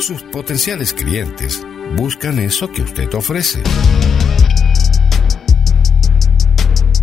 Sus potenciales clientes buscan eso que usted ofrece.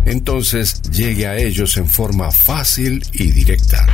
Entonces llegue a ellos en forma fácil y directa.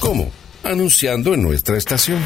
¿Cómo? Anunciando en nuestra estación.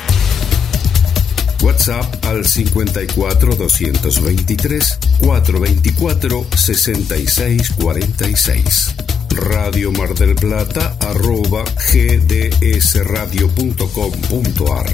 WhatsApp al 54 223 424 6646. Radio Mar del Plata arroba gdsradio.com.ar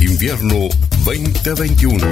Invierno 2021.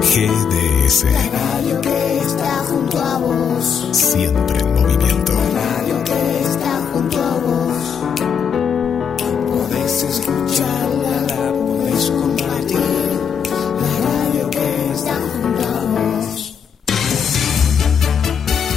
GDS. La radio que está junto a vos. Siempre en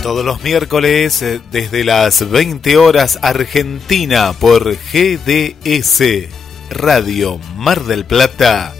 Todos los miércoles eh, desde las 20 horas Argentina por GDS Radio Mar del Plata.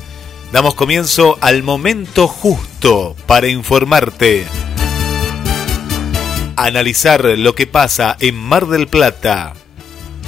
Damos comienzo al momento justo para informarte. Analizar lo que pasa en Mar del Plata,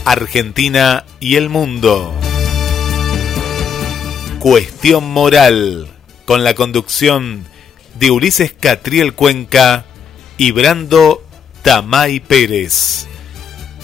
Argentina y el mundo. Cuestión moral con la conducción de Ulises Catriel Cuenca y Brando Tamay Pérez.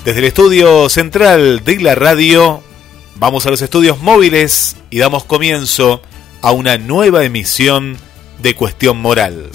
Desde el estudio central de la radio, vamos a los estudios móviles y damos comienzo a una nueva emisión de Cuestión Moral.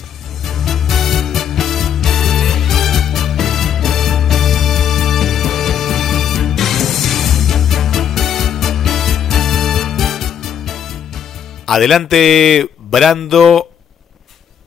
Adelante, Brando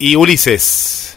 y Ulises.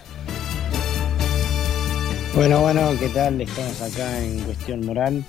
Bueno, bueno, ¿qué tal? Estamos acá en Cuestión Moral.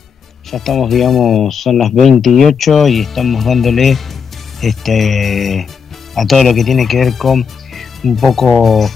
Ya estamos, digamos, son las 28 y estamos dándole este a todo lo que tiene que ver con un poco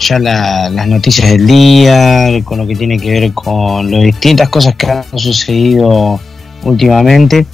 ya la- las noticias del día, con lo que tiene que ver con las distintas cosas que han sucedido últimamente,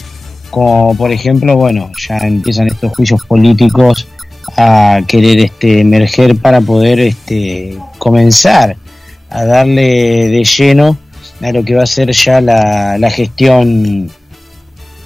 como por ejemplo, bueno, ya empiezan estos juicios políticos a querer este emerger para poder este comenzar a darle de lleno a lo que va a ser ya la, la gestión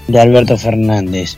de Alberto Fernández.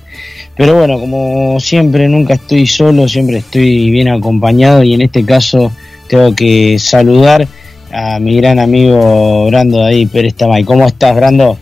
Pero bueno, como siempre, nunca estoy solo, siempre estoy bien acompañado y en este caso tengo que saludar a mi gran amigo Brando David Pérez Tamay. ¿Cómo estás, Brando?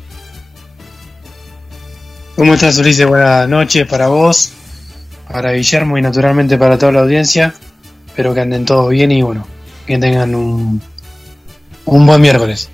¿Cómo estás, Ulises? Buenas noches para vos, para Guillermo y naturalmente para toda la audiencia. Espero que anden todos bien y bueno, que tengan un, un buen miércoles.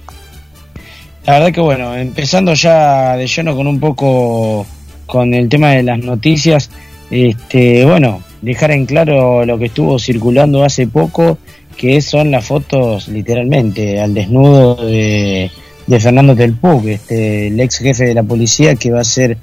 La verdad que bueno, empezando ya de lleno con un poco con el tema de las noticias, este, bueno, dejar en claro lo que estuvo circulando hace poco, que son las fotos literalmente al desnudo de, de Fernando Del Puc, este, el ex jefe de la policía que va a ser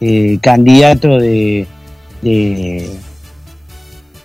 eh, candidato de, de,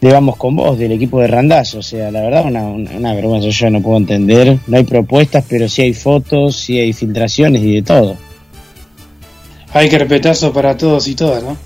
de Vamos con Vos, del equipo de Randazzo. O sea, la verdad, una, una, una vergüenza. Yo no puedo entender. No hay propuestas, pero sí hay fotos, sí hay filtraciones y de todo. Hay carpetazo para todos y todas, ¿no?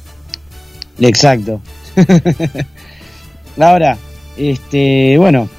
Exacto. Ahora, este, bueno,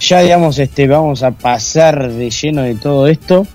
ya digamos, este, vamos a pasar de lleno de todo esto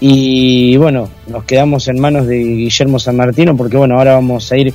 y bueno, nos quedamos en manos de Guillermo San Martino porque bueno, ahora vamos a ir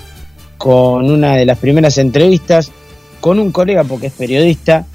con una de las primeras entrevistas con un colega porque es periodista.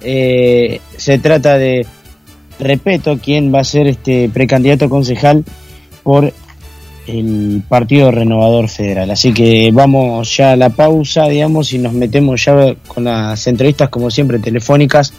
Eh, se trata de Repeto, quien va a ser este precandidato concejal por el Partido Renovador Federal. Así que vamos ya a la pausa, digamos, y nos metemos ya con las entrevistas, como siempre, telefónicas.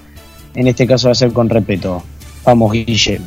En este caso va a ser con Repeto. Vamos, Guille.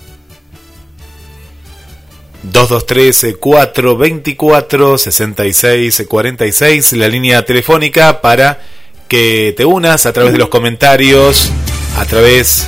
223-424-6646, la línea telefónica para que te unas a través de los comentarios, a través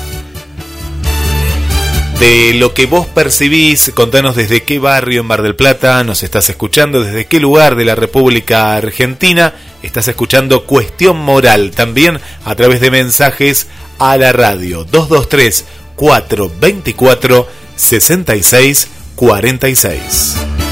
de lo que vos percibís. Contanos desde qué barrio en Mar del Plata nos estás escuchando, desde qué lugar de la República Argentina estás escuchando Cuestión Moral, también a través de mensajes a la radio 223 424 66 46.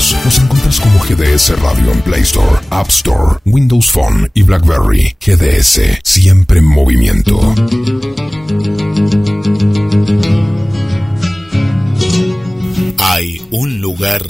Nos encuentras como GDS Radio en Play Store, App Store, Windows Phone y BlackBerry. GDS, siempre en movimiento. Hay un lugar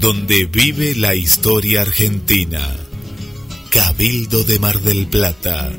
donde vive la historia argentina. Cabildo de Mar del Plata.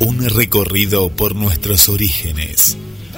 Un recorrido por nuestros orígenes.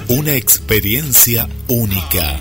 Una experiencia única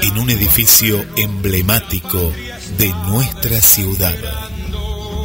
en un edificio emblemático de nuestra ciudad.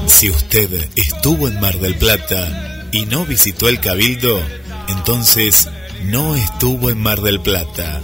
Si usted estuvo en Mar del Plata y no visitó el Cabildo, entonces no estuvo en Mar del Plata.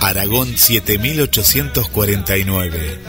Aragón 7849.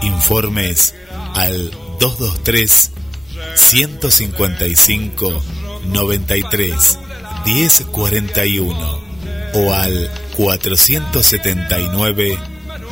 Informes al 223 155 93 1041 o al 479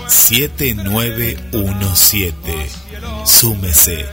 7917. Súmese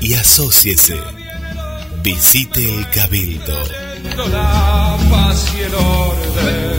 y asóciese. Visite el Cabildo. La paz y el orden.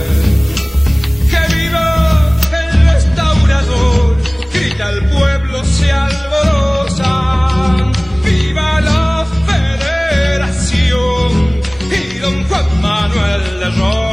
Que viva el restaurador. Grita el pueblo, se alborosa. Viva la federación. Y don Juan Manuel de.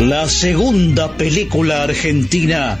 La segunda película argentina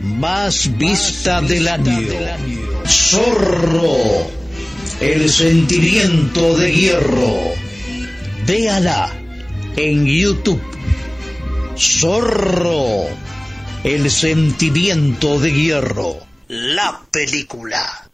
más vista del año. Zorro, el sentimiento de hierro. Véala en YouTube. Zorro, el sentimiento de hierro. La película.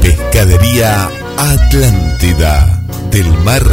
Pescadería Atlántida. Del mar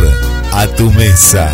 a tu mesa.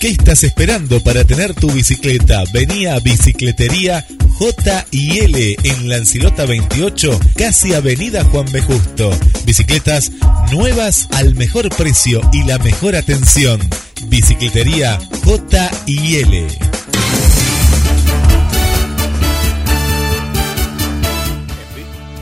¿Qué estás esperando para tener tu bicicleta? Venía a Bicicletería J&L en Lancilota 28, casi Avenida Juan B. Justo. Bicicletas nuevas al mejor precio y la mejor atención. Bicicletería J&L.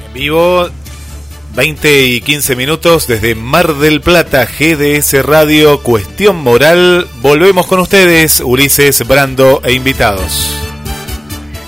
En vivo 20 y 15 minutos desde Mar del Plata, GDS Radio, Cuestión Moral. Volvemos con ustedes, Ulises, Brando e invitados.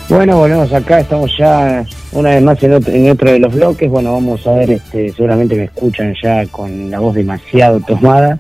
Bueno, volvemos acá, estamos ya una vez más en otro, de los bloques. Bueno, vamos a ver, este, seguramente me escuchan ya con la voz demasiado tomada,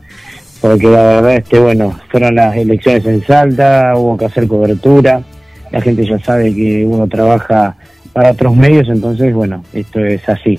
porque la verdad, este, bueno, fueron las elecciones en Salta, hubo que hacer cobertura, la gente ya sabe que uno trabaja para otros medios, entonces, bueno, esto es así.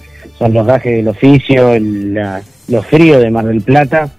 Los gajes del oficio, el, la- lo frío de Mar del Plata,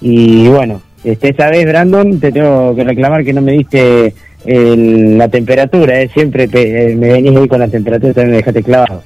y bueno, este, esta vez, Brandon, te tengo que reclamar que no me diste el- la temperatura, ¿eh? siempre te- eh, me venís ahí con la temperatura, también me dejaste clavado.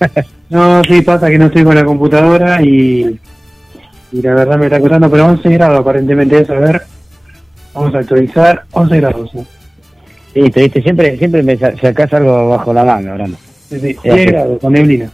No, sí, pasa que no estoy con la computadora y, y la verdad me está costando, pero 11 grados aparentemente es, a ver, vamos a actualizar, 11 grados. ¿sí? Listo, viste, siempre, siempre me sa- sacás algo bajo la manga, Brandon. Sí, sí, Ya 10 sé. grados con neblina.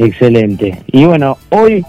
Excelente. Y bueno, hoy,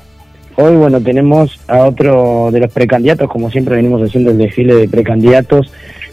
hoy bueno, tenemos a otro de los precandidatos, como siempre venimos haciendo el desfile de precandidatos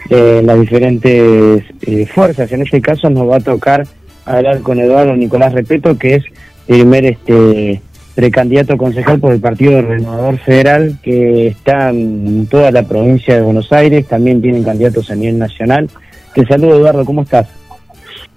de las diferentes eh, fuerzas. En este caso nos va a tocar hablar con Eduardo Nicolás Repeto, que es primer este precandidato concejal por el Partido Renovador Federal, que está en toda la provincia de Buenos Aires, también tienen candidatos a nivel nacional. Te saludo Eduardo, ¿cómo estás?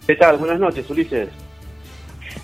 ¿Qué tal? Buenas noches, Ulises.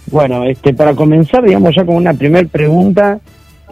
Bueno, este, para comenzar, digamos ya con una primer pregunta,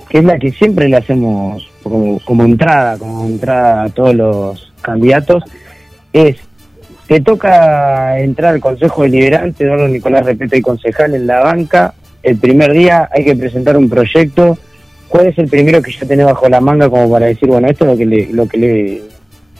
que es la que siempre le hacemos como, como entrada, como entrada a todos los candidatos, es te toca entrar al Consejo Deliberante, don Nicolás Repete y concejal en la banca. El primer día hay que presentar un proyecto. ¿Cuál es el primero que ya tenés bajo la manga como para decir, bueno, esto es lo que le, lo que le,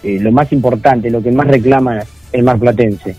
eh, lo más importante, lo que más reclama el marplatense?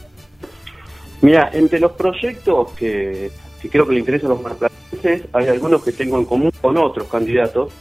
Mira, entre los proyectos que, que creo que le interesan a los marplatenses, hay algunos que tengo en común con otros candidatos.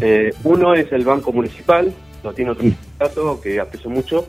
Eh, uno es el Banco Municipal, lo tiene otro candidato que aprecio mucho,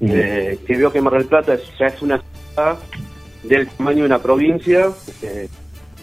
eh, que veo que Mar del Plata es- ya es una ciudad del tamaño de una provincia, eh,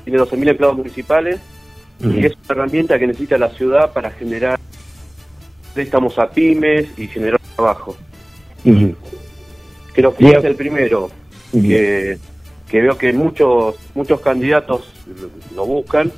tiene 12.000 empleados municipales y es una herramienta que necesita la ciudad para generar préstamos a pymes y generar trabajo. Creo que es el primero que, que veo que muchos muchos candidatos lo- buscan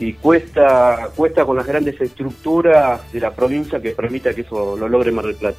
y cuesta cuesta con las grandes estructuras de la provincia que permita que eso lo logre Mar del Plata.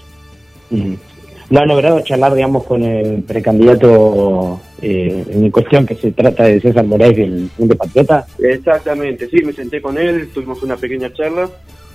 ¿No han logrado charlar, digamos, con el precandidato eh, en cuestión que se trata de César Moraes del Frente Patriota? Exactamente, sí, me senté con él, tuvimos una pequeña charla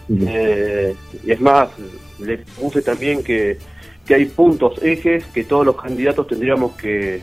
eh, y es más, le puse también que, que hay puntos, ejes que todos los candidatos tendríamos que,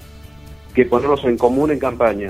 que ponerlos en común en campaña.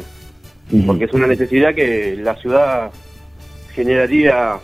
porque es una necesidad que la ciudad generaría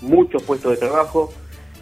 muchos puestos de trabajo,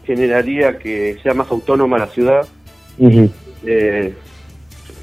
generaría que sea más autónoma la ciudad, eh,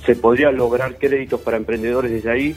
se podría lograr créditos para emprendedores desde ahí.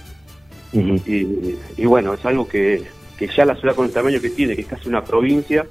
Y, y bueno, es algo que, que ya la ciudad con el tamaño que tiene, que es casi una provincia,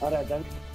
Ahora también.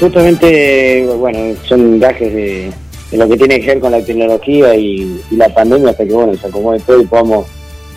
Justamente, bueno, son gajes de, de lo que tiene que ver con la tecnología y, y la pandemia hasta que, bueno, se acomode todo y podamos,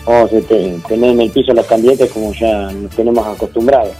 podamos, este, tener en el piso los candidatos como ya nos tenemos acostumbrados.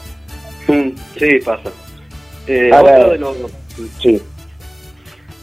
Mm, sí, pasa. Eh, Ahora- otro, de los, Sí.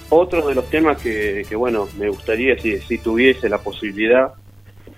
otro de los temas que, que, bueno, me gustaría si, si tuviese la posibilidad,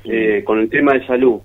eh, con el tema de salud.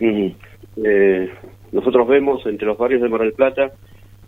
Eh, nosotros vemos entre los barrios de Mar del Plata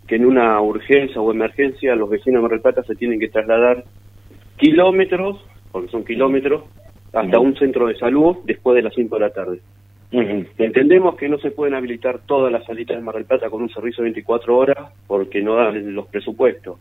que en una urgencia o emergencia los vecinos de Mar del Plata se tienen que trasladar kilómetros, porque son kilómetros, hasta un centro de salud después de las 5 de la tarde. Entendemos que no se pueden habilitar todas las salitas de Mar del Plata con un servicio de 24 horas porque no dan los presupuestos,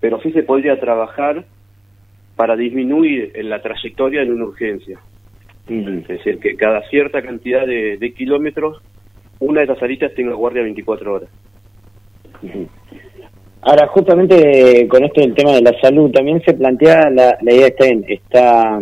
pero sí se podría trabajar para disminuir en la trayectoria en una urgencia. Es decir, que cada cierta cantidad de, de kilómetros, una de estas salitas tenga guardia 24 horas. Ahora, justamente con esto del tema de la salud, también se plantea la, la idea está, en, está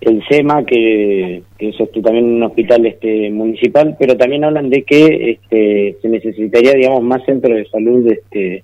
el SEMA, que, que es este, también un hospital este municipal, pero también hablan de que este, se necesitaría, digamos, más centros de salud este,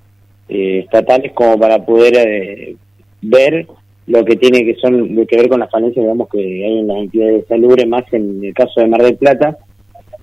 eh, estatales como para poder eh, ver lo que tiene que son de que ver con las falencias, digamos, que hay en las entidades de salud, más en el caso de Mar del Plata,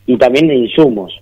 y también de insumos.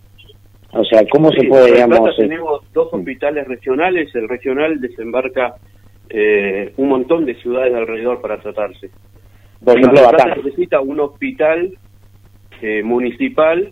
O sea, ¿cómo se puede, digamos... Plata tenemos dos hospitales regionales, el regional desembarca eh, un montón de ciudades alrededor para tratarse. Por ejemplo, Mar Plata necesita un hospital eh, municipal,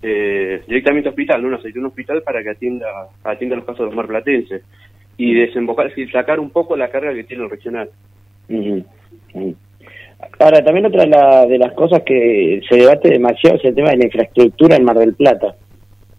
eh, directamente hospital, no necesita un hospital para que atienda atienda los casos de los marplatenses y desembocar, es decir, sacar un poco la carga que tiene el regional. Ujú. Ahora, también otra de, la- de las cosas que se debate demasiado es el tema de la infraestructura en Mar del Plata.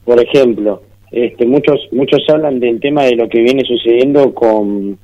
Por ejemplo, este, muchos muchos hablan del tema de lo que viene sucediendo con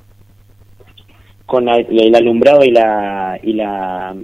con la- el alumbrado y la y la,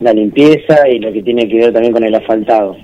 la limpieza y lo que tiene que ver también con el asfaltado.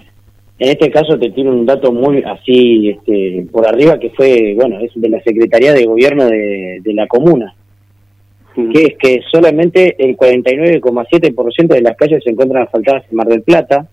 En este caso te tiro un dato muy así este, por arriba que fue, bueno, es de la Secretaría de Gobierno de, de la comuna, que es que solamente el 49,7% de las calles se encuentran asfaltadas en Mar del Plata.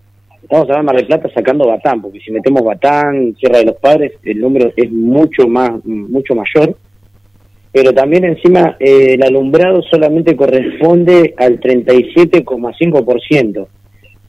Estamos hablando de Mar del Plata sacando Batán, porque si metemos Batán, Sierra de los Padres, el número es mucho más mucho mayor. Pero también encima eh, el alumbrado solamente corresponde al 37,5%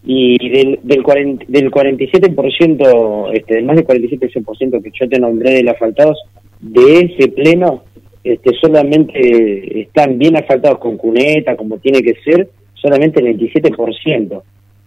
y del, del, 40, del 47%, este, más del 47% que yo te nombré de los asfaltados, de ese pleno, este, solamente están bien asfaltados con cuneta, como tiene que ser, solamente el 27%.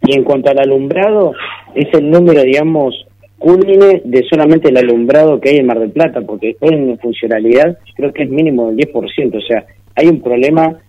Y en cuanto al alumbrado, es el número, digamos, culmine de solamente el alumbrado que hay en Mar del Plata, porque después en funcionalidad creo que es mínimo del 10%, o sea, hay un problema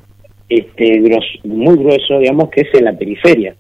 este, gros- muy grueso, digamos, que es en la periferia.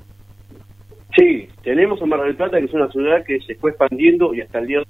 Sí, tenemos a Mar del Plata, que es una ciudad que se fue expandiendo y hasta el día de hoy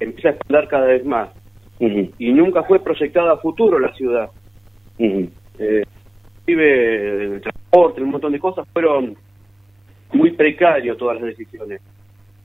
empieza a expandir cada vez más. Y nunca fue proyectada a futuro la ciudad. ujú, Eh, inclusive el transporte, un montón de cosas, fueron muy precarios todas las decisiones.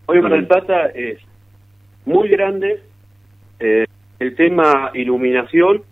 Hoy Mar del Plata es muy grande, eh, el tema iluminación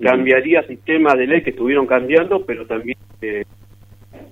cambiaría sistemas de ley que estuvieron cambiando, pero también eh,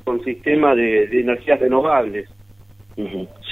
con sistema de, de energías renovables,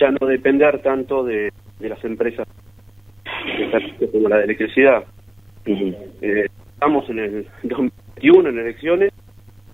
ya no depender tanto de, de las empresas como la de electricidad. Eh, estamos en el 2021 en elecciones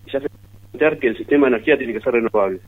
y ya se puede plantear que el sistema de energía tiene que ser renovable.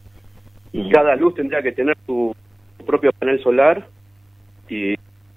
Ujú. Cada luz tendría que tener su, su propio panel solar y,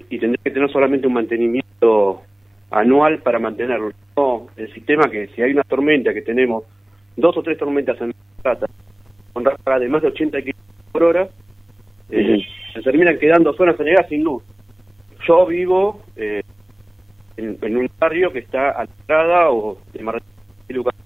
y tendría que tener solamente un mantenimiento anual para mantenerlo. No, el sistema que si hay una tormenta, que tenemos dos o tres tormentas en Plata, con ráfagas de más de 80 kilómetros por hora, eh, se terminan quedando zonas sonegadas sin luz. Yo vivo eh, en, en un barrio que está a la entrada o de Mar del Plata,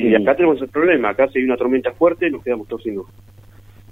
y acá tenemos el problema, acá si hay una tormenta fuerte nos quedamos todos sin luz.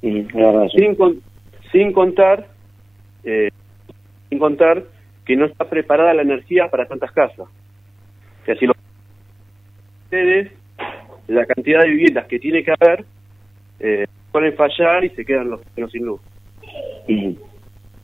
Verdad, sí. Sin, con- sin contar eh, sin contar que no está preparada la energía para tantas casas. Que si lo ustedes, la cantidad de viviendas que tiene que haber, eh, pueden fallar y se quedan los vecinos sin luz.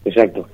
Exacto,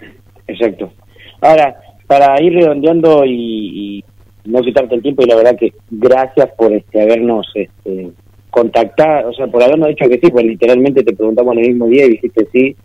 exacto. Ahora, para ir redondeando y no quitarte el tiempo, y la verdad que gracias por este habernos este, contactado, o sea, por habernos dicho que sí, pues literalmente te preguntamos en el mismo día y dijiste sí,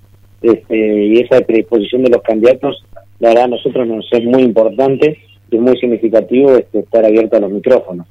este, y esa predisposición de los candidatos, la verdad a nosotros nos es muy importante y es muy significativo este, estar abierto a los micrófonos.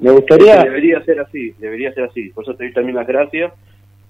Me gustaría... Debería ser así, debería ser así. Por eso te doy también las gracias.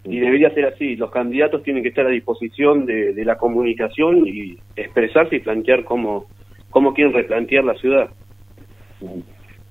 Y debería ser así. Los candidatos tienen que estar a disposición de, de la comunicación y expresarse y plantear cómo, cómo quieren replantear la ciudad.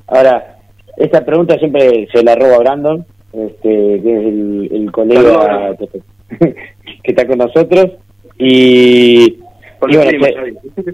Ahora, esta pregunta siempre se la roba Brandon, este, que es el, el colega que, que está con nosotros. Y, bueno, se-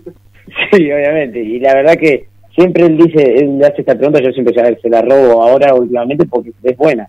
sí, obviamente. Y la verdad que siempre él dice, él hace esta pregunta, yo siempre se, se la robo ahora últimamente porque es buena.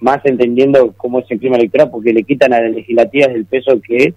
Más entendiendo cómo es el clima electoral, porque le quitan a las legislativas el peso que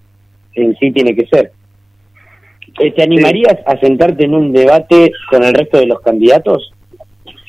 en sí tiene que ser. Eh, ¿Te animarías a sentarte en un debate con el resto de los candidatos?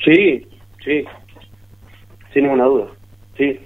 Sí, sí. Sin ninguna duda. Sí.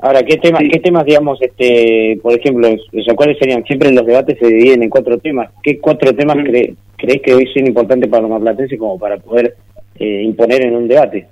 Ahora, ¿qué temas, Sí. qué temas digamos, este, por ejemplo, cuáles serían? Siempre los debates se dividen en cuatro temas. ¿Qué cuatro temas Mm. cre- crees que hoy son importantes para los maplatenses como para poder eh, imponer en un debate?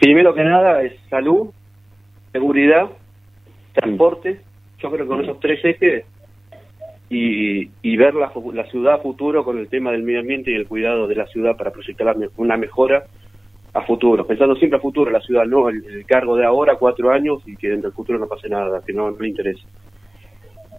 Primero que nada es salud, seguridad, transporte. Yo creo que con esos tres ejes y, y ver la, la ciudad a futuro con el tema del medio ambiente y el cuidado de la ciudad para proyectar una mejora a futuro. Pensando siempre a futuro la ciudad, no el, el cargo de ahora, cuatro años, y que dentro del futuro no pase nada, que no, no le interese.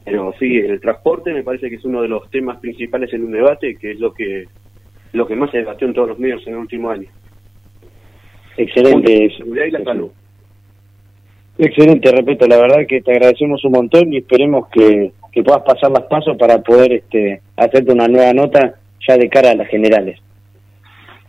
Pero sí, el transporte me parece que es uno de los temas principales en un debate, que es lo que lo que más se debatió en todos los medios en el último año. Excelente. La seguridad y la salud. Excelente, repito, la verdad que te agradecemos un montón y esperemos que, que puedas pasar los pasos para poder este, hacerte una nueva nota ya de cara a las generales.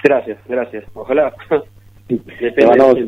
Gracias, gracias. Ojalá. Te Depende de mandamos,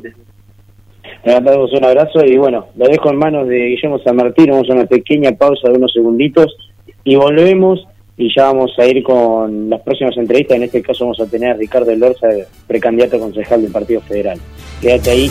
te mandamos un abrazo y bueno, lo dejo en manos de Guillermo San Martín, vamos a una pequeña pausa de unos segunditos y volvemos y ya vamos a ir con las próximas entrevistas. En este caso vamos a tener a Ricardo Lorza, precandidato concejal del Partido Federal. Quédate ahí,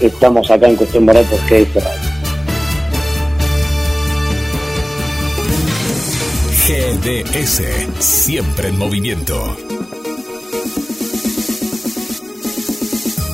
estamos acá en Cuestión Moral por GDS GDS, siempre en movimiento.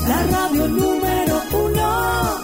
La radio número uno,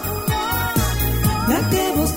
la que vos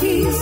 elegís.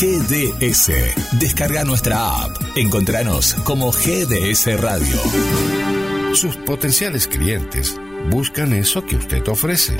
GDS. Descarga nuestra app. Encontranos como GDS Radio. Sus potenciales clientes buscan eso que usted ofrece.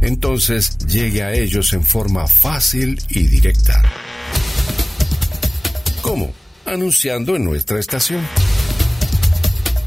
Entonces llegue a ellos en forma fácil y directa. ¿Cómo? Anunciando en nuestra estación.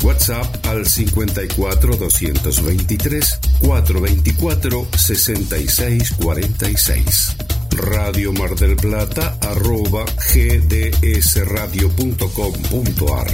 WhatsApp al 54 223 424 6646. Radio Mar del Plata arroba gdsradio.com.ar.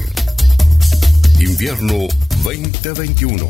Invierno 2021.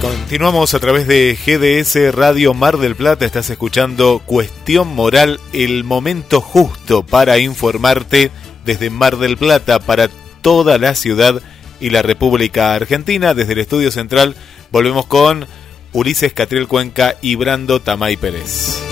Continuamos a través de GDS Radio Mar del Plata. Estás escuchando Cuestión Moral, el momento justo para informarte desde Mar del Plata para toda la ciudad y la República Argentina. Desde el estudio central volvemos con Ulises Catriel Cuenca y Brando Tamay Pérez.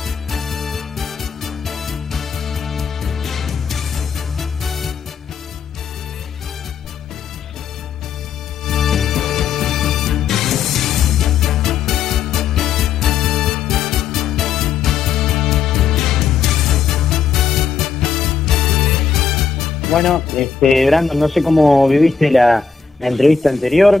Este, Brandon, no sé cómo viviste la, la entrevista anterior.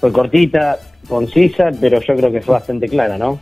Fue cortita, concisa, pero yo creo que fue bastante clara, ¿no?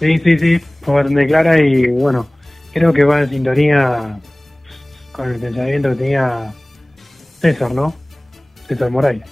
Sí, sí, sí, fue bastante clara y bueno, creo que va en sintonía con el pensamiento que tenía César, ¿no? César Moray.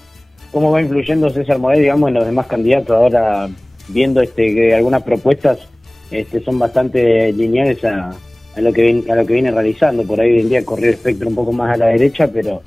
¿Cómo va influyendo César Morel, digamos, en los demás candidatos ahora, viendo este que algunas propuestas este, son bastante lineales a, a lo que a lo que viene realizando? Por ahí hoy en día corrió el espectro un poco más a la derecha, pero,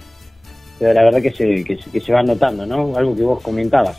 pero la verdad que se, que, se- que se va notando, ¿no? Algo que vos comentabas.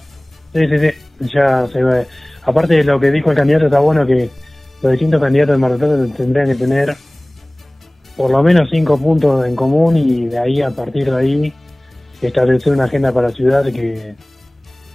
Sí, sí, sí, ya se ve. Aparte de lo que dijo el candidato, está bueno que los distintos candidatos de Mar del Plata tendrían que tener por lo menos cinco puntos en común y de ahí, a partir de ahí, establecer una agenda para la ciudad que,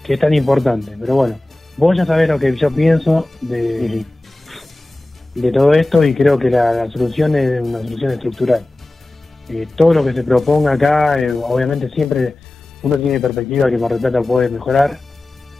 que es tan importante. Pero bueno, vos ya sabés lo que yo pienso de, de todo esto y creo que la, la solución es una solución estructural. Eh, todo lo que se proponga acá, eh, obviamente siempre uno tiene perspectiva que Mar del Plata puede mejorar,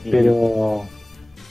pero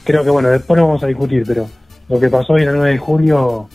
creo que bueno, después lo vamos a discutir, pero lo que pasó hoy el 9 de julio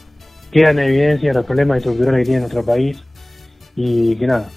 queda en evidencia los problemas estructurales que tiene nuestro país y que nada,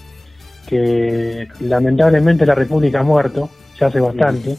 que lamentablemente la República ha muerto, ya hace bastante,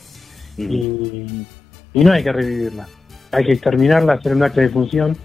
y, y no hay que revivirla, hay que exterminarla, hacer un acto de función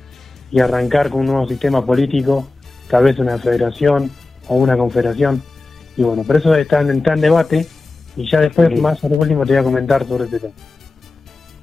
y arrancar con un nuevo sistema político, tal vez una federación o una confederación, y bueno, por eso está en, está en debate y ya después Sí. más al último te voy a comentar sobre este tema.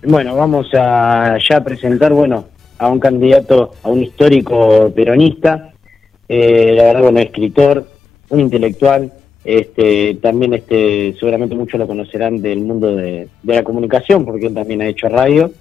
Bueno, vamos a ya presentar, bueno, a un candidato, a un histórico peronista, eh, la verdad, bueno, escritor, un intelectual, este, también este, seguramente muchos lo conocerán del mundo de, de la comunicación, porque él también ha hecho radio.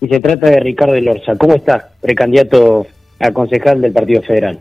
Y se trata de Ricardo Elorza. ¿Cómo está, precandidato a concejal del Partido Federal?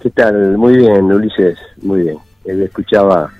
¿Qué tal? Muy bien, Ulises, muy bien. Él escuchaba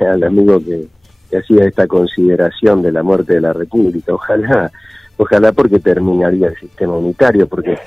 al amigo que, que hacía esta consideración de la muerte de la República. Ojalá, ojalá porque terminaría el sistema unitario, porque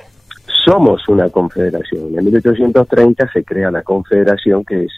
somos una confederación. En 1830 se crea la confederación que es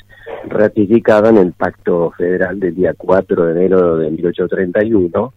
ratificada en el Pacto Federal del día 4 de enero de 1831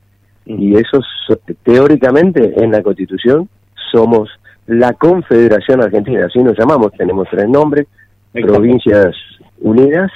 y eso es- teóricamente en la Constitución somos la Confederación Argentina, así nos llamamos, tenemos tres nombres, Provincias Unidas,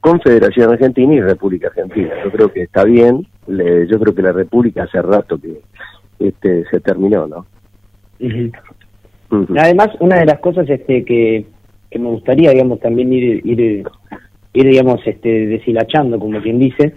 Confederación Argentina y República Argentina. Yo creo que está bien, le- yo creo que la República hace rato que este se terminó, ¿no? Además, una de las cosas este, que, que me gustaría, digamos, también ir, ir, ir digamos, este, deshilachando, como quien dice,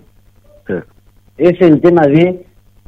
es el tema de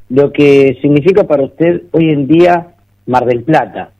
lo que significa para usted hoy en día Mar del Plata.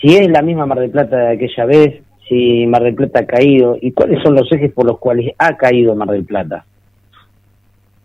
Si es la misma Mar del Plata de aquella vez, si Mar del Plata ha caído, y cuáles son los ejes por los cuales ha caído Mar del Plata.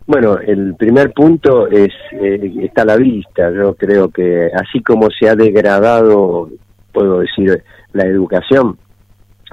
Bueno, el primer punto es eh, está a la vista. Yo creo que así como se ha degradado, puedo decir, la educación,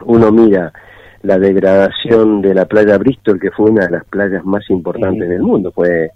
uno mira la degradación de la playa Bristol, que fue una de las playas más importantes del mundo, fue,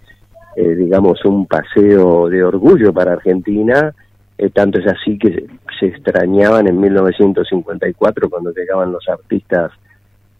eh, digamos, un paseo de orgullo para Argentina. eh, tanto es así que se, se extrañaban en 1954 cuando llegaban los artistas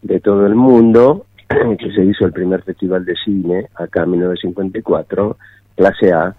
de todo el mundo, que se hizo el primer festival de cine acá en 1954, clase A,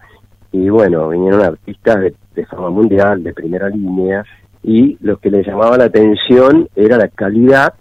y bueno, vinieron artistas de, de fama mundial, de primera línea, y lo que les llamaba la atención era la calidad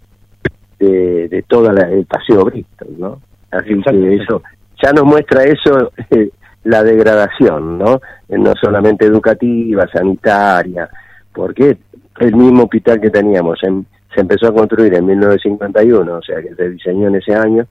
de, de todo el paseo Bristol, ¿no? Así que eso, ya nos muestra eso, eh, la degradación, ¿no? Eh, No solamente educativa, sanitaria, porque el mismo hospital que teníamos en- se empezó a construir en 1951, o sea que se diseñó en ese año,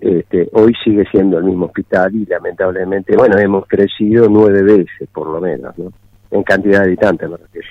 este, hoy sigue siendo el mismo hospital y lamentablemente, bueno, hemos crecido nueve veces por lo menos, ¿no? En cantidad de habitantes, me refiero.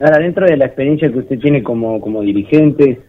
Ahora, dentro de la experiencia que usted tiene como, como dirigente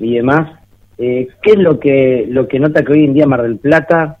y demás, eh, ¿qué es lo que, lo que nota que hoy en día Mar del Plata,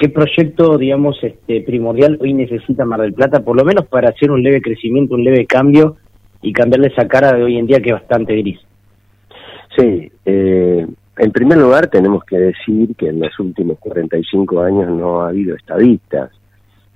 qué proyecto, digamos, este, primordial hoy necesita Mar del Plata, por lo menos para hacer un leve crecimiento, un leve cambio y cambiarle esa cara de hoy en día que es bastante gris? Sí, eh, en primer lugar tenemos que decir que en los últimos 45 años no ha habido estadistas.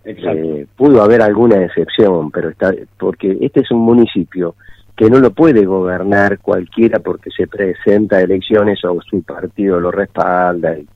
Eh, pudo haber alguna excepción, pero está, porque este es un municipio que no lo puede gobernar cualquiera porque se presenta a elecciones o su partido lo respalda y,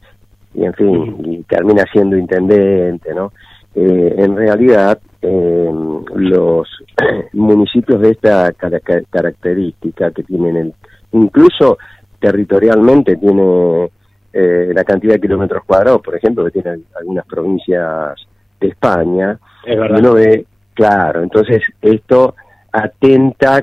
y en fin, y termina siendo intendente, ¿no? Eh, en realidad, eh, los municipios de esta cara- ca- característica que tienen el, incluso territorialmente tiene eh, la cantidad de kilómetros cuadrados, por ejemplo, que tienen algunas provincias de España, Es y verdad. uno ve, claro, entonces esto atenta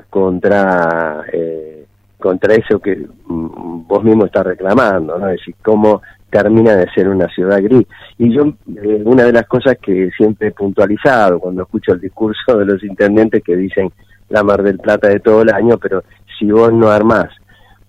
contra eh, contra eso que mm, vos mismo estás reclamando, ¿no? Es decir, cómo termina de ser una ciudad gris. Y yo, eh, una de las cosas que siempre he puntualizado cuando escucho el discurso de los intendentes que dicen la Mar del Plata de todo el año, pero si vos no armás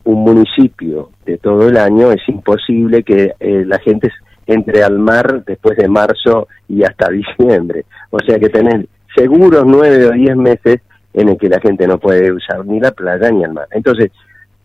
un municipio de todo el año, es imposible que eh, la gente entre al mar después de marzo y hasta diciembre. O sea que tenés seguros nueve o diez meses en el que la gente no puede usar ni la playa ni el mar. Entonces,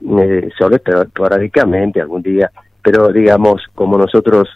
eh, solo esporádicamente algún día, pero digamos, como nosotros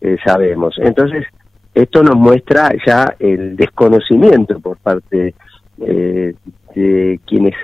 eh, sabemos. Entonces, esto nos muestra ya el desconocimiento por parte eh, de quienes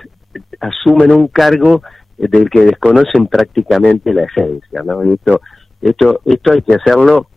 asumen un cargo del que desconocen prácticamente la esencia, ¿no? Esto, esto, esto hay que hacerlo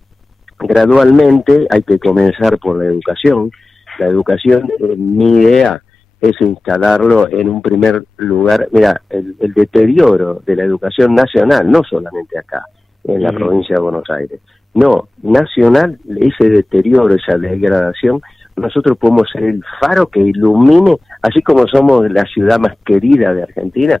gradualmente, hay que comenzar por la educación. La educación, eh, mi idea es instalarlo en un primer lugar. Mira, el, el deterioro de la educación nacional, no solamente acá, en la provincia de Buenos Aires, no, nacional, ese deterioro, esa degradación, nosotros podemos ser el faro que ilumine, así como somos la ciudad más querida de Argentina,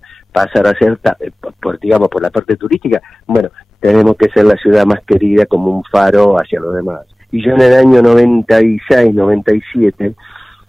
pasar a ser, ta- eh, por, digamos, por la parte turística, bueno, tenemos que ser la ciudad más querida como un faro hacia los demás. Y yo en el año 96, 97,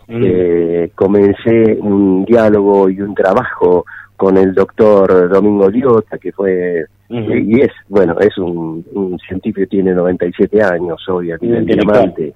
eh, comencé un diálogo y un trabajo con el doctor Domingo Liota, que fue, y es, bueno, es un, un científico, tiene 97 años hoy aquí en. Diamante.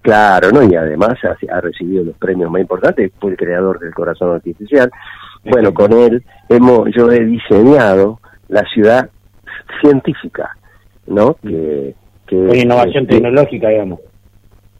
Claro, ¿no? Y además ha, ha recibido los premios más importantes, fue el creador del corazón artificial. Bueno, con él hemos, yo he diseñado la ciudad científica, ¿no? Que, que Con innovación que- tecnológica, digamos.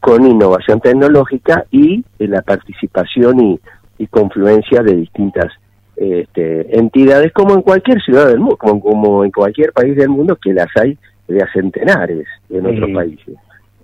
Con innovación tecnológica y eh, la participación y, y confluencia de distintas este, entidades, como en cualquier ciudad del mundo, como, como en cualquier país del mundo, que las hay de a centenares en otros países.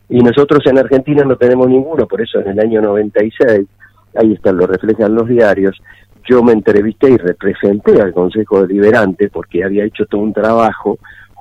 Y nosotros en Argentina no tenemos ninguno, por eso en el año 96, ahí están, lo reflejan los diarios, yo me entrevisté y representé al Consejo Deliberante porque había hecho todo un trabajo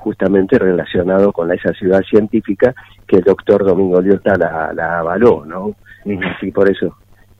justamente relacionado con esa ciudad científica que el doctor Domingo Liota la, la avaló, ¿no? Y por eso,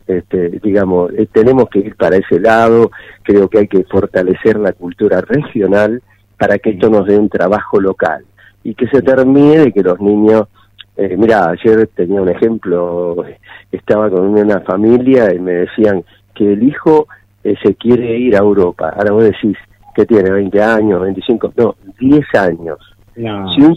este, digamos, eh, tenemos que ir para ese lado, creo que hay que fortalecer la cultura regional para que esto nos dé un trabajo local y que se termine de que los niños, eh, mira, ayer tenía un ejemplo, estaba con una familia y me decían que el hijo eh, se quiere ir a Europa, ahora vos decís que tiene 20 años, 25, no, 10 años. No, si un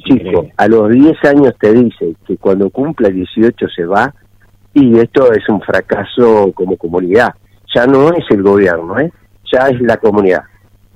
chico a los 10 años te dice que cuando cumpla 18 se va, y esto es un fracaso como comunidad. Ya no es el gobierno, ¿eh? ya es la comunidad.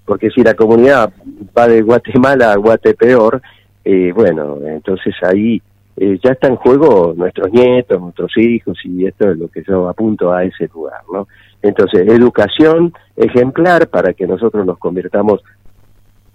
Porque si la comunidad va de Guatemala a Guatepeor, eh, bueno, entonces ahí eh, ya está en juego nuestros nietos, nuestros hijos, y esto es lo que yo apunto a ese lugar, ¿no? Entonces, educación ejemplar para que nosotros nos convirtamos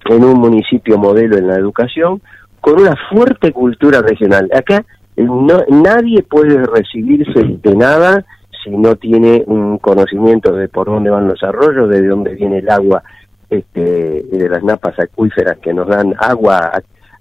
en un municipio modelo en la educación, con una fuerte cultura regional. Acá eh, no, nadie puede recibirse de nada si no tiene un conocimiento de por dónde van los arroyos, de dónde viene el agua este, de las napas acuíferas que nos dan agua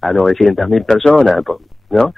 a, a 900.000 personas, ¿no?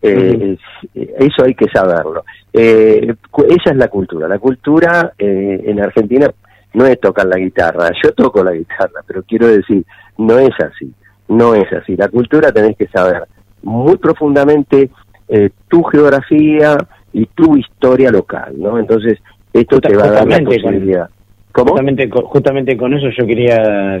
Eh, es- eso hay que saberlo. Eh, esa es la cultura. La cultura eh, en Argentina no es tocar la guitarra. Yo toco la guitarra, pero quiero decir, no es así. No es así. La cultura tenés que saber muy profundamente eh, tu geografía y tu historia local, ¿no? Entonces, esto te va a dar la con- posibilidad. ¿Cómo? Justamente, con- justamente con eso yo quería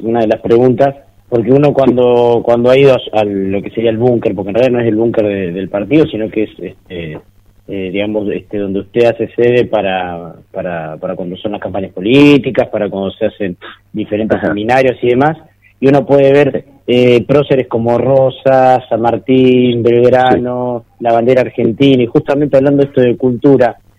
una de las preguntas, porque uno cuando cuando ha ido a, lo que sería el búnker, porque en realidad no es el búnker de- del partido, sino que es, este, eh, digamos, este, donde usted hace sede para, para, para cuando son las campañas políticas, para cuando se hacen diferentes seminarios y demás, y uno puede ver eh, próceres como Rosa, San Martín, Belgrano, la bandera argentina, y justamente hablando esto de cultura,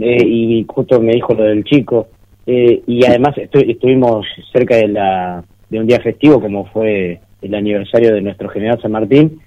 eh, y justo me dijo lo del chico, eh, y además estu- estuvimos cerca de, la, de un día festivo como fue el aniversario de nuestro general San Martín,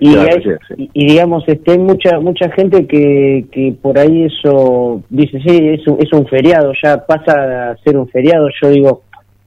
y, Claro, hay- sí, sí. y- y digamos, este, hay mucha mucha gente que, que por ahí eso dice, sí, es un, es un feriado, ya pasa a ser un feriado. Yo digo,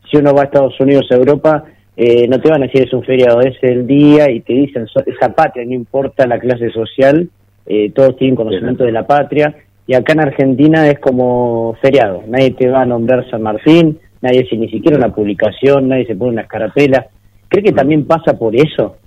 si uno va a Estados Unidos, a Europa, eh, no te van a decir es un feriado, es el día y te dicen so- esa patria, no importa la clase social, eh, todos tienen conocimiento de la patria. Y acá en Argentina es como feriado, nadie te va a nombrar San Martín, nadie hace ni siquiera una publicación, nadie se pone una escarapela. ¿Cree que también pasa por eso?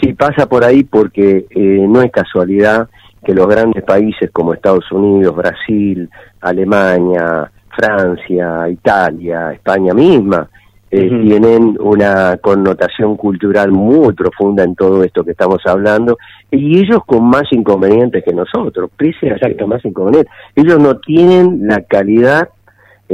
Sí, pasa por ahí porque eh, no es casualidad que los grandes países como Estados Unidos, Brasil, Alemania, Francia, Italia, España misma, eh, tienen una connotación cultural muy profunda en todo esto que estamos hablando, y ellos con más inconvenientes que nosotros, pese a que más inconvenientes. Ellos no tienen la calidad,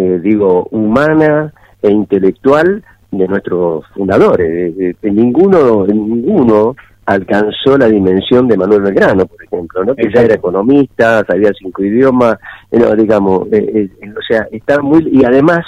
eh, digo, humana e intelectual de nuestros fundadores. De- de ninguno, ninguno alcanzó la dimensión de Manuel Belgrano, por ejemplo, ¿no? que ya era economista, sabía cinco idiomas, eh, no, digamos, eh, eh, o sea, está muy y además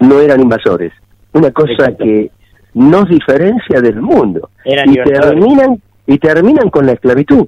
no eran invasores. Una cosa Exacto. que nos diferencia del mundo. Eran y terminan y terminan con la esclavitud.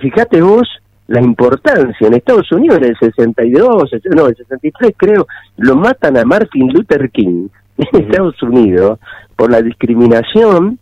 Fíjate vos la importancia. En Estados Unidos en el 62, no, el 63 creo, lo matan a Martin Luther King en Estados Unidos por la discriminación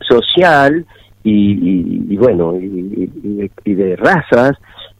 social y, y- y bueno, y, y- de, y de razas.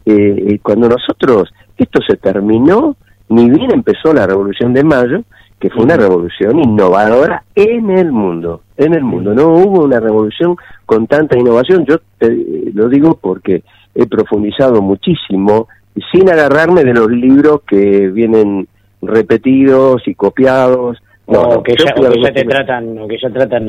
eh, eh, cuando nosotros, esto se terminó, ni bien empezó la Revolución de Mayo, que fue una revolución innovadora en el mundo, en el mundo. No hubo una revolución con tanta innovación. Yo te- lo digo porque he profundizado muchísimo, sin agarrarme de los libros que vienen repetidos y copiados. No, o que ya, o que te tratan, o que ya tratan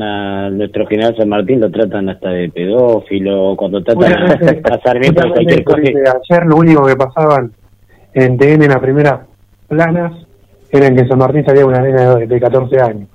a nuestro general San Martín, lo tratan hasta de pedófilo, cuando tratan Justamente- a Sarmiento de cualquier cosa. Ayer lo único que pasaban en TN en las primeras planas era en que San Martín salía una nena de, de 14 años,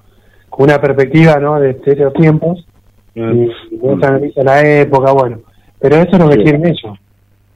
con una perspectiva ¿no? de, de esos tiempos, y, y vos analizas la época, bueno, pero eso es lo que Sí. quieren ellos,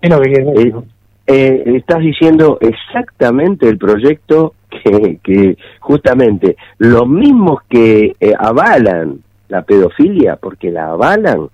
es lo que quieren ellos. ¿no? Eh, estás diciendo exactamente el proyecto que, que justamente los mismos que eh, avalan la pedofilia, porque la avalan,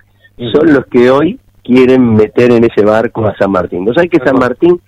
son los que hoy quieren meter en ese barco a San Martín. Vos sabés que San Martín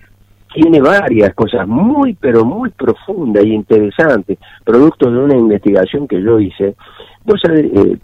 tiene varias cosas muy, pero muy profundas y interesantes, producto de una investigación que yo hice. Vos sabés, eh,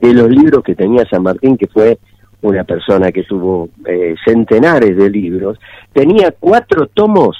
de los libros que tenía San Martín, que fue una persona que tuvo eh, centenares de libros, tenía cuatro tomos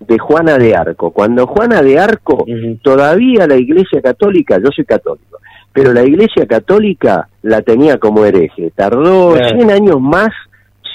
de Juana de Arco. Cuando Juana de Arco, todavía la Iglesia Católica, yo soy católico, pero la Iglesia Católica la tenía como hereje. Tardó Claro. 100 años más,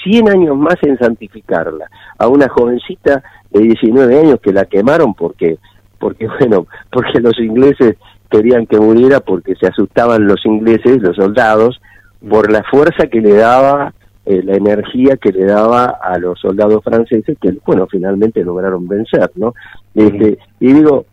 100 años más en santificarla. A una jovencita de 19 años que la quemaron porque, porque bueno, porque los ingleses querían que muriera porque se asustaban los ingleses, los soldados, por la fuerza que le daba, eh, la energía que le daba a los soldados franceses, que bueno, finalmente lograron vencer, ¿no? Este, y digo,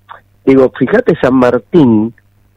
digo, fíjate San Martín,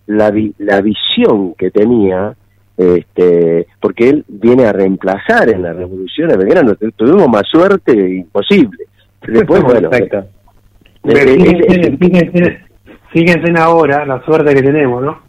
la, vi- la visión que tenía, este, porque él viene a reemplazar en la revolución de Belgrano, Tu- tuvimos más suerte imposible. Después, bueno, Perfecto. eh, Fíjense, eh, fíjense, fíjense ahora la suerte que tenemos, ¿no?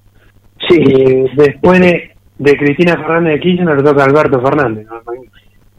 Sí. Eh, después de, de Cristina Fernández de Kirchner le toca a Alberto Fernández. ¿no?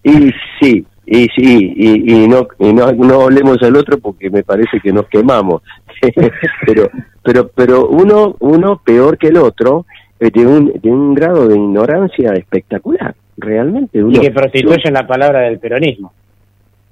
Y sí, y sí, y, y no y no, no hablemos al otro porque me parece que nos quemamos. pero pero pero uno uno peor que el otro eh, de un de un grado de ignorancia espectacular, realmente. Y que prostituyen la palabra del peronismo.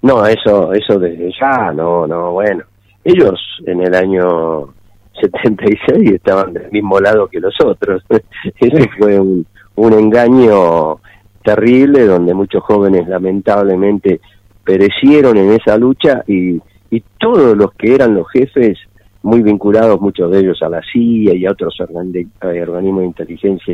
no, eso eso desde ya, no, no, bueno. Ellos en el año 76 estaban del mismo lado que los otros. Ese fue un, un engaño terrible donde muchos jóvenes lamentablemente perecieron en esa lucha y, y todos los que eran los jefes, muy vinculados muchos de ellos a la CIA y a otros organ- de- eh, organismos de inteligencia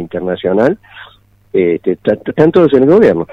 internacional, este, están todos en el gobierno.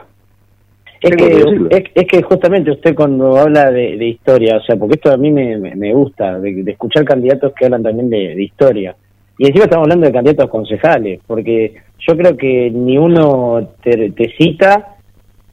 Es que, es, es que justamente usted cuando habla de, de historia, o sea, porque esto a mí me, me, me gusta, de, de escuchar candidatos que hablan también de, de historia. Y encima estamos hablando de candidatos concejales, porque yo creo que ni uno te, te cita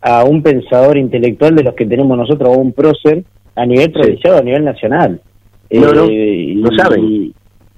a un pensador intelectual de los que tenemos nosotros, o un prócer, a nivel provincial o a nivel nacional. No, no, y- lo saben. Y,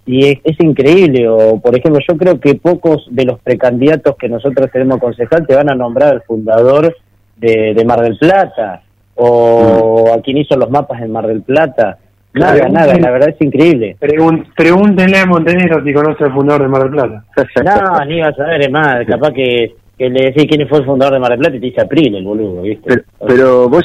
y es, es increíble, o por ejemplo, yo creo que pocos de los precandidatos que nosotros tenemos concejal te van a nombrar al fundador de, de Mar del Plata, o a quien hizo los mapas en Mar del Plata. Nada, nada, la verdad es increíble. Pregun- pregúntenle a Montenegro si conoce al fundador de Mar del Plata. No, ni vas a ver, es más, capaz que, que le decís quién fue el fundador de Mar del Plata y te dice April, el boludo, ¿viste? Pero, pero vos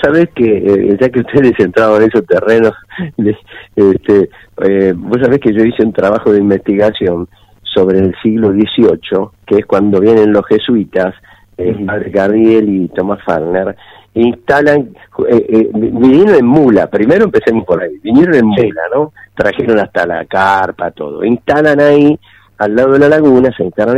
sabés que, eh, ya que ustedes entraban en esos terrenos, les- este, eh, vos sabés que yo hice un trabajo de investigación sobre el siglo XVIII, que es cuando vienen los jesuitas, eh, Gabriel y Tomás Farner, instalan, eh, eh, vinieron en mula, primero empecemos por ahí, vinieron en mula, ¿no? Trajeron hasta la carpa, todo, instalan ahí, al lado de la laguna, se instalan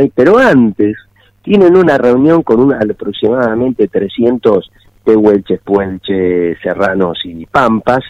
ahí, pero antes tienen una reunión con una, aproximadamente 300 tehuelches, puelches, serranos y pampas,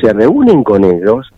se reúnen con ellos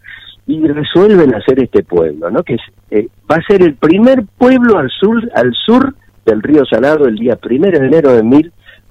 y resuelven hacer este pueblo, ¿no? Que es, eh, va a ser el primer pueblo al sur, al sur del río Salado el día primero de enero de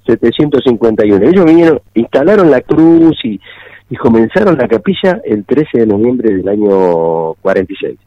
1751. Ellos vinieron, instalaron la cruz y, y comenzaron la capilla el 13 de noviembre del año 46.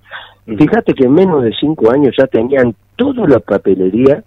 Fíjate que en menos de cinco años ya tenían toda la papelería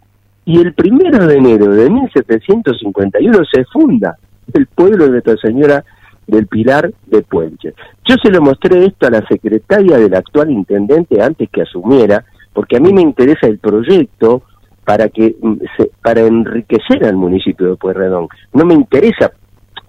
y el primero de enero de 1751 se funda el pueblo de Nuestra Señora del Pilar de Puelche. Yo se lo mostré esto a la secretaria del actual intendente antes que asumiera, porque a mí me interesa el proyecto para que mm, se- para enriquecer al municipio de Pueyrredón. No me interesa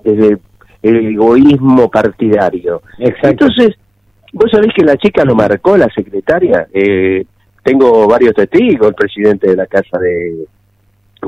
desde el egoísmo partidario. Entonces, vos sabés que la chica lo marcó, la secretaria. Eh, tengo varios testigos, el presidente de la Casa de,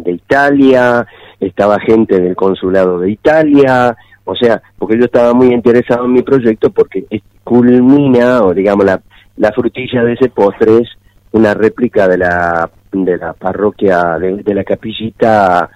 de Italia, estaba gente del consulado de Italia, o sea, porque yo estaba muy interesado en mi proyecto porque culmina, o digamos, la, la frutilla de ese postre es una réplica de la, de la parroquia, de, de la capillita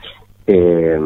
eh,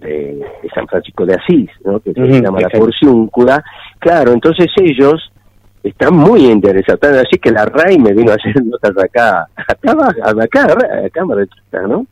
de, de San Francisco de Asís, ¿no? que se llama la. Porciúncula. Claro, entonces ellos están muy interesados, así que la RAI me vino a hacer notas acá, acá, acá, acá, Plata, ¿no?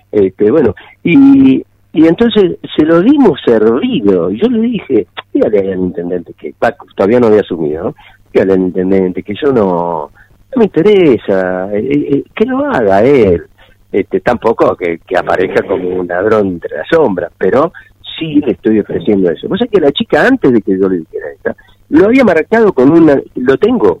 Este, bueno, y, y entonces se lo dimos servido, y yo le dije, dígale al intendente que, Paco, todavía no había asumido, ¿no? Dígale al intendente que yo no, no me interesa, eh, eh, que lo haga él, este, tampoco que, que aparezca como un ladrón entre las sombras, pero sí le estoy ofreciendo eso. Vos sabés que la chica, antes de que yo le dijera esta, lo había marcado con una, lo tengo,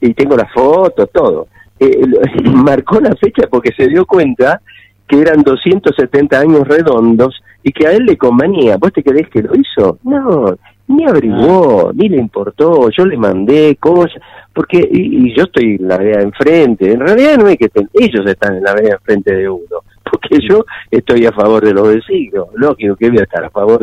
y tengo la foto, todo. Eh, marcó la fecha porque se dio cuenta que eran 270 años redondos y que a él le convenía. ¿Vos te creés que lo hizo? No, ni averiguó, ni le importó, yo le mandé cosas, porque, y, y yo estoy en la vereda enfrente, en realidad no es que estén, ellos están en la vereda enfrente de uno, porque yo estoy a favor de los vecinos, lógico que voy a estar a favor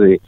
de,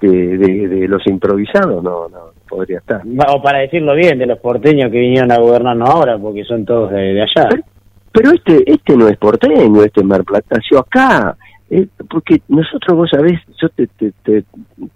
de, de- de los improvisados, no, no podría estar. O para decirlo bien, de los porteños que vinieron a gobernarnos ahora, porque son todos de, de allá. Pero este este no es porteño, este es marplatense acá. Eh, porque nosotros, vos sabés, yo te, te, te,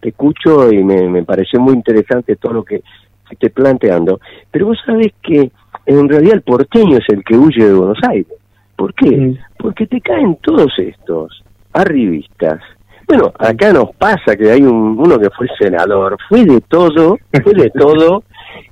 te escucho y me, me pareció muy interesante todo lo que que esté planteando, pero vos sabés que en realidad el porteño es el que huye de Buenos Aires. ¿Por qué? Porque te caen todos estos arribistas. Bueno, acá nos pasa que hay un, uno que fue senador, fue de todo, fue de todo,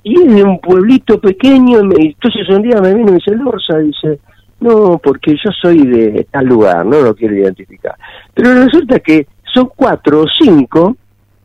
y es de un pueblito pequeño, entonces un día me vino y me dice, Lorza, dice, no, porque yo soy de tal lugar, no lo quiero identificar. Pero resulta que son cuatro o cinco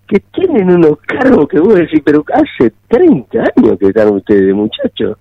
que tienen unos cargos que vos decís, pero hace 30 años que están ustedes, muchachos.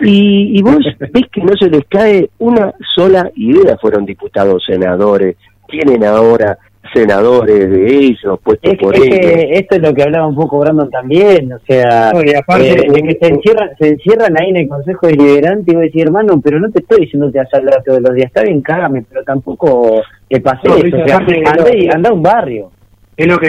Y, y vos ves que no se les cae una sola idea. Fueron diputados, senadores, tienen ahora senadores de ellos, puestos Es, por es ellos. que esto es lo que hablaba un poco Brandon también, o sea, No, y aparte- eh, de que se encierran, se encierran ahí en el Consejo Deliberante y vos decís, hermano, pero no te estoy diciendo que vas a hablar todos los días, está bien, cágame, pero tampoco te pases, No, o dice, sea, aparte, anda, y- anda a un barrio. Es lo que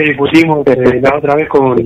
discutimos eh, la otra vez con,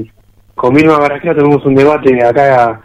con Vilma Barajero, tuvimos un debate acá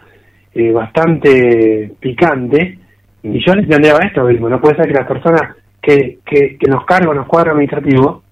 eh, bastante picante, y yo les planteaba esto mismo, no puede ser que las personas que, que, que nos cargan los cuadros administrativos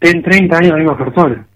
estén 30 años la misma persona.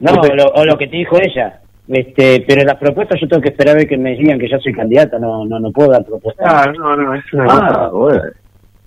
No, o lo, o lo que te dijo ella, este, pero las propuestas yo tengo que esperar a ver que me digan que ya soy candidata, no no no puedo dar propuestas. Ah, no, no, es una Ah, cosa. bueno.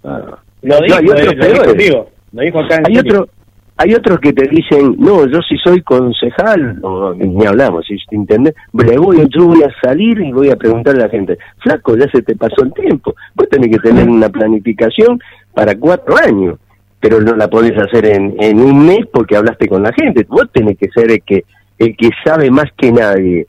Ah. Lo dijo, lo dijo, digo, lo dijo acá en Hay serio. otro, hay otros que te dicen, no, yo si soy concejal, no, ni hablamos, si ¿entendés? Le voy, yo voy a salir y voy a preguntarle a la gente, flaco, ya se te pasó el tiempo, vos tenés que tener una planificación para cuatro años, pero no la podés hacer en, en un mes porque hablaste con la gente, vos tenés que ser el que, el que sabe más que nadie.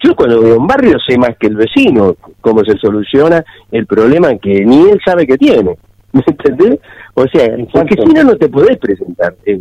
Yo cuando voy a un barrio sé más que el vecino cómo se soluciona el problema que ni él sabe que tiene. ¿Me entendés? O sea, porque si no, no te podés presentar. Eh,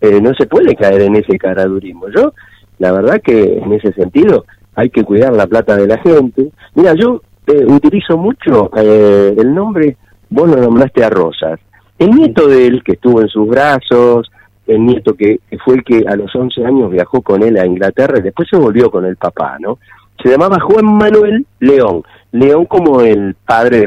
eh, no se puede caer en ese caradurismo. Yo, la verdad que en ese sentido hay que cuidar la plata de la gente. Mira, yo eh, utilizo mucho eh, el nombre, vos lo nombraste a Rosas. El nieto de él, que estuvo en sus brazos, el nieto que, que fue el que a los 11 años viajó con él a Inglaterra y después se volvió con el papá, ¿no? Se llamaba Juan Manuel León. León como el padre de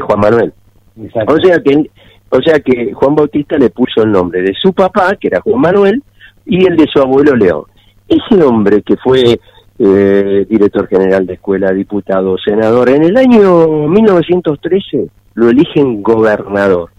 Juan Manuel. O sea que o sea que Juan Bautista le puso el nombre de su papá, que era Juan Manuel, y el de su abuelo León. Ese hombre que fue eh, director general de escuela, diputado, senador, en el año 1913 lo eligen gobernador.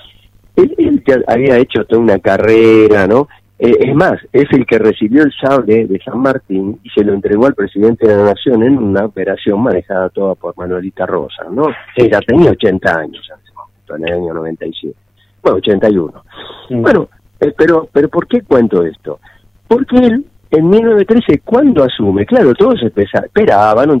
Él, él había hecho toda una carrera, ¿no? Eh, es más, es el que recibió el sable de San Martín y se lo entregó al presidente de la Nación en una operación manejada toda por Manuelita Rosa, ¿no? Ella tenía 80 años en ese momento, en el año 97. Bueno, 81. Bueno, eh, pero, pero ¿por qué cuento esto? Porque él, en 1913, cuando asume, claro, todos esperaban un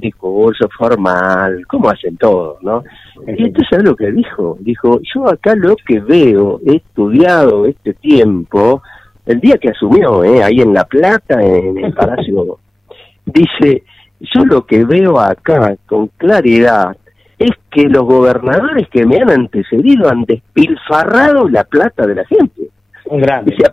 discurso formal, como hacen todos, ¿no? Y entonces, ¿sabes lo que dijo? Dijo, yo acá lo que veo, he estudiado este tiempo, el día que asumió, ¿eh? ahí en La Plata, en el Palacio, dice, yo lo que veo acá con claridad es que los gobernadores que me han antecedido han despilfarrado la plata de la gente. Grande. Dice, a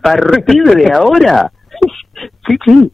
partir de ahora, sí, sí,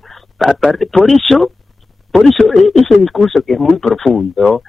por eso por eso e- ese discurso que es muy profundo,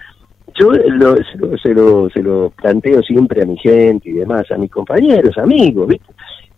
yo lo- se, lo, se, lo, se lo planteo siempre a mi gente y demás, a mis compañeros, amigos.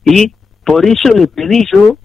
Y por eso le pedí yo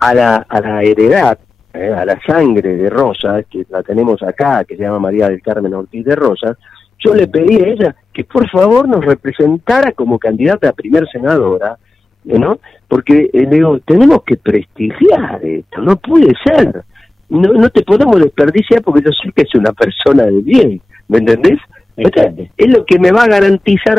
a la, a la heredad, eh, a la sangre de Rosas, que la tenemos acá, que se llama María del Carmen Ortiz de Rosas, yo le pedí a ella que por favor nos representara como candidata a primer senadora, ¿no? Porque eh, le digo, tenemos que prestigiar esto, no puede ser. No, no te podemos desperdiciar porque yo sé que es una persona de bien, ¿me entendés? Es lo que me va a garantizar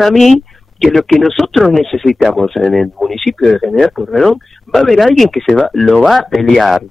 a mí que lo que nosotros necesitamos en el municipio de General Corredón va a haber alguien que se va lo va a pelear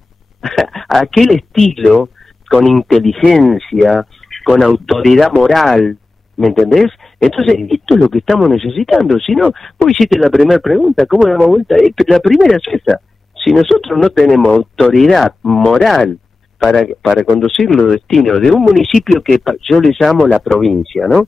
a aquel estilo con inteligencia, con autoridad moral, ¿me entendés? Entonces, esto es lo que estamos necesitando. Si no, vos hiciste la primera pregunta, ¿cómo damos vuelta? La primera es esa. Si nosotros no tenemos autoridad moral para, para conducir los destinos de un municipio que yo le llamo la provincia, ¿no?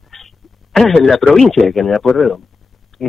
la provincia de General Pueyrredón,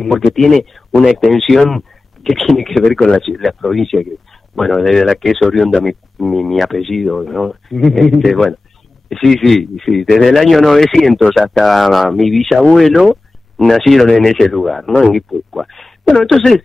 porque tiene una extensión que tiene que ver con la, ci- la provincia que, bueno, de la que es oriunda mi, mi, mi apellido, ¿no? Este, bueno, sí, sí, sí, desde el año 900 hasta mi bisabuelo nacieron en ese lugar, ¿no? En Guipúzcoa. Bueno, entonces,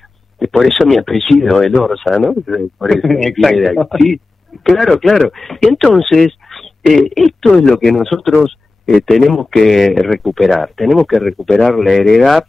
por eso mi apellido, el Orsa, ¿no? Por eso. Exacto. Sí, claro, claro. Entonces, eh, esto es lo que nosotros eh, tenemos que recuperar. Tenemos que recuperar la heredad.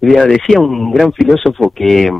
Mira, decía un gran filósofo que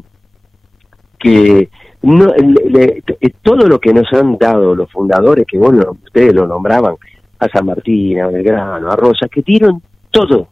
que no, le- le- eh, todo lo que nos han dado los fundadores, que bueno, ustedes lo nombraban, a San Martín, a Belgrano, a Rosa, que dieron todo.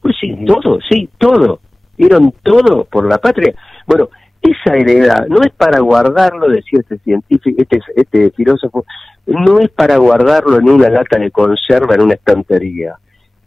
Pues sí, todo, sí, todo. Dieron todo por la patria. Bueno, esa heredad no es para guardarlo, decía este científico, este, este filósofo, no es para guardarlo en una lata de conserva, en una estantería.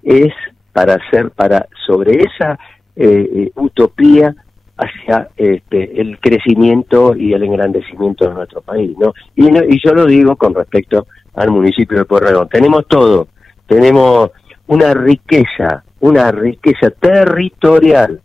Es para hacer, para, sobre esa eh, eh, utopía hacia este, el crecimiento y el engrandecimiento de nuestro país, ¿no? Y, no- y yo lo digo con respecto al municipio de Pueyrredón. Tenemos todo, tenemos una riqueza, una riqueza territorial.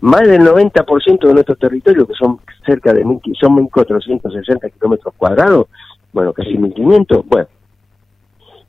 Más del 90% de nuestro territorio, que son cerca de mil, son 1.460 kilómetros cuadrados, bueno, casi 1.500, bueno,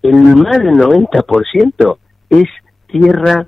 el más del 90% es tierra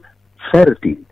fértil,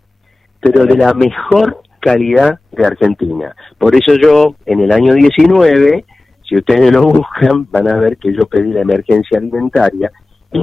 pero de la mejor calidad de Argentina. Por eso yo, en el año 19, si ustedes lo buscan, van a ver que yo pedí la emergencia alimentaria y,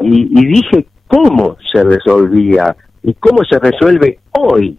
y- dije cómo se resolvía y cómo se resuelve hoy,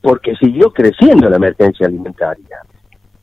porque siguió creciendo la emergencia alimentaria.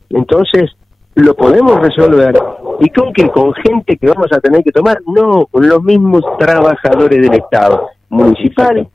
Entonces, lo podemos resolver. ¿Y con qué? ¿Con gente que vamos a tener que tomar? No, con los mismos trabajadores del Estado, municipales,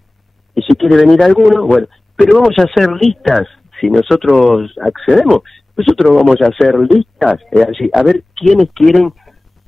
y si quiere venir alguno, bueno, pero vamos a hacer listas, si nosotros accedemos, nosotros vamos a hacer listas, eh, así, a ver quiénes quieren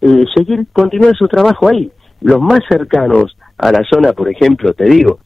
eh, seguir, continuar su trabajo ahí. Los más cercanos a la zona, por ejemplo, te digo,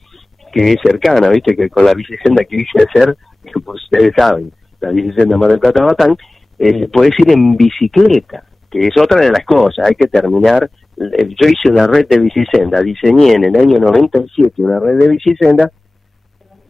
que es cercana, viste, que con la bicicenda que hice hacer, pues ustedes saben, la bicicenda Mar del Plata Batán, eh, puedes ir en bicicleta, que es otra de las cosas, hay que terminar, eh, yo hice una red de bicicenda, diseñé en el año 97 una red de bicicenda,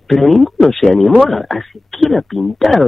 pero ninguno se animó a, siquiera pintar.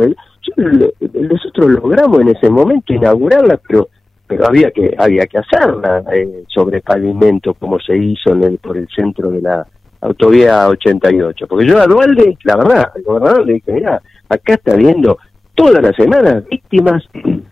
Nosotros logramos en ese momento inaugurarla, pero pero había que había que hacerla eh, sobre pavimento como se hizo en el, por el centro de la autovía 88. Porque yo a Dualde, la verdad, al gobernador le dije, mira, acá está viendo todas las semanas víctimas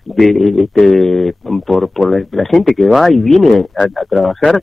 de este, por, por la, gente que va y viene a, a trabajar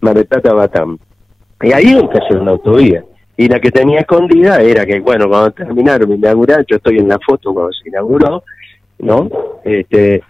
Mar del Plata Batán. Y ahí hay que hacer una autovía. Y la que tenía escondida era que, bueno, cuando terminaron de inaugurar, yo estoy en la foto cuando se inauguró, ¿no? Este,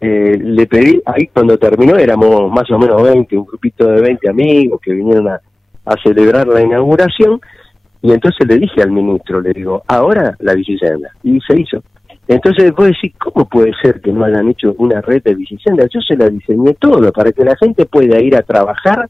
eh, le pedí, ahí cuando terminó éramos más o menos 20, un grupito de 20 amigos que vinieron a, a celebrar la inauguración, y entonces le dije al ministro, le digo, ahora la bicicenda, y se hizo. Entonces vos decís, ¿cómo puede ser que no hayan hecho una red de bicisendas? Yo se la diseñé todo para que la gente pueda ir a trabajar,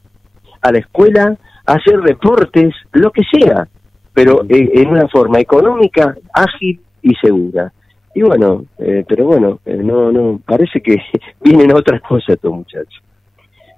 a la escuela, hacer deportes, lo que sea, pero eh, en una forma económica, ágil y segura. Y bueno, eh, pero bueno, eh, no, no, parece que vienen otras cosas estos muchachos.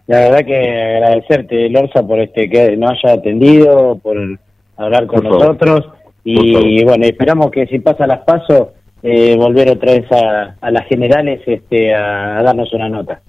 La verdad que agradecerte, Lorza, por este que nos haya atendido, por hablar con Por favor. nosotros. Y bueno, esperamos que si pasa las pasos, eh, volver otra vez a, a las generales este, a, a darnos una nota.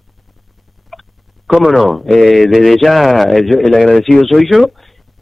Cómo no, eh, desde ya eh, el agradecido soy yo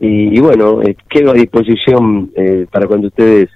y, y bueno, eh, quedo a disposición eh, para cuando ustedes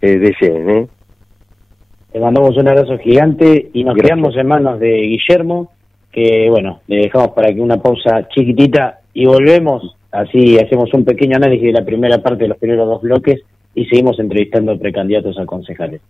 eh, deseen. ¿eh? Le mandamos un abrazo gigante y nos Gracias. quedamos en manos de Guillermo, que bueno, le dejamos para que una pausa chiquitita y volvemos, así hacemos un pequeño análisis de la primera parte de los primeros dos bloques y seguimos entrevistando precandidatos a concejales.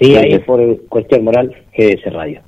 Sí, ahí por cuestión moral, GDS Radio.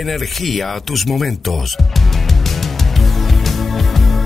Energía a tus momentos.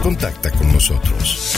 Contacta con nosotros.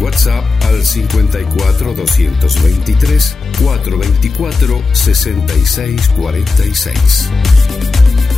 WhatsApp al 54 223 424 6646.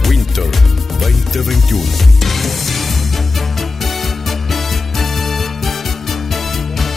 Winter 2021.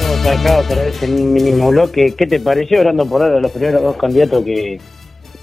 Estamos acá otra vez en un mínimo bloque. ¿Qué te pareció, orando por ahora, los primeros dos candidatos que,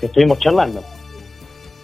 que estuvimos charlando?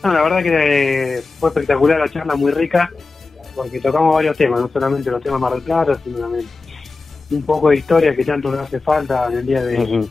No, la verdad que eh, fue espectacular la charla, muy rica, porque tocamos varios temas, no solamente los temas Mar del Plata, sino también un poco de historia que tanto nos hace falta en el día de, Ujú.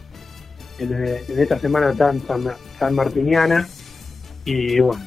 en, en esta semana tan, tan martiniana. Y bueno,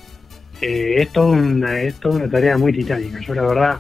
eh, es, todo una, es toda una tarea muy titánica. Yo la verdad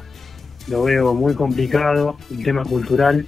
lo veo muy complicado, un tema cultural,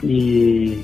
y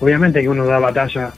obviamente que uno da batalla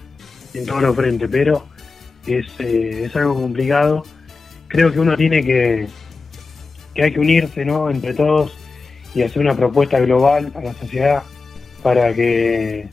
en todos los frentes, pero es, eh, es algo complicado. Creo que uno tiene que, que hay que unirse ¿no? entre todos y hacer una propuesta global a la sociedad para que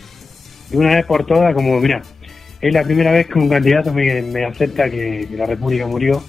de una vez por todas, como mira, es la primera vez que un candidato me, me acepta que, que la República murió.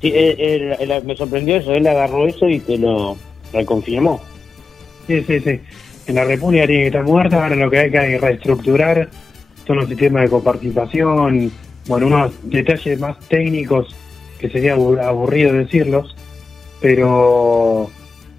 Sí, él- él- él- me sorprendió eso, él agarró eso y te lo reconfirmó. Sí, sí, sí. En la República tiene que estar muerta, ahora lo que hay que reestructurar son los sistemas de coparticipación, bueno, unos detalles más técnicos que sería abu- aburrido decirlos, pero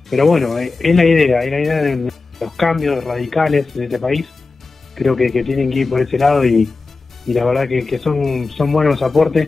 pero bueno, eh, es la idea, es la idea de los cambios radicales de este país, creo que, tienen que ir por ese lado y, la verdad que, son, son buenos aportes,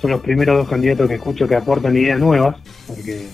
son los primeros dos candidatos que escucho que aportan ideas nuevas, porque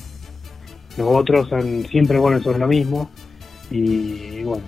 los otros son siempre buenos sobre lo mismo. Y bueno,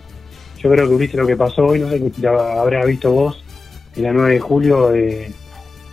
yo creo que Ulises lo que pasó hoy, no sé si habrás visto vos, en la 9 de julio, eh,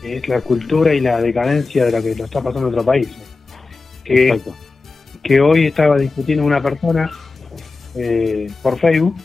es la cultura y la decadencia de lo que lo está pasando en otro país. Que, que hoy estaba discutiendo una persona eh, por Facebook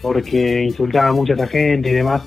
porque insultaba mucho a esta gente y demás.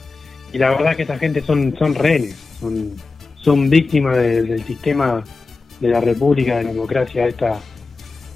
Y la verdad que esta gente son, son rehenes, son, son víctimas de- del sistema de la República, de la democracia esta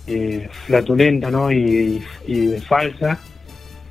eh, flatulenta ¿no? y, y falsa.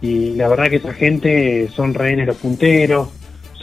Y la verdad que esa gente son rehenes los punteros,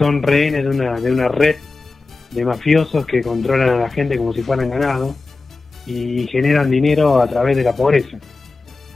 son rehenes de una, de una red de mafiosos que controlan a la gente como si fueran ganado y generan dinero a través de la pobreza.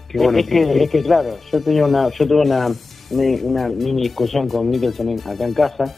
Que bueno, es, que, es que claro, yo tenía una, yo tuve una, una, mini discusión con en- acá en casa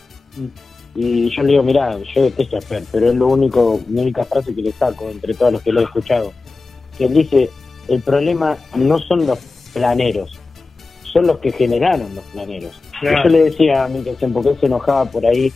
y yo le digo, mira, yo detesto a Fer, pero es lo único, mi única frase que le saco entre todos los que lo he escuchado. Que él dice, el problema no son los planeros, son los que generaron los planeros. Claro. Yo le decía a Mikkelsen, porque él se enojaba por ahí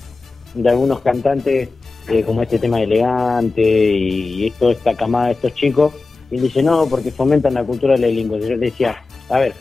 de algunos cantantes, eh, como este tema de elegante y, y esto, esta camada, estos chicos, y él dice, no, porque fomentan la cultura de la delincuencia. Yo le decía, a ver,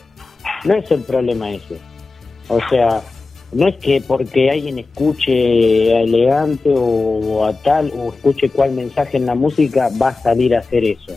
no es el problema ese. O sea, no es que porque alguien escuche a elegante o a tal, o escuche cuál mensaje en la música, va a salir a hacer eso.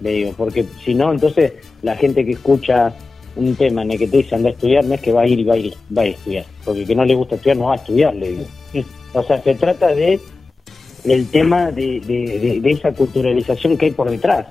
Le digo, porque si no, entonces la gente que escucha un tema en el que te dice anda a estudiar, no es que va a ir y va a ir, va a estudiar. Porque el que no le gusta estudiar no va a estudiar, le digo. O sea, se trata de el tema de, de, de- de esa culturalización que hay por detrás.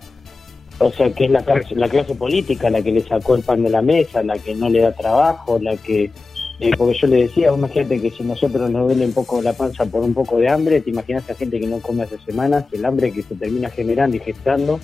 O sea, que es la clase, la clase política la que le sacó el pan de la mesa, la que no le da trabajo, la que... eh, porque yo le decía, imagínate que si nosotros nos duele un poco la panza por un poco de hambre, te imaginas a gente que no come hace semanas, el hambre que se termina generando y gestando,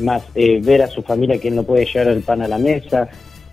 más eh, ver a su familia que no puede llevar el pan a la mesa,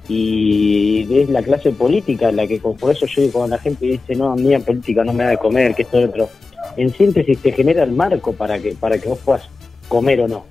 y es la clase política la que por eso yo digo cuando la gente dice no a mí la política no me da de comer que esto y otro en síntesis te genera el marco para que para que vos puedas comer o no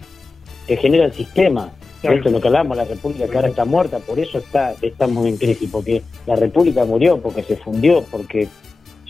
te genera el sistema Claro. esto es lo que hablamos la república que ahora está muerta por eso está estamos en crisis porque la república murió porque se fundió porque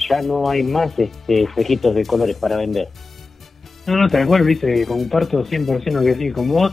ya no hay más este espejitos de colores para vender No, no, tal cual, viste, comparto 100% lo que decís con vos.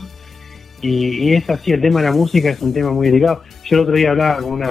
Y, y es así, el tema de la música es un tema muy delicado. Yo el otro día hablaba con una,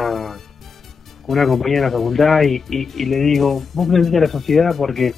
con una compañera de la facultad y, le digo, vos planteate la sociedad porque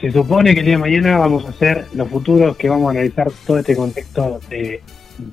se supone que el día de mañana vamos a hacer los futuros que vamos a analizar todo este contexto de-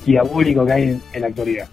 diabólico que hay en, en la actualidad.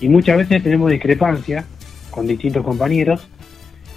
Y muchas veces tenemos discrepancia con distintos compañeros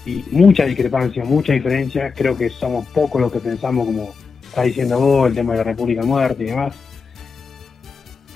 y mucha discrepancia, mucha diferencia. Creo que somos pocos los que pensamos, como está diciendo vos, el tema de la República Muerta y demás.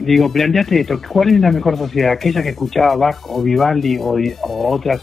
Digo, planteate esto: ¿cuál es la mejor sociedad? ¿Aquella que escuchaba Bach o Vivaldi o, otras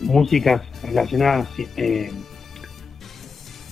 músicas relacionadas eh,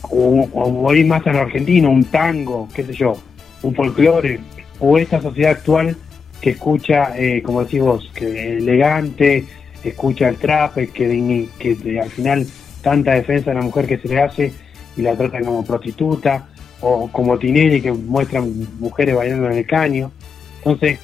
o, más a lo argentino, un tango, qué sé yo, un folclore, o esta sociedad actual que escucha, eh, como decís vos, que elegante, escucha el trap, que, al final tanta defensa de la mujer que se le hace y la tratan como prostituta, o como Tinelli que muestran mujeres bailando en el caño. Entonces,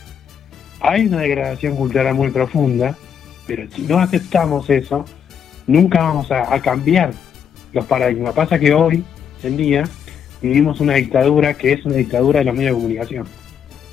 hay una degradación cultural muy profunda, pero si no aceptamos eso, nunca vamos a, a cambiar los paradigmas. Pasa que hoy en día vivimos una dictadura que es una dictadura de los medios de comunicación.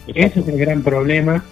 Ese es el gran problema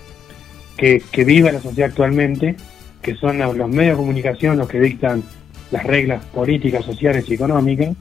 que, que vive la sociedad actualmente, que son los medios de comunicación los que dictan las reglas políticas, sociales y económicas,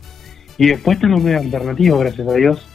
y después están los medios alternativos, gracias a Dios,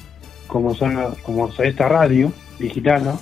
como son como esta radio digital, ¿no?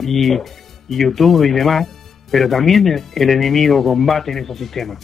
Y, y YouTube y demás, pero también el, el enemigo combate en esos sistemas.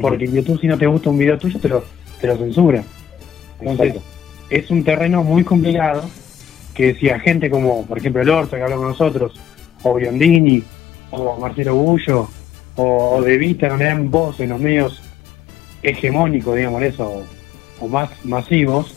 Porque en YouTube si no te gusta un video tuyo te lo, te lo censura. Entonces, es un terreno muy complicado que si a gente como, por ejemplo, el Orta que habló con nosotros, o Biondini, o Marcelo Bullo, o, o De Vita, no le dan voz en los medios hegemónicos, digamos eso, o, o más masivos,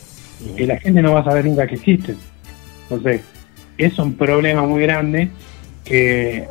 y la gente no va a saber nunca que existen. Entonces, es un problema muy grande que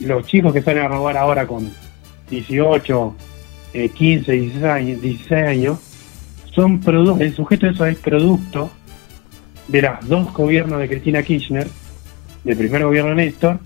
los chicos que salen a robar ahora con 18, eh, 15, 16 años, 16 años son el sujeto de eso es producto de los dos gobiernos de Cristina Kirchner, del primer gobierno de Néstor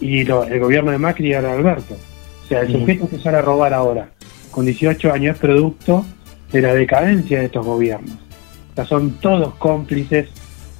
y lo- el gobierno de Macri y de Alberto. O sea, el sujeto que sale a robar ahora con 18 años es producto de la decadencia de estos gobiernos. O sea, son todos cómplices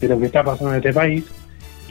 de lo que está pasando en este país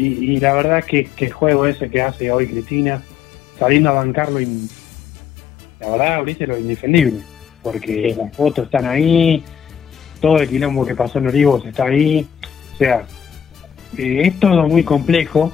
y, y la verdad que, que el juego ese que hace hoy Cristina, saliendo a bancarlo, in- la verdad, Ulises, lo indefendible, porque las fotos están ahí, todo el quilombo que pasó en Olivos está ahí, o sea, eh, es todo muy complejo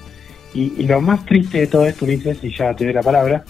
y, y lo más triste de todo esto, Ulises, y ya te doy la palabra,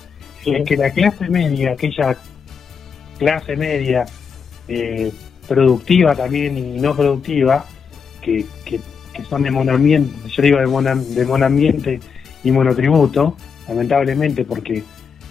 es que la clase media, aquella clase media eh, productiva también y no productiva, que, que, que son de monoambiente, yo digo de, mona- de monoambiente y monotributo, lamentablemente porque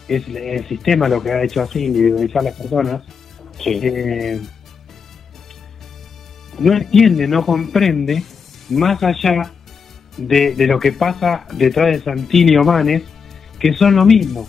es el, sistema lo que ha hecho así, individualizar las personas, eh, no entiende, no comprende, más allá de, de lo que pasa detrás de Santilli y Omanes, que son lo mismo.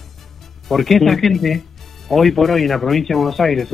Porque esa Sí. gente, hoy por hoy en la provincia de Buenos Aires,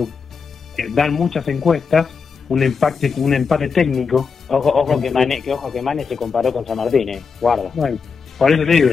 eh, dan muchas encuestas, un empate, un empate técnico. Ojo, ojo que Mane, que ojo que Mane se comparó con San Martín, eh. guarda. Bueno, por eso te digo.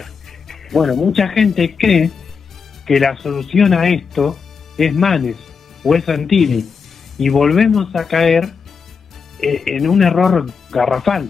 Bueno, mucha gente cree que la solución a esto es Manes o es Santilli. Y volvemos a caer eh, en un error garrafal.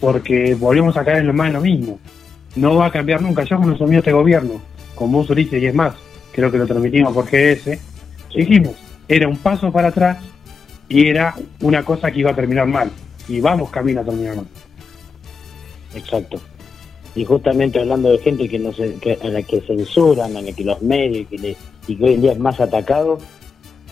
Porque volvemos a caer en lo más de lo mismo. No va a cambiar nunca. Yo cuando asumió este gobierno, con vos Ulises y es más, creo que lo transmitimos por GS, dijimos, era un paso para atrás y era una cosa que iba a terminar mal. Y vamos camino a terminar mal. Exacto. Y justamente hablando de gente que no se, que, a la que censuran, a la que los medios, que le- y que hoy en día es más atacado,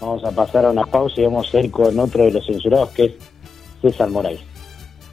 Vamos a pasar a una pausa y vamos a ir con otro de los censurados que es César Moraes.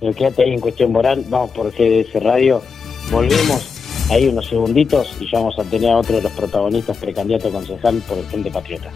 Pero quédate ahí en cuestión moral, vamos por GDS Radio, volvemos ahí unos segunditos y ya vamos a tener a otro de los protagonistas precandidato a concejal por el Frente Patriota.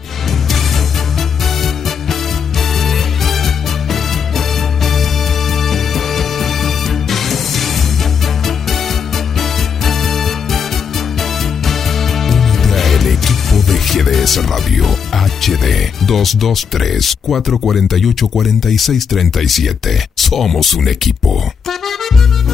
GDS Radio HD 223-448-4637. Somos un equipo.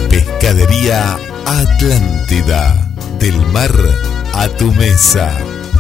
Pescadería Atlántida. Del mar a tu mesa.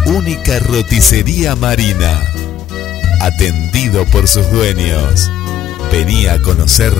Única roticería marina. Atendido por sus dueños. Venía a conocer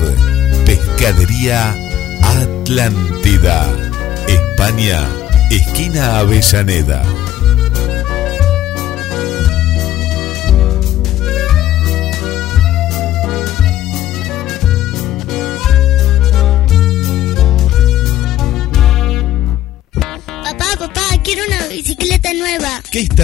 Pescadería Atlántida. España, esquina Avellaneda.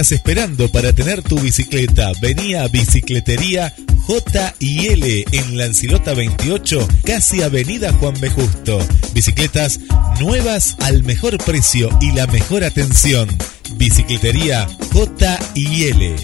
Estás esperando para tener tu bicicleta? Vení a Bicicletería J y L en Lancilota 28, casi Avenida Juan B. Justo. Bicicletas nuevas al mejor precio y la mejor atención. Bicicletería J y L.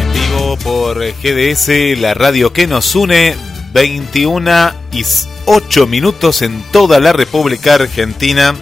En vivo por GDS, la radio que nos une, 21 y 8 minutos en toda la República Argentina.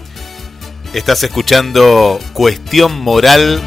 Estás escuchando Cuestión Moral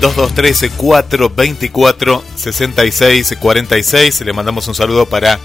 223 424 66 46. Le mandamos un saludo para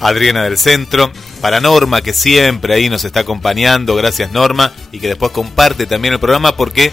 Adriana del Centro, para Norma que siempre ahí nos está acompañando. Gracias Norma y que después comparte también el programa porque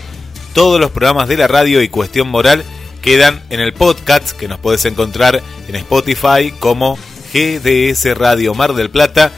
todos los programas de la radio y Cuestión Moral quedan en el podcast que nos puedes encontrar en Spotify como GDS Radio Mar del Plata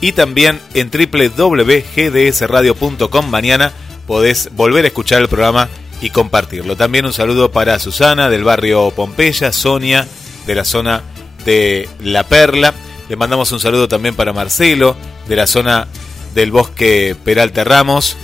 y también en www.gdsradio.com. Mañana podés volver a escuchar el programa y compartirlo. También un saludo para Susana del barrio Pompeya, Sonia de la zona de La Perla. Le mandamos un saludo también para Marcelo de la zona del bosque Peralta Ramos.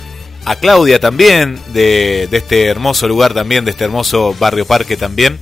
A Claudia también de, de este hermoso lugar también, de este hermoso barrio parque también.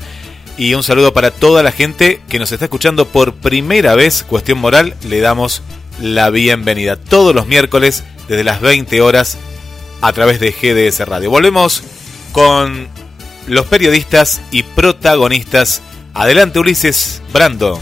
Y un saludo para toda la gente que nos está escuchando por primera vez. Cuestión Moral, le damos la bienvenida todos los miércoles desde las 20 horas a través de GDS Radio. Volvemos con los periodistas y protagonistas. Adelante Ulises Brando.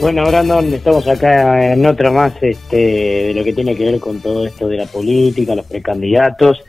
Bueno, Brandon, estamos acá en otra más este, de lo que tiene que ver con todo esto de la política, los precandidatos.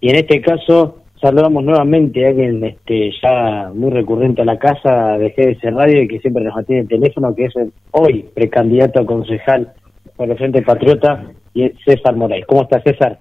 Y en este caso saludamos nuevamente a alguien este, ya muy recurrente a la casa de GDS Radio y que siempre nos atiende el teléfono, que es el hoy precandidato a concejal por el Frente Patriota, y es César Moraes. ¿Cómo está César?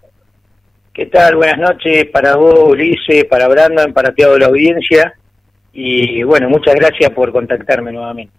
¿Qué tal? Buenas noches para vos, Ulises, para Brandon, para toda la audiencia. Y bueno, muchas gracias por contactarme nuevamente.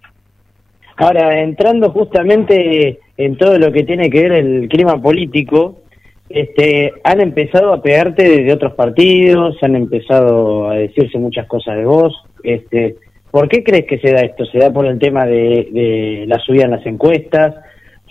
Ahora, entrando justamente en todo lo que tiene que ver el clima político, este, han empezado a pegarte desde otros partidos, han empezado a decirse muchas cosas de vos. Este, ¿Por qué crees que se da esto? ¿Se da por el tema de, de la subida en las encuestas?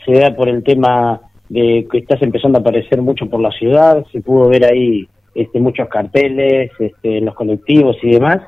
¿Se da por el tema de que estás empezando a aparecer mucho por la ciudad? ¿Se pudo ver ahí este, muchos carteles este, en los colectivos y demás?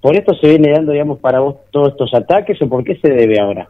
¿Por esto se viene dando, digamos, para vos todos estos ataques o por qué se debe ahora?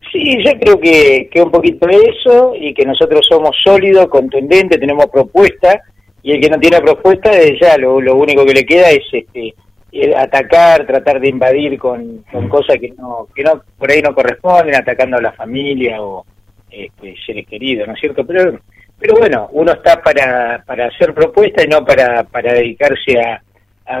Sí, yo creo que, que un poquito eso y que nosotros somos sólidos, contundentes, tenemos propuesta y el que no tiene propuesta ya lo, lo único que le queda es este eh, atacar, tratar de invadir con, con cosas que no que no por ahí no corresponden, atacando a la familia o este, seres queridos, ¿no es cierto? Pero pero bueno, uno está para para hacer propuestas y no para para dedicarse a, a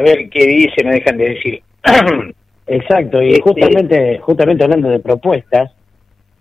ver qué dicen o dejan de decir. Exacto, y Este- justamente justamente hablando de propuestas,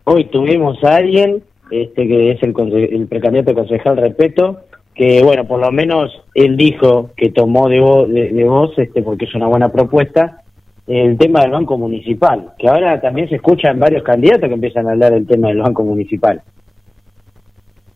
hoy tuvimos a alguien este que es el, el precandidato concejal Repeto, que bueno, por lo menos él dijo que tomó de vos, de, de vos este porque es una buena propuesta, el tema del banco municipal, que ahora también se escuchan varios candidatos que empiezan a hablar del tema del banco municipal.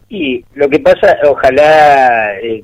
Y lo que pasa, ojalá, eh,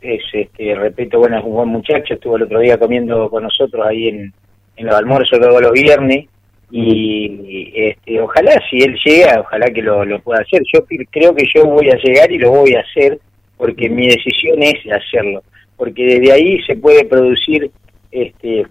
es, este, repito, bueno, es un buen muchacho, estuvo el otro día comiendo con nosotros ahí en, en los almuerzos luego los viernes, y este, ojalá si él llega, ojalá que lo, lo pueda hacer. Yo creo que yo voy a llegar y lo voy a hacer, porque mi decisión es hacerlo, porque desde ahí se puede producir este,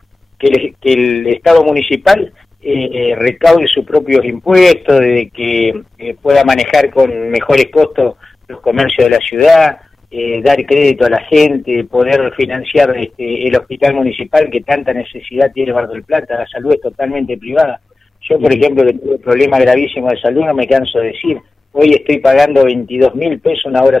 que, el, que el Estado municipal eh, recaude sus propios impuestos, de que eh, pueda manejar con mejores costos los comercios de la ciudad, eh, dar crédito a la gente, poder financiar este, el hospital municipal que tanta necesidad tiene Bar del Plata, la salud es totalmente privada. Yo, por ejemplo, que tuve problemas gravísimos de salud, no me canso de decir, hoy estoy pagando 22 mil pesos una obra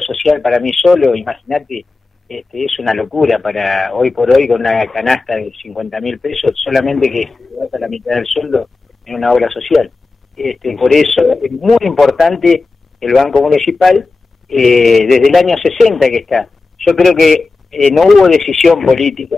social para mí solo, imagínate, este, es una locura para hoy por hoy con una canasta de 50 mil pesos, solamente que se gasta la mitad del sueldo en una obra social. Este, por eso es muy importante el Banco Municipal eh, desde el año 60 que está. Yo creo que eh, no hubo decisión política,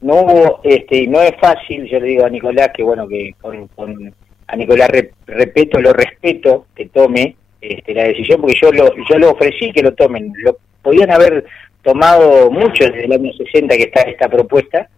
no hubo, este, no es fácil, yo le digo a Nicolás que bueno, que con, con a Nicolás re, respeto, lo respeto que tome este, la decisión, porque yo lo, yo lo ofrecí que lo tomen, lo podían haber tomado mucho desde el año 60 que está esta propuesta,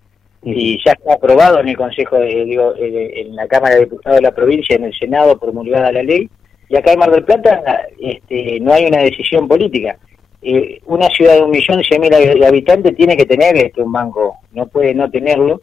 y ya está aprobado en el Consejo, de, digo, eh, en la Cámara de Diputados de la provincia, en el Senado, promulgada la ley, y acá en Mar del Plata este, no hay una decisión política. Eh, una ciudad de un millón cien mil habitantes tiene que tener este, un banco, no puede no tenerlo.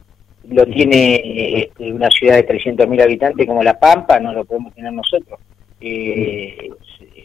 Lo tiene este, una ciudad de 300 mil habitantes como La Pampa, no lo podemos tener nosotros. Eh,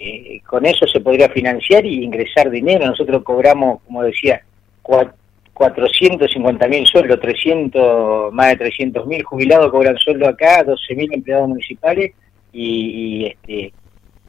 eh, con eso se podría financiar y ingresar dinero. Nosotros cobramos, como decía, 450 mil sueldos, 300, más de 300 mil jubilados cobran sueldo acá, 12 mil empleados municipales y, este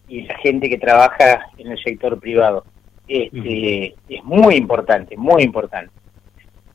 y la gente que trabaja en el sector privado. Este, Es muy importante, muy importante.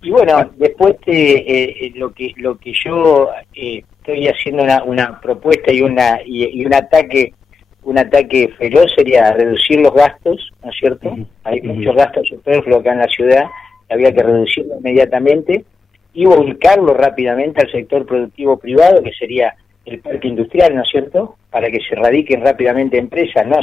Y bueno, después eh, eh, lo que lo que yo eh, estoy haciendo una, una propuesta y una y, un ataque un ataque feroz sería reducir los gastos, ¿no es cierto? Hay muchos gastos superfluos acá en la ciudad, había que reducirlo inmediatamente y volcarlo rápidamente al sector productivo privado, que sería el parque industrial, ¿no es cierto?, para que se radiquen rápidamente empresas, no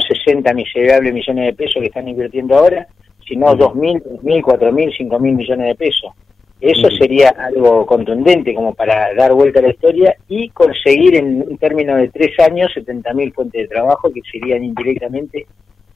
60 miserables millones de pesos que están invirtiendo ahora, sino 2.000, 3.000, 4.000, 5.000 millones de pesos. Eso sería algo contundente como para dar vuelta a la historia y conseguir en un término de tres años 70.000 fuentes de trabajo que serían indirectamente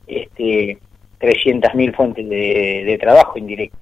este, 300.000 fuentes de, trabajo indirectas.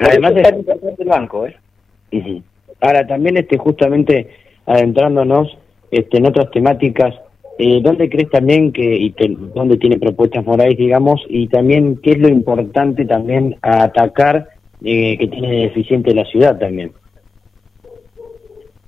Además de... el banco, ¿eh? Ahora también este justamente adentrándonos este, en otras temáticas, eh, ¿dónde crees también que, y dónde tiene propuestas morales, digamos, y también qué es lo importante también a atacar eh, que tiene deficiente la ciudad también?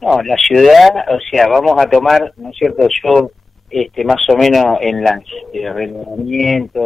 No, la ciudad, o sea, vamos a tomar, ¿no es cierto? Yo, este, más o menos en las eh,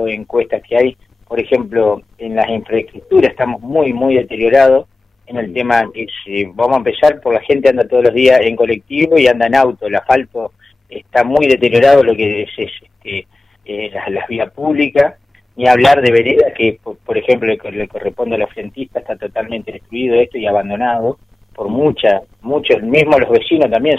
encuestas que hay, por ejemplo, en las infraestructuras estamos muy, muy deteriorados en el tema que si vamos a empezar por la gente anda todos los días en colectivo y anda en auto, el asfalto está muy deteriorado lo que es, este, eh, las, vías públicas, ni hablar de veredas que por, ejemplo le, le, corresponde a los frentistas está totalmente destruido esto y abandonado por muchas, muchos, mismo los vecinos también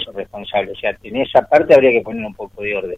son responsables, o sea, en esa parte habría que poner un poco de orden.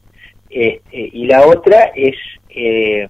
Este, y la otra es eh,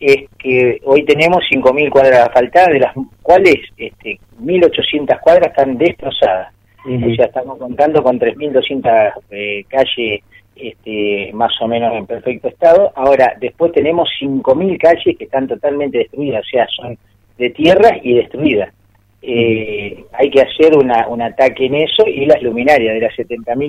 es que hoy tenemos 5.000 cuadras asfaltadas, de las cuales este, 1.800 cuadras están destrozadas. O sea, estamos contando con 3.200 eh, calles este, más o menos en perfecto estado. Ahora, después tenemos 5.000 calles que están totalmente destruidas, o sea, son de tierra y destruidas. Eh, hay que hacer una, un ataque en eso y las luminarias, de las 70.000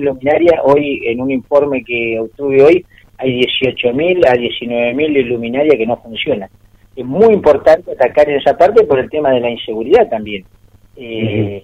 luminarias, hoy en un informe que obtuve hoy, hay 18.000 a 19.000 luminarias que no funcionan. Es muy importante atacar en esa parte por el tema de la inseguridad también. Eh,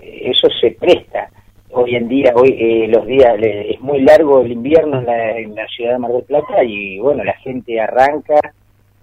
Eso se presta. Hoy en día, hoy eh, los días, es muy largo el invierno en la, ciudad de Mar del Plata y bueno, la gente arranca.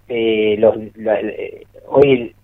Eh, los, eh, hoy,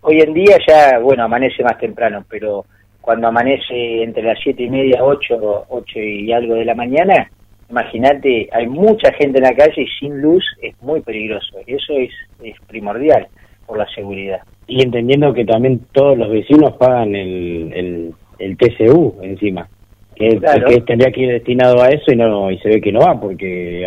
hoy en día ya, bueno, amanece más temprano, pero cuando amanece entre las siete y media, ocho, ocho y algo de la mañana, imagínate, hay mucha gente en la calle y sin luz es muy peligroso. Eso es, es primordial por la seguridad. Y entendiendo que también todos los vecinos pagan el, el, el TCU encima, que, que, tendría que ir destinado a eso y no y se ve que no va porque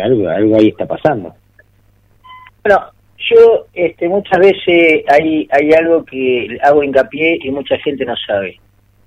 algo algo ahí está pasando. Bueno, yo este, muchas veces hay, hay algo que hago hincapié y mucha gente no sabe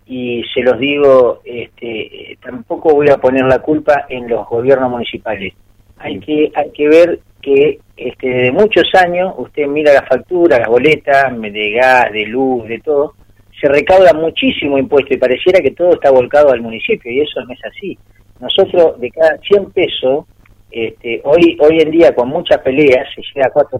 y se los digo, este, tampoco voy a poner la culpa en los gobiernos municipales. Hay que, hay que ver que este, de muchos años usted mira la factura, las boletas de gas, de luz, de todo, se recauda muchísimo impuesto y pareciera que todo está volcado al municipio y eso no es así. Nosotros de cada 100 pesos, este, hoy hoy en día con muchas peleas se llega a 4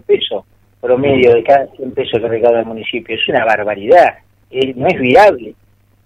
pesos promedio de cada 100 pesos que recauda el municipio. Es una barbaridad, Eh, no es viable,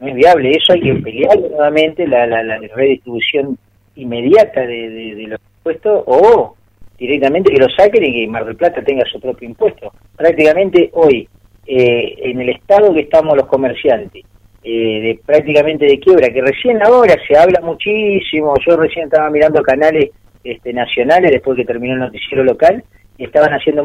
no es viable. Eso hay que pelear nuevamente la, la, la redistribución inmediata de, de- los impuestos o directamente que lo saquen y que Mar del Plata tenga su propio impuesto. Prácticamente hoy, eh, en el estado que estamos los comerciantes, eh, de prácticamente de quiebra, que recién ahora se habla muchísimo, yo recién estaba mirando canales este, nacionales después que terminó el noticiero local, y estaban haciendo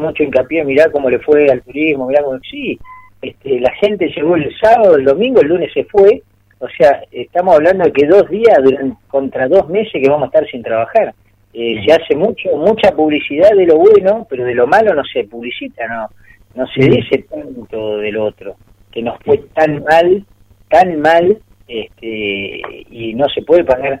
mucho hincapié, mirá cómo le fue al turismo, mirá cómo, sí, este, la gente llegó el sábado, el domingo, el lunes se fue, o sea, estamos hablando de que dos días durante, contra dos meses que vamos a estar sin trabajar. Eh, Se hace mucho mucha publicidad de lo bueno, pero de lo malo no se publicita, no no se dice tanto del otro, que nos fue tan mal, tan mal, este, y no se puede pagar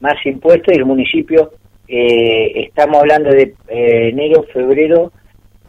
más impuestos. Y el municipio, eh, estamos hablando de eh, enero, febrero,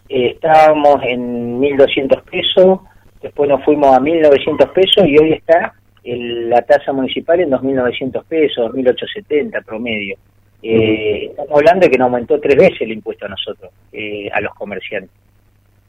eh, estábamos en 1.200 pesos, después nos fuimos a 1.900 pesos y hoy está el- la tasa municipal en 2.900 pesos, 2.870 promedio. Eh, Estamos hablando de que nos aumentó tres veces el impuesto a nosotros, eh, a los comerciantes.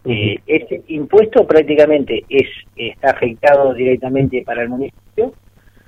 Eh, este impuesto prácticamente es está afectado directamente para el municipio,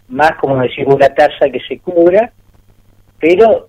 más como decimos la tasa que se cobra, pero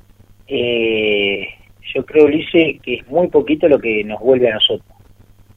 eh, yo creo, Ulises, que es muy poquito lo que nos vuelve a nosotros.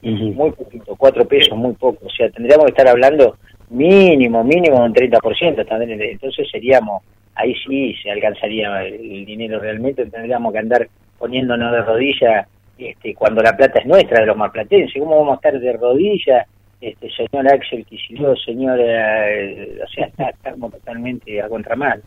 Muy poquito, cuatro pesos, muy poco. O sea, tendríamos que estar hablando mínimo, mínimo un 30%. también. Entonces seríamos, ahí sí se alcanzaría el dinero realmente, tendríamos que andar poniéndonos de rodillas este, cuando la plata es nuestra, de los marplatenses. ¿Cómo vamos a estar de rodillas? Este, señor Axel Kicillof, señor, eh, o sea, está- estamos totalmente a contramano.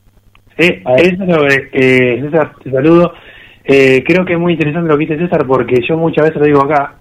Sí, eso, eh, eh, César, te saludo. Eh, creo que es muy interesante lo que dice César porque yo muchas veces lo digo acá,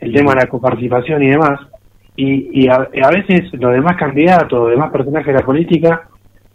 el tema de la coparticipación y demás, y, y a, a veces los demás candidatos, los demás personajes de la política,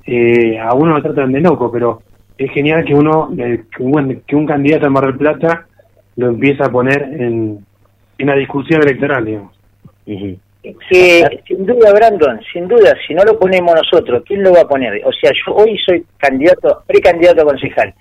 eh, a uno lo tratan de loco, pero es genial que uno, eh, que, un, que un candidato en Mar del Plata lo empieza a poner en, en la discusión electoral, digamos. Que sin duda, Brandon, sin duda, si no lo ponemos nosotros, ¿quién lo va a poner? O sea, yo hoy soy candidato, precandidato a concejal,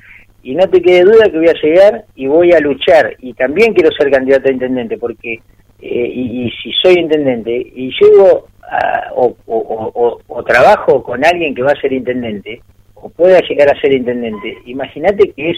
y no te quede duda que voy a llegar y voy a luchar, y también quiero ser candidato a intendente, porque, eh, y, y si soy intendente, y llego a- o, o- o- trabajo con alguien que va a ser intendente, o pueda llegar a ser intendente, imagínate que es,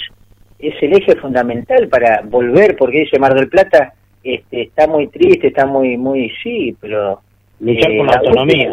es el eje fundamental para volver, porque dice Mar del Plata, este, está muy triste, está muy, muy, sí, pero... Luchar eh, por la autonomía.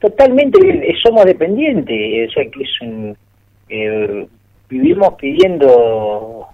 Totalmente, somos dependientes, o sea que es un... eh, vivimos pidiendo...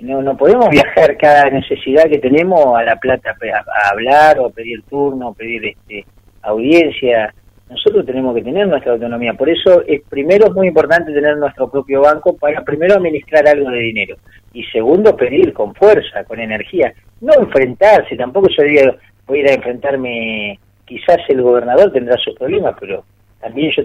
No, no podemos viajar cada necesidad que tenemos a La Plata a, hablar o pedir turno, o pedir este, audiencia. Nosotros tenemos que tener nuestra autonomía. Por eso, es, primero, es muy importante tener nuestro propio banco para, primero, administrar algo de dinero. Y segundo, pedir con fuerza, con energía. No enfrentarse, tampoco yo digo, voy a ir a enfrentarme, quizás el gobernador tendrá sus problemas, pero también yo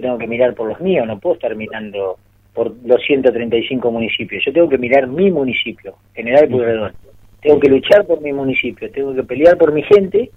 tengo que mirar por los míos, no puedo estar mirando por los 135 municipios. Yo tengo que mirar mi municipio, General Pueyrredón. Tengo que luchar por mi municipio, tengo que pelear por mi gente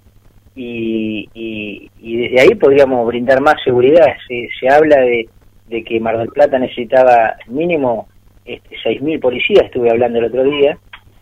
y, y, desde ahí podríamos brindar más seguridad. Se, se habla de, de que Mar del Plata necesitaba mínimo este, 6.000 policías, estuve hablando el otro día.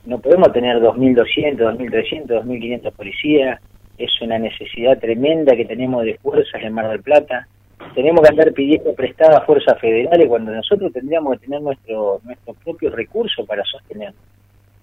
No podemos tener 2.200, 2.300, 2.500 policías. Es una necesidad tremenda que tenemos de fuerzas en Mar del Plata. Tenemos que andar pidiendo prestadas fuerzas federales cuando nosotros tendríamos que tener nuestro nuestro propio recurso para sostener.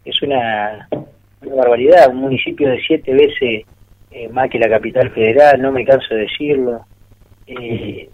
Es una, barbaridad. Un municipio de siete veces eh, más que la capital federal, no me canso de decirlo. Eh,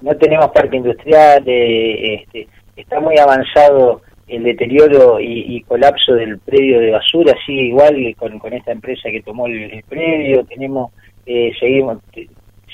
no tenemos parque industrial, eh, este, está muy avanzado el deterioro y, y colapso del predio de basura, sí, igual con, con esta empresa que tomó el, el predio, tenemos, eh, seguimos,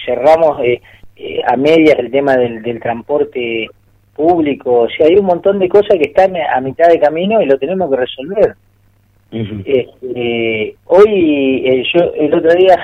cerramos eh, a medias el tema del, del transporte público, o sea, hay un montón de cosas que están a mitad de camino y lo tenemos que resolver. Este, hoy, eh, yo el otro día,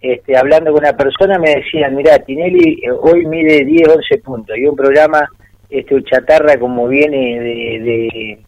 este, hablando con una persona, me decían, mira, Tinelli eh, hoy mide 10, 11 puntos, y un programa, este, chatarra como viene de, de,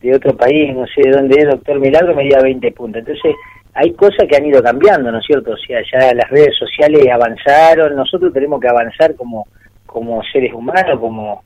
de otro país, no sé de dónde es, doctor Milagro, medía 20 puntos. Entonces, hay cosas que han ido cambiando, ¿no es cierto? O sea, ya las redes sociales avanzaron, nosotros tenemos que avanzar como, como seres humanos, como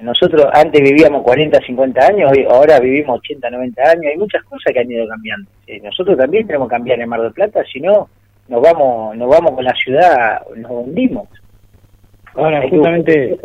nosotros antes vivíamos 40, 50 años, ahora vivimos 80, 90 años, hay muchas cosas que han ido cambiando. Eh, nosotros también tenemos que cambiar en Mar del Plata, si no, nos vamos, nos vamos con la ciudad, nos hundimos. Ahora, Hay justamente,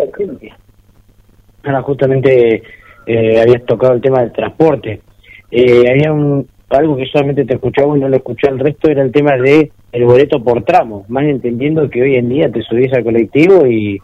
ahora justamente eh, habías tocado el tema del transporte. Eh, había un, algo que solamente te escuchaba y no lo escuché al resto, era el tema de el boleto por tramo, más entendiendo que hoy en día te subís al colectivo y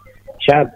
ya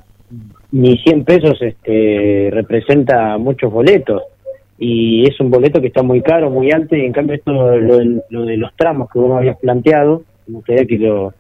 ni 100 pesos este, representa muchos boletos y es un boleto que está muy caro, muy alto y en cambio esto lo, lo- de los tramos que vos me habías planteado, me gustaría que lo,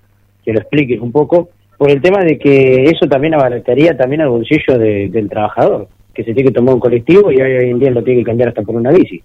que lo expliques un poco, por el tema de que eso también abarataría también al bolsillo de- del trabajador, que se tiene que tomar un colectivo y hoy en día lo tiene que cambiar hasta por una bici.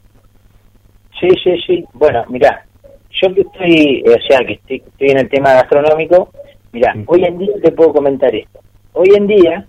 Sí, sí, sí. Bueno, mirá, yo que estoy, eh, o sea, que estoy, estoy en el tema gastronómico, mirá, hoy en día te puedo comentar esto. Hoy en día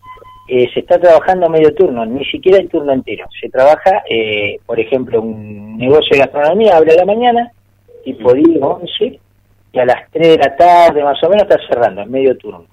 eh, se está trabajando medio turno, ni siquiera el turno entero. Se trabaja, eh, por ejemplo, un negocio de gastronomía abre a la mañana, tipo 10, 11, y a las 3 de la tarde más o menos está cerrando, es medio turno.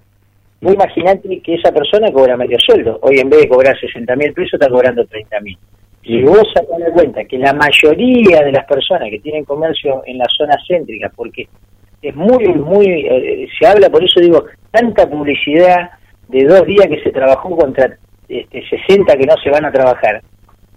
Vos imaginate que esa persona cobra medio sueldo. Hoy en vez de cobrar 60 mil pesos está cobrando 30 mil. Si vos sacás de cuenta que la mayoría de las personas que tienen comercio en la zona céntrica, porque es muy, muy, eh, se habla, por eso digo, tanta publicidad de dos días que se trabajó contra este, 60 que no se van a trabajar,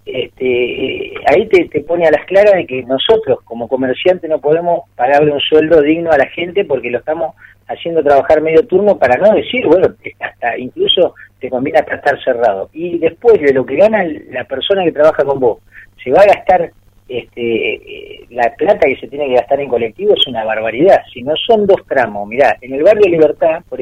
este, eh, ahí te, pone a las claras de que nosotros como comerciantes no podemos pagarle un sueldo digno a la gente porque lo estamos haciendo trabajar medio turno para no decir, bueno, hasta incluso te conviene hasta estar cerrado. Y después de lo que gana la persona que trabaja con vos, se va a gastar este, eh, la plata que se tiene que gastar en colectivo es una barbaridad. Si no son dos tramos, mirá, en el barrio Libertad, por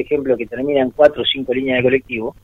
ejemplo, que terminan cuatro o cinco líneas de colectivo,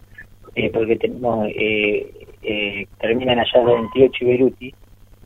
eh, porque tenemos, eh, eh, terminan allá de 28 y Beruti,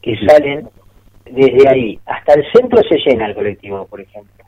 que salen desde ahí hasta el centro se llena el colectivo, por ejemplo.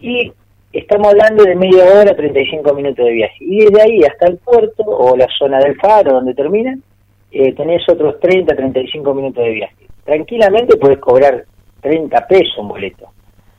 Y estamos hablando de media hora, 35 minutos de viaje. Y desde ahí hasta el puerto o la zona del faro donde terminan, eh, tenés otros 30, 35 minutos de viaje. Tranquilamente puedes cobrar 30 pesos un boleto,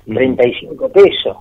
35 pesos.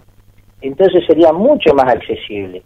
Entonces sería mucho más accesible.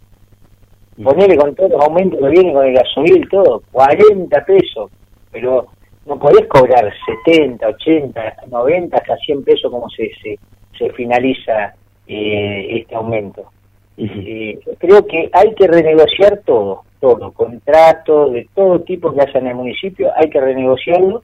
Ponerle con todos los aumentos que vienen con el gasoil, todo, 40 pesos. Pero no podés cobrar 70, 80, 90, hasta 100 pesos como se, se, se finaliza eh, este aumento. Eh, creo que hay que renegociar todo, todo, contratos de todo tipo que haya en el municipio, hay que renegociarlo.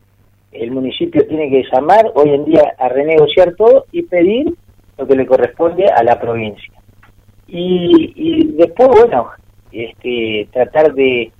El municipio tiene que llamar hoy en día a renegociar todo y pedir lo que le corresponde a la provincia. Y, y después, bueno, este, tratar de,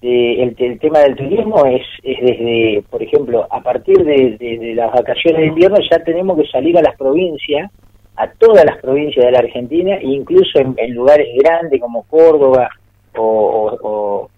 de el, tema del turismo es, es desde, por ejemplo, a partir de, de- las vacaciones de invierno ya tenemos que salir a las provincias, a todas las provincias de la Argentina, e incluso en, lugares grandes como Córdoba o,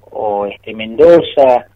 este Mendoza,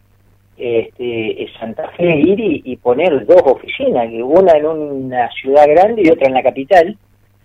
este eh, Santa Fe, ir y, poner dos oficinas, una en una ciudad grande y otra en la capital.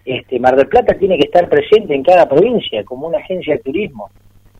Este, Mar del Plata tiene que estar presente en cada provincia como una agencia de turismo.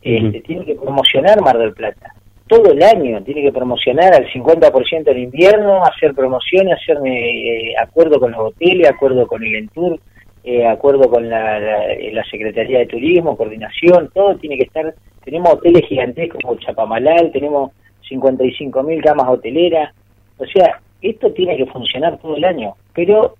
Este, Tiene que promocionar Mar del Plata todo el año, tiene que promocionar al 50% en invierno, hacer promociones, hacer eh, acuerdo con los hoteles, acuerdo con el Entur, eh, acuerdo con la, la, la Secretaría de Turismo, coordinación, todo tiene que estar. Tenemos hoteles gigantescos como Chapamalal, tenemos 55.000 camas hoteleras, o sea, esto tiene que funcionar todo el año, pero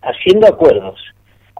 haciendo acuerdos,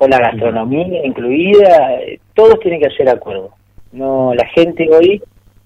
con la gastronomía incluida, eh, todos tienen que hacer acuerdos. No, la gente hoy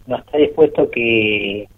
no está dispuesto que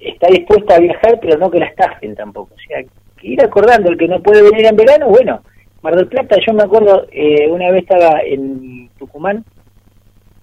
está dispuesta a viajar, pero no que la estafen tampoco. O sea, que ir acordando el que no puede venir en verano, bueno, Mar del Plata, yo me acuerdo, eh, una vez estaba en Tucumán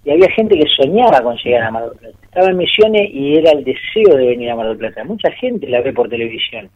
y había gente que soñaba con llegar a Mar del Plata. Estaba en Misiones y era el deseo de venir a Mar del Plata. Mucha gente la ve por televisión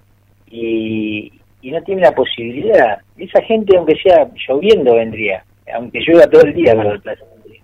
y, y no tiene la posibilidad. Esa gente, aunque sea lloviendo, vendría. Aunque llueva todo el día, a Mar del Plata vendría.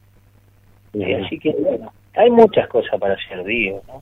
Eh, así que, bueno, hay muchas cosas para hacer, digo, ¿no?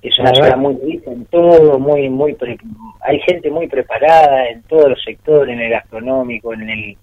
Es una zona muy rica en todo, muy, muy, pre- hay gente muy preparada en todos los sectores, en el gastronómico, en el,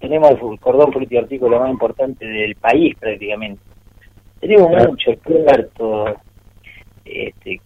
tenemos el cordón frutihortícola más importante del país prácticamente. Tenemos mucho, puerto, este,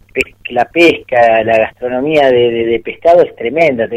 la pesca, la gastronomía de, de- de pescado es tremenda.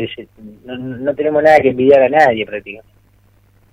No, no tenemos nada que envidiar a nadie prácticamente.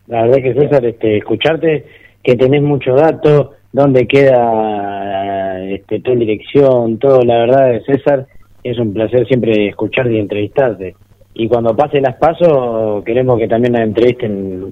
La verdad que César, este, escucharte, que tenés muchos datos, dónde queda este, tu dirección, todo, la verdad, César, es un placer siempre escucharte y entrevistarte. Y cuando pase las pasos, queremos que también nos entrevisten,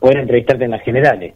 poder entrevistarte en las generales.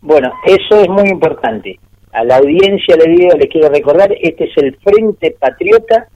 Bueno, eso es muy importante. A la audiencia le digo, les quiero recordar, este es el Frente Patriota.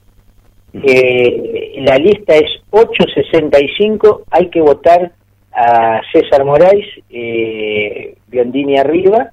Eh, la lista es 865. Hay que votar a César Moraes, eh, Biondini arriba,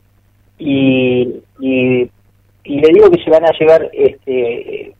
y, y, y le digo que se van a llevar, este,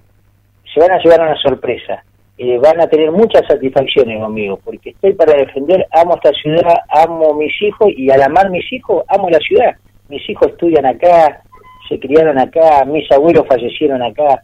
se van a llevar una sorpresa. Eh, van a tener muchas satisfacciones conmigo, porque estoy para defender, amo esta ciudad, amo mis hijos, y al amar mis hijos, amo la ciudad. Mis hijos estudian acá, se criaron acá, mis abuelos fallecieron acá.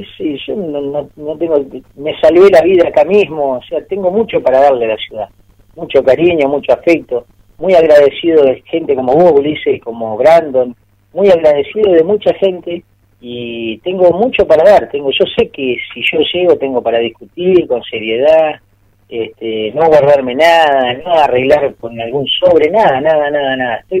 Sí, yo no, no, no tengo, me salvé la vida acá mismo, o sea, tengo mucho para darle a la ciudad, mucho cariño, mucho afecto, muy agradecido de gente como vos, Ulises, como Brandon, muy agradecido de mucha gente y tengo mucho para dar, tengo, yo sé que si yo llego tengo para discutir con seriedad, este, no guardarme nada, no arreglar con algún sobre, nada, nada, nada, nada, estoy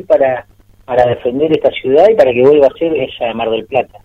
para, para defender esta ciudad y para que vuelva a ser esa Mar del Plata.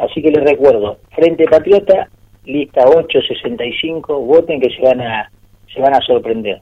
Así que les recuerdo, Frente Patriota, lista 865, voten que se van a, se van a sorprender.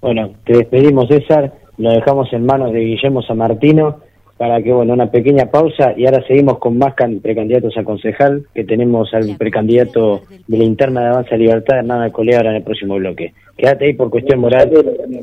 Bueno, te despedimos, César, lo dejamos en manos de Guillermo San Martino para que, bueno, una pequeña pausa y ahora seguimos con más can- precandidatos a concejal, que tenemos al precandidato de la interna de Avanza Libertad, Hernán Alcolea, ahora en el próximo bloque. Quédate ahí por cuestión moral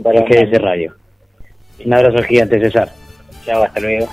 para GDS Radio. Un abrazo gigante, César. Chao, hasta luego.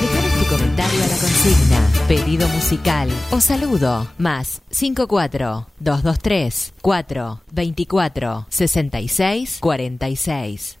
Déjanos tu comentario a la consigna, pedido musical o saludo. Más 54 223 4 24 66 46.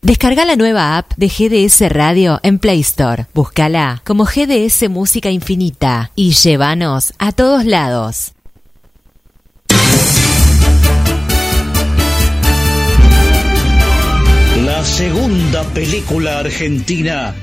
Descarga la nueva app de GDS Radio en Play Store. Búscala como GDS Música Infinita y llévanos a todos lados. La segunda película argentina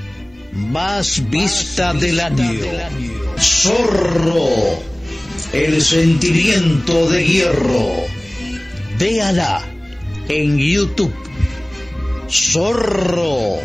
más vista del año. Zorro. El sentimiento de hierro. Véala en YouTube. Zorro.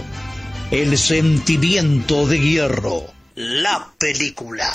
El sentimiento de hierro. La película.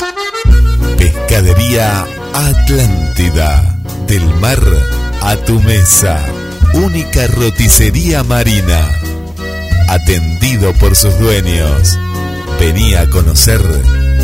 Pescadería Atlántida. Del mar a tu mesa. Única roticería marina. Atendido por sus dueños. Venía a conocer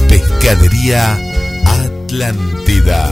Pescadería Atlántida.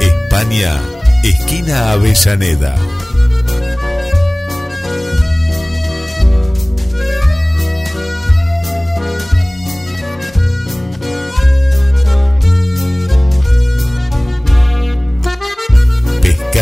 España, esquina Avellaneda.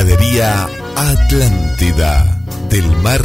Pescadería Atlántida. Del mar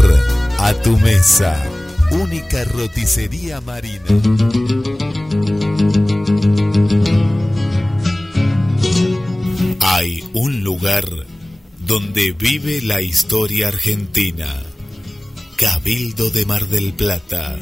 a tu mesa. Única roticería marina. Hay un lugar donde vive la historia argentina. Cabildo de Mar del Plata.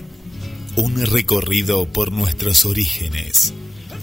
Un recorrido por nuestros orígenes.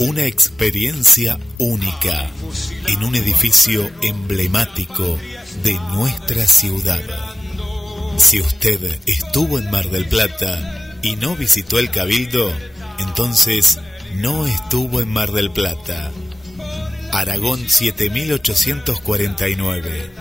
Una experiencia única en un edificio emblemático de nuestra ciudad. Si usted estuvo en Mar del Plata y no visitó el Cabildo, entonces no estuvo en Mar del Plata. Aragón 7849.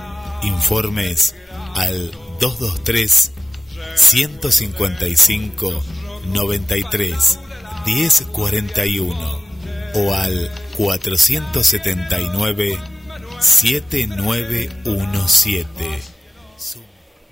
Informes al 223 155 93 1041 o al 479 7917.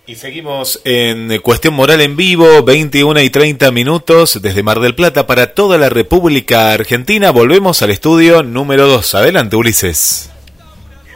Y seguimos en Cuestión Moral en vivo, 21 y 30 minutos desde Mar del Plata para toda la República Argentina. Volvemos al estudio número 2. Adelante, Ulises.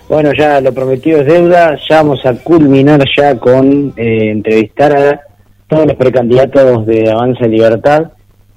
Bueno, ya lo prometido es deuda, ya vamos a culminar ya con eh, entrevistar a todos los precandidatos de Avanza en Libertad.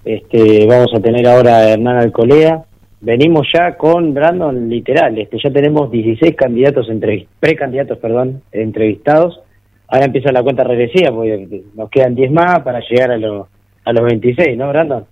Este, vamos a tener ahora a Hernán Alcolea. Venimos ya con Brandon literal, este, ya tenemos 16 candidatos entrevi- precandidatos, perdón, entrevistados. ahora empieza la cuenta regresiva, porque nos quedan 10 más para llegar a, los a los 26, ¿no, Brandon?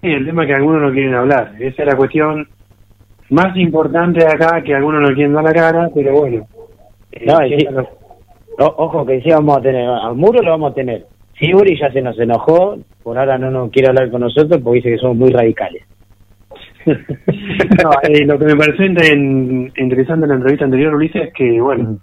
Sí, el tema es que algunos no quieren hablar. Esa es la cuestión más importante de acá, que algunos no quieren dar la cara, pero bueno. No, Eh, y sí, o- ojo que sí vamos a tener, al muro lo vamos a tener. Fiburi ya se nos enojó, por ahora no nos quiere hablar con nosotros porque dice que somos muy radicales. No, eh, lo que me pareció en- interesante en la entrevista anterior, Ulises, es que, bueno,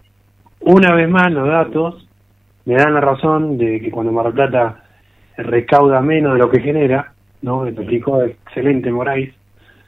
una vez más los datos me dan la razón de que cuando Mar del Plata recauda menos de lo que genera, ¿no? Me explicó excelente Moraes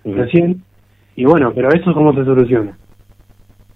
recién. Y bueno, pero eso cómo se soluciona.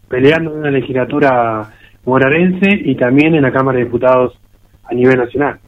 Peleando en una legislatura morarense y también en la Cámara de Diputados a nivel nacional.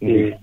Eh,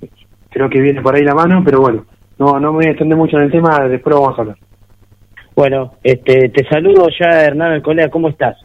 creo que viene por ahí la mano, pero bueno, no no me voy a extender mucho en el tema, después lo vamos a hablar. Bueno, este, te saludo ya, Hernán Alcolea, ¿cómo estás?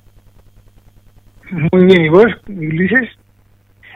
Muy bien, ¿y vos, Ulises?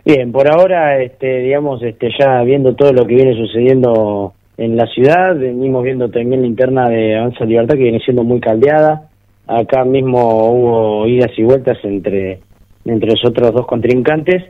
Bien, por ahora, este, digamos, este, ya viendo todo lo que viene sucediendo en la ciudad, venimos viendo también la interna de Avanza Libertad que viene siendo muy caldeada. Acá mismo hubo idas y vueltas entre, entre los otros dos contrincantes.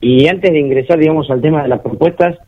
Y antes de ingresar, digamos, al tema de las propuestas,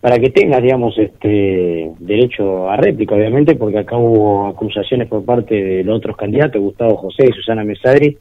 para que tengas, digamos, este derecho a réplica, obviamente, porque acá hubo acusaciones por parte de los otros candidatos, Gustavo José y Susana Mesadri,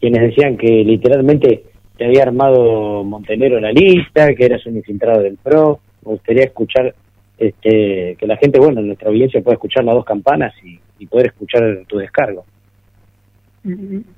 quienes decían que literalmente te había armado Montenegro la lista, que eras un infiltrado del PRO. Me gustaría escuchar, este, que la gente, bueno, nuestra audiencia pueda escuchar las dos campanas y, y poder escuchar tu descargo.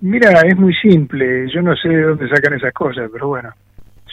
Mira, es muy simple, yo no sé de dónde sacan esas cosas, pero bueno,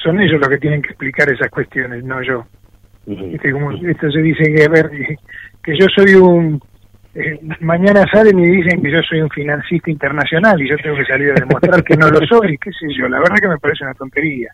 son ellos los que tienen que explicar esas cuestiones, no yo. Viste, como esto se dice que, a ver, que- que yo soy un... eh, mañana salen y dicen que yo soy un financista internacional y yo tengo que salir a demostrar que no lo soy, qué sé yo, la verdad que me parece una tontería.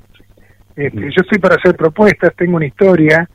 Este, yo estoy para hacer propuestas, tengo una historia,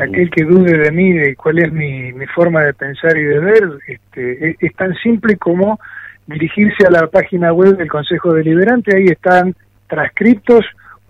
aquel que dude de mí, de cuál es mi, mi forma de pensar y de ver, este, es, es tan simple como dirigirse a la página web del Consejo Deliberante, ahí están transcriptos,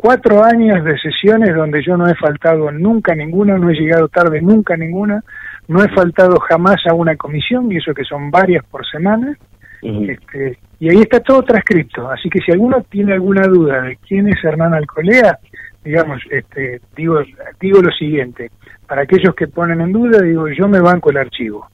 cuatro años de sesiones donde yo no he faltado nunca ninguna, no he llegado tarde nunca ninguna, no he faltado jamás a una comisión, y eso que son varias por semana, este, y ahí está todo transcripto, así que si alguno tiene alguna duda de quién es Hernán Alcolea, digamos, este, digo, digo lo siguiente, para aquellos que ponen en duda, digo, yo me banco el archivo.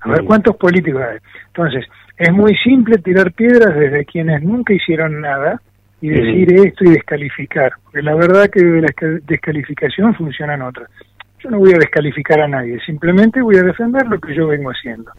A ver cuántos políticos hay. Entonces, es muy simple tirar piedras desde quienes nunca hicieron nada y decir esto y descalificar, porque la verdad que de la esca- descalificación funcionan otras. Yo no voy a descalificar a nadie, simplemente voy a defender lo que yo vengo haciendo.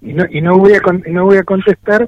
Y no, y no voy a no voy a contestar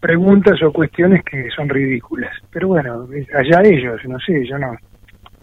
preguntas o cuestiones que son ridículas. Pero bueno, allá ellos, no sé, yo no.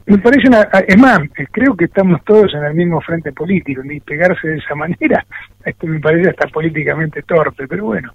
Me parece una. Es más, creo que estamos todos en el mismo frente político, ni pegarse de esa manera, esto me parece hasta políticamente torpe, pero bueno.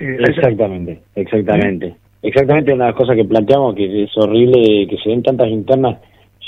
eh, allá- Exactamente, exactamente. Exactamente una de las cosas que planteamos, que es horrible que se den tantas internas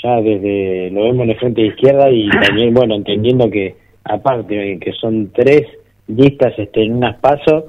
ya desde, lo vemos en el frente de izquierda y también, bueno, entendiendo que aparte que son tres listas este, en unas pasos,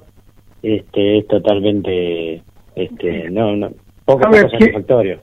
este, es totalmente, este, no, no, poco, ver, poco ¿qué- satisfactorio.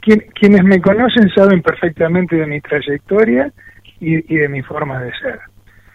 Quien- quienes me conocen saben perfectamente de mi trayectoria y, y de mi forma de ser.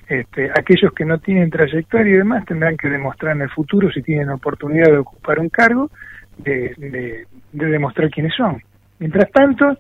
Este, aquellos que no tienen trayectoria y demás tendrán que demostrar en el futuro, si tienen oportunidad de ocupar un cargo, de, de- de demostrar quiénes son. Mientras tanto,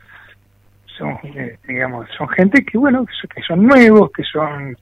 son, eh, digamos, son gente que, bueno, que son- nuevos, que son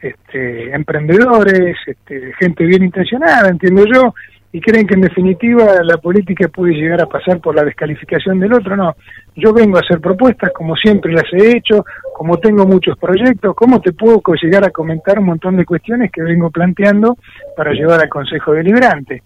este, emprendedores, este, gente bien intencionada, entiendo yo, y creen que en definitiva la política puede llegar a pasar por la descalificación del otro. No, yo vengo a hacer propuestas como siempre las he hecho, como tengo muchos proyectos, cómo te puedo llegar a comentar un montón de cuestiones que vengo planteando para llevar al Consejo Deliberante.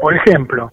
Por ejemplo,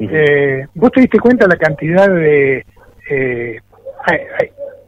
eh, ¿vos te diste cuenta la cantidad de eh,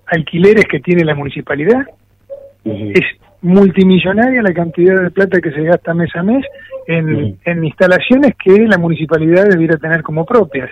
alquileres que tiene la municipalidad? Es multimillonaria la cantidad de plata que se gasta mes a mes en, en instalaciones que la municipalidad debiera tener como propias.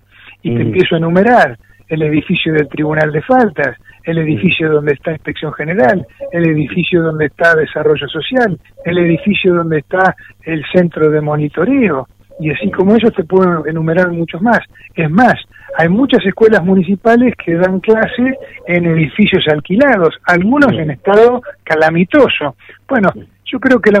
Y te empiezo a enumerar el edificio del Tribunal de Faltas, el edificio donde está Inspección General, el edificio donde está Desarrollo Social, el edificio donde está el Centro de Monitoreo, y así como ellos te puedo enumerar muchos más. Es más, hay muchas escuelas municipales que dan clase en edificios alquilados, algunos en estado calamitoso. Bueno, yo creo que la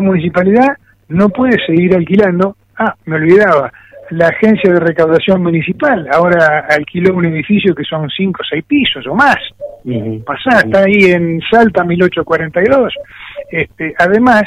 municipalidad no puede seguir alquilando. Ah, me olvidaba, la agencia de recaudación municipal. Ahora alquiló un edificio que son cinco o seis pisos o más. Pasá, está ahí en Salta 1842. Este, además,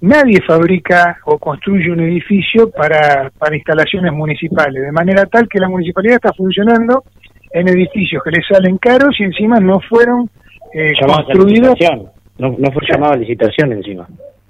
nadie fabrica o construye un edificio para, para instalaciones municipales, de manera tal que la municipalidad está funcionando en edificios que le salen caros y encima no fueron eh, construidos. licitación. No, no fue llamado a licitación encima.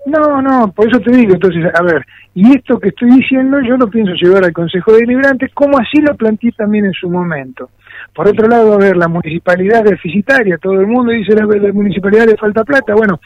No, no, por eso te digo, entonces, a ver, y esto que estoy diciendo yo lo pienso llevar al Consejo Deliberante, como así lo planteé también en su momento. Por otro lado, a ver, la municipalidad deficitaria, todo el mundo dice la, la municipalidad le falta plata, bueno,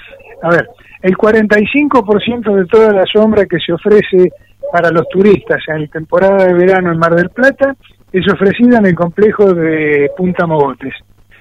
a ver, el 45% de toda la sombra que se ofrece para los turistas en temporada de verano en Mar del Plata es ofrecida en el complejo de Punta Mogotes.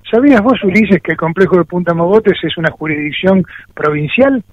¿Sabías vos, Ulises, que el complejo de Punta Mogotes es una jurisdicción provincial?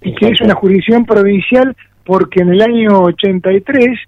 Y que es una jurisdicción provincial porque en el año 83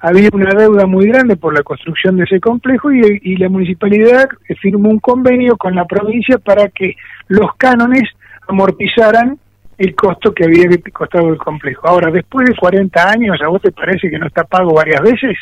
había una deuda muy grande por la construcción de ese complejo y, y la municipalidad firmó un convenio con la provincia para que los cánones amortizaran el costo que había costado el complejo. Ahora, después de 40 años, ¿a vos te parece que no está pago varias veces?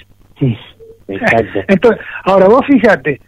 Exacto. Entonces, ahora vos fíjate,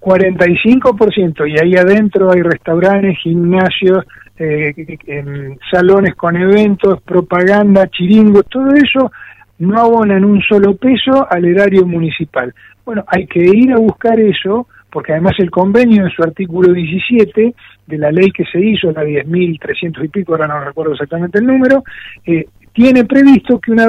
45% y ahí adentro hay restaurantes, gimnasios, eh, em, salones con eventos, propaganda, chiringos, todo eso no abonan un solo peso al erario municipal. Bueno, hay que ir a buscar eso, porque además el convenio en su artículo 17 de la ley que se hizo, la 10.300 y pico, ahora no recuerdo exactamente el número, eh, tiene previsto que una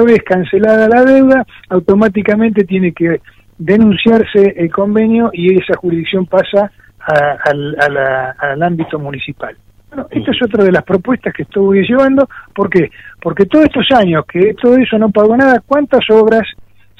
vez cancelada la deuda, automáticamente tiene que denunciarse el convenio y esa jurisdicción pasa a- al, a la- al ámbito municipal. Bueno, esta es otra de las propuestas que estuve llevando. ¿Por qué? Porque todos estos años que todo eso no pagó nada, ¿cuántas obras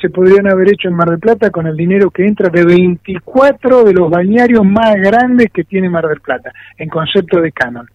se podrían haber hecho en Mar del Plata con el dinero que entra de 24 de los balnearios más grandes que tiene Mar del Plata, en concepto de canon?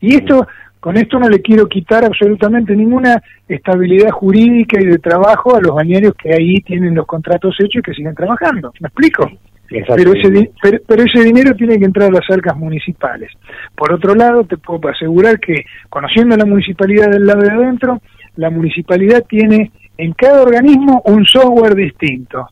Y esto, con esto no le quiero quitar absolutamente ninguna estabilidad jurídica y de trabajo a los balnearios que ahí tienen los contratos hechos y que siguen trabajando. ¿Me explico? Pero ese, pero, pero ese dinero tiene que entrar a las arcas municipales. Por otro lado, te puedo asegurar que, conociendo la municipalidad del lado de adentro, la municipalidad tiene en cada organismo un software distinto,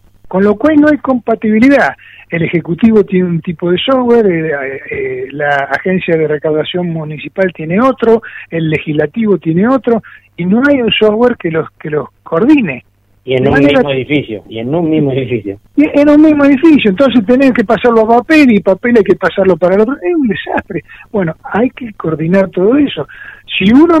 con lo cual no hay compatibilidad. El Ejecutivo tiene un tipo de software, eh, eh, la Agencia de Recaudación Municipal tiene otro, el Legislativo tiene otro, y no hay un software que los, que los coordine. Y en De un mismo edificio. Y en un mismo edificio. y en un mismo edificio, entonces tenés que pasarlo a papel y papel hay que pasarlo para el otro, es un desastre. Bueno, hay que coordinar todo eso. Si uno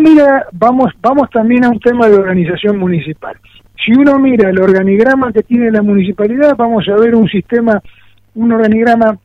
mira, vamos, vamos también a un tema de organización municipal. Si uno mira el organigrama que tiene la municipalidad, vamos a ver un sistema, un organigrama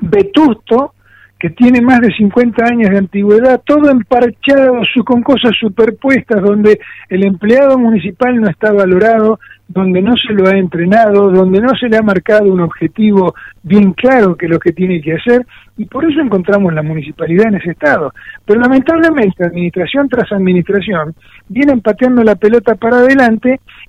vetusto que tiene más de 50 años de antigüedad, todo emparchado su- con cosas superpuestas, donde el empleado municipal no está valorado, donde no se lo ha entrenado, donde no se le ha marcado un objetivo bien claro que es lo que tiene que hacer, y por eso encontramos la municipalidad en ese estado. Pero lamentablemente, administración tras administración, vienen pateando la pelota para adelante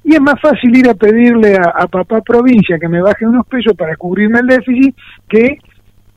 y es más fácil ir a pedirle a, papá provincia que me baje unos pesos para cubrirme el déficit que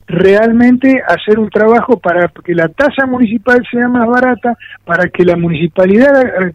realmente hacer un trabajo para que la tasa municipal sea más barata, para que la municipalidad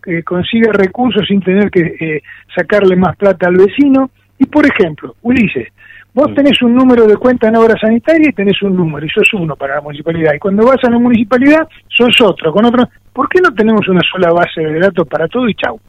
eh, consiga recursos sin tener que eh, sacarle más plata al vecino. Y por ejemplo, Ulises, vos tenés un número de cuenta en obra sanitaria y tenés un número, y sos uno para la municipalidad. Y cuando vas a la municipalidad, sos otro, con otro. ¿Por qué no tenemos una sola base de datos para todo y chau?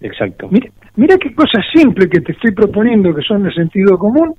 Exacto. Mira, mira qué cosas simples que te estoy proponiendo que son de sentido común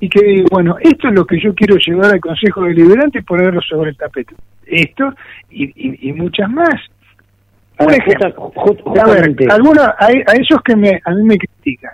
y que, bueno, esto es lo que yo quiero llevar al Consejo Deliberante y ponerlo sobre el tapete. Esto y, y- y muchas más. Un Ahora, ejemplo. A ver, algunos, a, a esos que me, a mí me critican.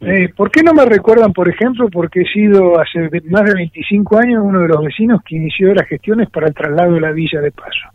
Eh, ¿Por qué no me recuerdan, por ejemplo, porque he sido hace más de 25 años uno de los vecinos que inició las gestiones para el traslado de la Villa de Paso?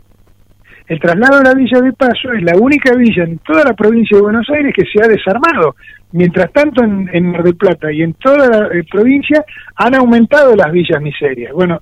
El traslado de la Villa de Paso es la única villa en toda la provincia de Buenos Aires que se ha desarmado. Mientras tanto, en, en Mar del Plata y en toda la eh, provincia han aumentado las villas miserias. Bueno,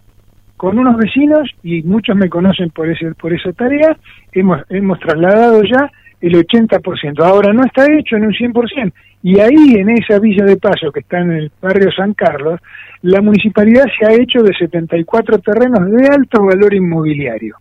con unos vecinos, y muchos me conocen por, ese, por esa tarea, hemos, hemos trasladado ya el 80%. Ahora no está hecho en un 100%. Y ahí, en esa villa de paso que está en el barrio San Carlos, la municipalidad se ha hecho de 74 terrenos de alto valor inmobiliario.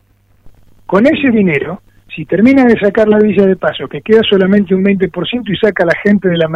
Con ese dinero si termina de sacar la villa de paso, que queda solamente un 20% y saca a la gente de la,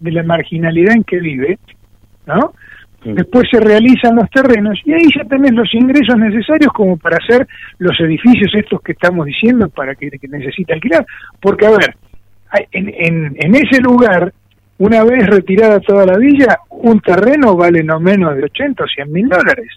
de la marginalidad en que vive, ¿no? Después se realizan los terrenos y ahí ya tenés los ingresos necesarios como para hacer los edificios estos que estamos diciendo para que, que necesita alquilar. Porque, a ver, en, en, en ese lugar, una vez retirada toda la villa, un terreno vale no menos de 80 o 100 mil dólares.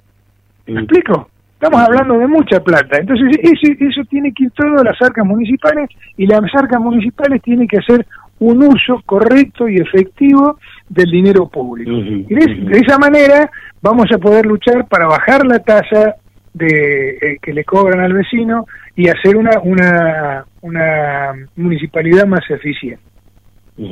¿Me explico? Estamos hablando de mucha plata. Entonces, ese, eso tiene que ir todo a las arcas municipales y las arcas municipales tienen que hacer un uso correcto y efectivo del dinero público. Y de, de esa manera vamos a poder luchar para bajar la tasa de eh, que le cobran al vecino y hacer una, una, una municipalidad más eficiente.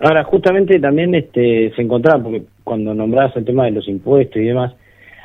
Ahora, justamente también este, se encontraba, porque cuando nombrabas el tema de los impuestos y demás,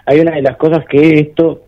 hay una de las cosas que esto,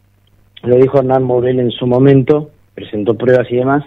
lo dijo Hernán Morel en su momento, presentó pruebas y demás,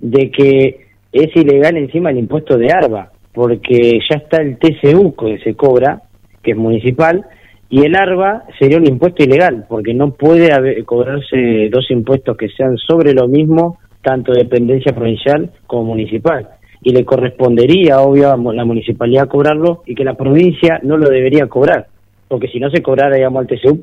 de que es ilegal encima el impuesto de ARBA, porque ya está el TCU que se cobra, que es municipal, y el ARBA sería un impuesto ilegal, porque no puede haber- cobrarse dos impuestos que sean sobre lo mismo, tanto dependencia provincial como municipal. Y le correspondería, obvio, a la municipalidad cobrarlo y que la provincia no lo debería cobrar. Porque si no se cobrara, digamos, al TCU,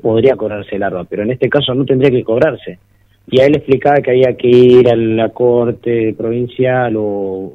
podría cobrarse el ARBA, pero en este caso no tendría que cobrarse. Y a él explicaba que había que ir a la corte provincial o,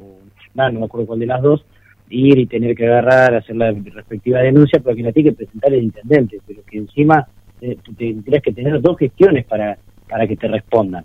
no, no me acuerdo cuál de las dos, ir y tener que agarrar, hacer la respectiva denuncia, pero que la tiene que presentar el intendente, pero que encima eh, tendrías que tener dos gestiones para, para que te respondan.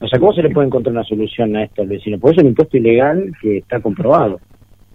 O sea, ¿cómo se le puede encontrar una solución a esto al vecino? Porque es un impuesto ilegal que está comprobado.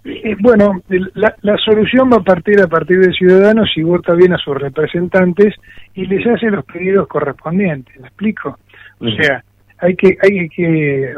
Eh, bueno, la, la solución va a partir a partir del ciudadano si vota bien a sus representantes y les hace los pedidos correspondientes. ¿Me explico? O sea, hay que, hay que,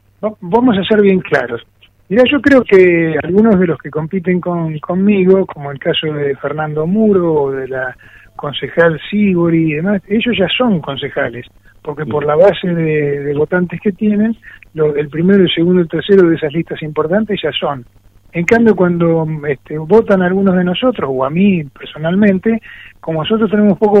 va- vamos a ser bien claros. Mira, yo creo que algunos de los que compiten con, conmigo, como el caso de Fernando Muro o de la concejal Sigori y demás, ellos ya son concejales, porque por la base de, de votantes que tienen, lo- el primero, el segundo y el tercero de esas listas importantes ya son. En cambio, cuando este, votan algunos de nosotros, o a mí personalmente, como nosotros tenemos pocos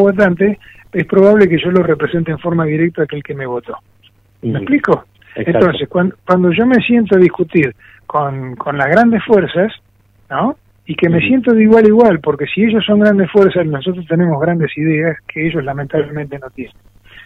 votantes, es probable que yo lo represente en forma directa a aquel que me votó. ¿Me explico? Exacto. Entonces, cuando, cuando yo me siento a discutir con, con las grandes fuerzas, ¿no? Y que me siento de igual a igual, porque si ellos son grandes fuerzas, nosotros tenemos grandes ideas que ellos lamentablemente no tienen.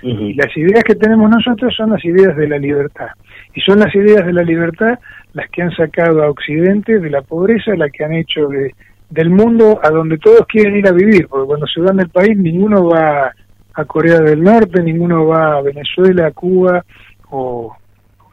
Y las ideas que tenemos nosotros son las ideas de la libertad. Y son las ideas de la libertad las que han sacado a Occidente de la pobreza, las que han hecho de, del mundo a donde todos quieren ir a vivir, porque cuando se van del país ninguno va a Corea del Norte, ninguno va a Venezuela, a Cuba o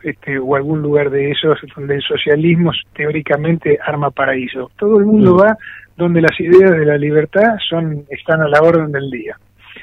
este o algún lugar de esos donde el socialismo teóricamente arma paraíso. Todo el mundo Mm. va donde las ideas de la libertad son están a la orden del día.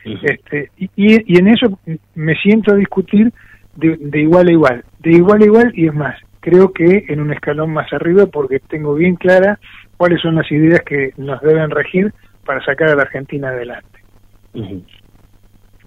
Este, y, en eso me siento a discutir de, de igual a igual, de igual a igual y es más, creo que en un escalón más arriba porque tengo bien clara cuáles son las ideas que nos deben regir para sacar a la Argentina adelante.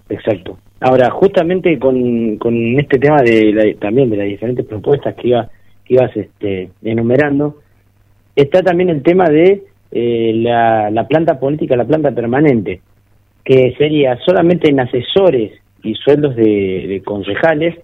Exacto. Ahora, justamente con, con este tema de la- también de las diferentes propuestas que, iba, que ibas este, enumerando, está también el tema de eh, la, la planta política, la planta permanente, que sería solamente en asesores y sueldos de, concejales.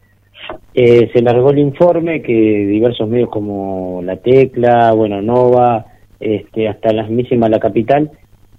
Eh, se largó el informe que diversos medios como La Tecla, bueno, Nova, este, hasta la mismísima La Capital,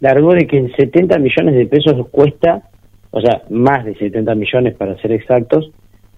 largó de que en 70 millones de pesos cuesta, o sea, más de 70 millones para ser exactos,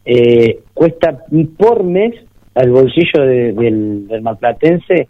eh, cuesta por mes al bolsillo de- del, del marplatense,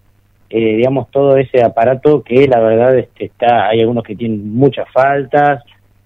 eh, digamos, todo ese aparato que la verdad este, está, hay algunos que tienen muchas faltas,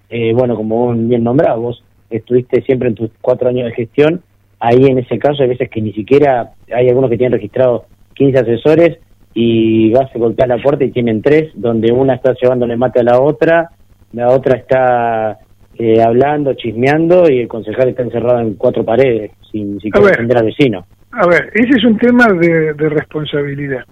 eh, bueno, como vos bien nombrado, vos estuviste siempre en tus cuatro años de gestión, ahí en ese caso hay veces que ni siquiera, hay algunos que tienen registrado 15 asesores y vas a golpear la puerta y tienen tres, donde una está llevándole mate a la otra, la otra está eh, hablando, chismeando y el concejal está encerrado en cuatro paredes, sin siquiera atender al vecino. A ver, ese es un tema de, de responsabilidad.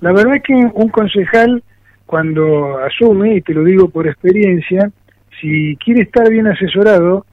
La verdad es que un concejal cuando asume, y te lo digo por experiencia, si quiere estar bien asesorado,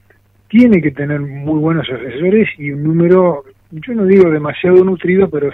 tiene que tener muy buenos asesores y un número, yo no digo demasiado nutrido, pero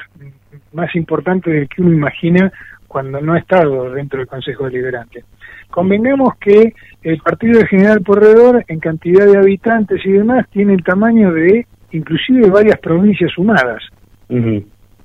más importante del que uno imagina cuando no ha estado dentro del Consejo Deliberante. Convengamos que el partido de General Porredor, en cantidad de habitantes y demás, tiene el tamaño de inclusive varias provincias sumadas.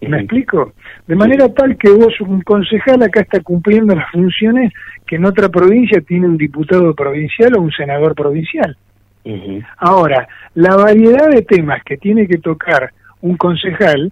¿Me explico? De manera tal que vos, un concejal, acá está cumpliendo las funciones que en otra provincia tiene un diputado provincial o un senador provincial. Ahora, la variedad de temas que tiene que tocar un concejal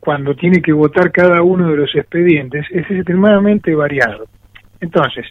cuando tiene que votar cada uno de los expedientes es extremadamente variado. Entonces,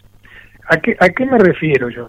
¿a qué, a qué me refiero yo?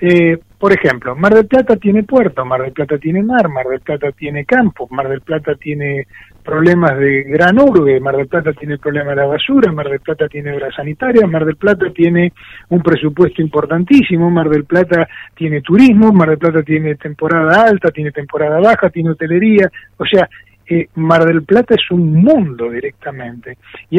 Eh, por ejemplo, Mar del Plata tiene puerto, Mar del Plata tiene mar, Mar del Plata tiene campo, Mar del Plata tiene problemas de gran urbe, Mar del Plata tiene el problema de la basura, Mar del Plata tiene obras sanitarias, Mar del Plata tiene un presupuesto importantísimo, Mar del Plata tiene turismo, Mar del Plata tiene temporada alta, tiene temporada baja, tiene hotelería, o sea, eh, Mar del Plata es un mundo directamente. Y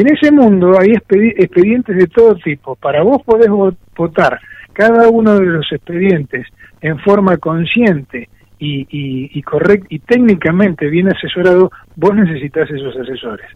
en ese mundo hay expedientes de todo tipo. Para vos podés votar cada uno de los expedientes en forma consciente y, y, y, y técnicamente bien asesorado, vos necesitas esos asesores.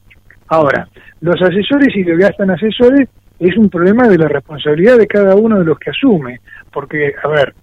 Ahora, los asesores y que gastan asesores es un problema de la responsabilidad de cada uno de los que asume, porque, a ver,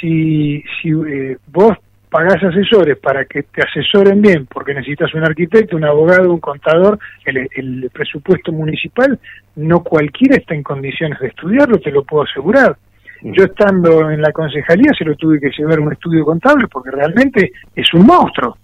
si, si eh, vos pagás asesores para que te asesoren bien, porque necesitas un arquitecto, un abogado, un contador, el presupuesto municipal, no cualquiera está en condiciones de estudiarlo, te lo puedo asegurar. Yo estando en la concejalía se lo tuve que llevar un estudio contable porque realmente es un monstruo,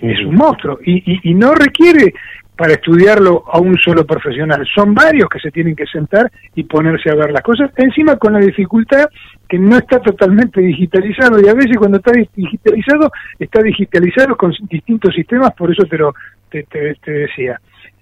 es un monstruo y, y, no requiere para estudiarlo a un solo profesional, son varios que se tienen que sentar y ponerse a ver las cosas, encima con la dificultad que no está totalmente digitalizado y a veces cuando está digitalizado está digitalizado con distintos sistemas, por eso te lo te, te, decía.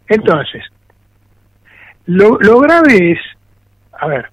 Entonces, lo, lo grave es, a ver,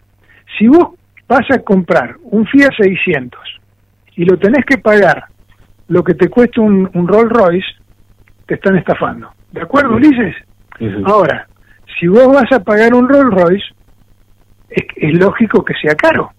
si vos vas a comprar un Fiat 600 y lo tenés que pagar lo que te cuesta un, un Rolls Royce, te están estafando. ¿De acuerdo, Ulises? Ahora, si vos vas a pagar un Rolls Royce, es, lógico que sea caro.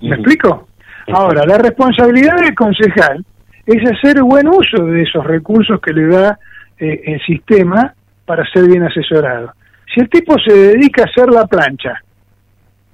¿Me explico? Ahora, la responsabilidad del concejal es hacer buen uso de esos recursos que le da eh, el sistema para ser bien asesorado. Si el tipo se dedica a hacer la plancha,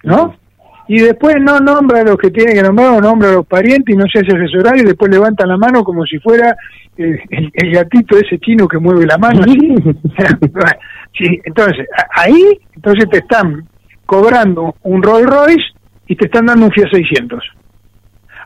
¿no? Y después no nombra a los que tiene que nombrar o nombra a los parientes y no se hace asesorar y después levanta la mano como si fuera el, gatito ese chino que mueve la mano. sí, entonces, ahí entonces te están cobrando un Rolls Royce y te están dando un Fiat 600.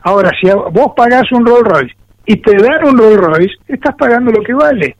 Ahora, si vos pagás un Rolls Royce y te dan un Rolls Royce, estás pagando lo que vale.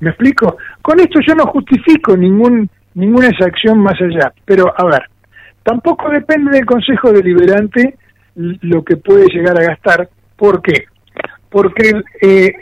¿Me explico? Con esto yo no justifico ningún ninguna exacción más allá, pero a ver, Tampoco depende del Consejo Deliberante lo que puede llegar a gastar. ¿Por qué? Porque eh,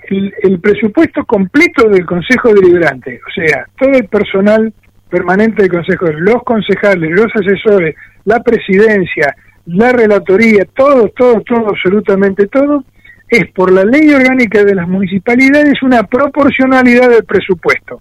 el, presupuesto completo del Consejo Deliberante, o sea, todo el personal permanente del Consejo, los concejales, los asesores, la presidencia, la relatoría, todo, todo, todo, absolutamente todo, es por la ley orgánica de las municipalidades una proporcionalidad del presupuesto.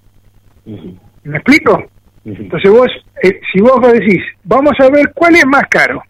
¿Me explico? Entonces vos, eh, si vos decís, vamos a ver cuál es más caro,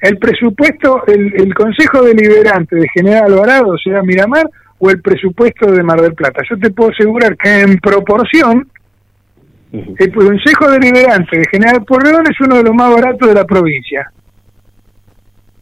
el presupuesto, el, el Consejo Deliberante de General Alvarado, o sea, Miramar, o el presupuesto de Mar del Plata. Yo te puedo asegurar que en proporción, el Consejo Deliberante de General Porredón es uno de los más baratos de la provincia.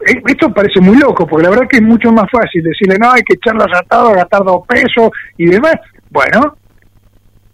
Eh, esto parece muy loco, porque la verdad que es mucho más fácil decirle, no, hay que echarlos atados, gastar dos pesos y demás. Bueno,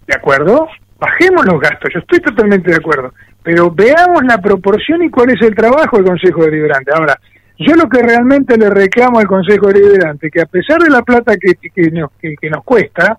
¿de acuerdo? Bajemos los gastos, yo estoy totalmente de acuerdo, pero veamos la proporción y cuál es el trabajo del Consejo Deliberante. Ahora, yo lo que realmente le reclamo al Consejo Deliberante, que a pesar de la plata que, que, nos, que, nos cuesta,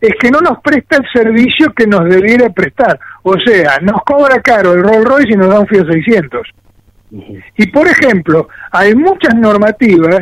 es que no nos presta el servicio que nos debiera prestar. O sea, nos cobra caro el Rolls Royce y nos da un Fiat 600. Y por ejemplo, hay muchas normativas,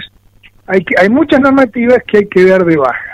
hay, hay muchas normativas que hay que dar de baja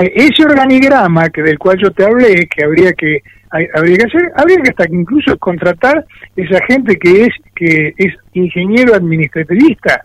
ese organigrama que del cual yo te hablé, que habría que habría que hacer, habría que hasta incluso contratar esa gente que es que es ingeniero administrativista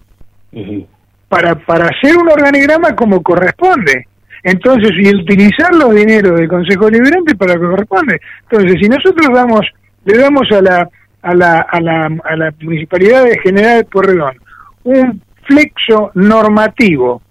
para para hacer un organigrama como corresponde. Entonces, y utilizar los dineros del Consejo Liberante para lo que corresponde. Entonces, si nosotros damos le damos a la a la, a la, a la Municipalidad de General Porredón un flexo normativo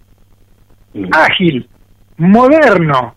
ágil moderno,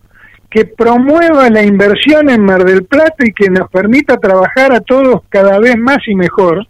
que promueva la inversión en Mar del Plata y que nos permita trabajar a todos cada vez más y mejor,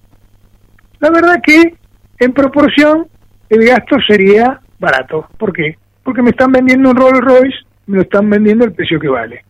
la verdad que en proporción el gasto sería barato. ¿Por qué? porque me están vendiendo un Rolls Royce, me lo están vendiendo el precio que vale.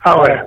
Ahora,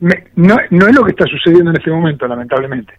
me- no, no es lo que está sucediendo en este momento, lamentablemente.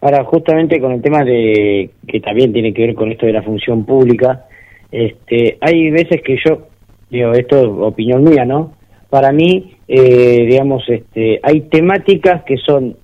Ahora, justamente con el tema de que también tiene que ver con esto de la función pública, este, hay veces que yo, digo, esto es opinión mía, ¿no? Para mí, eh, digamos, este, hay temáticas que son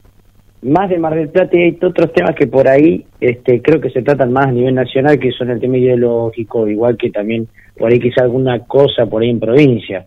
más de Mar del Plata y hay otros temas que por ahí este, creo que se tratan más a nivel nacional, que son el tema ideológico, igual que también por ahí quizá alguna cosa por ahí en provincia.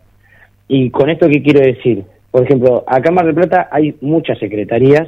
Y con esto, ¿qué quiero decir? Por ejemplo, acá en Mar del Plata hay muchas secretarías,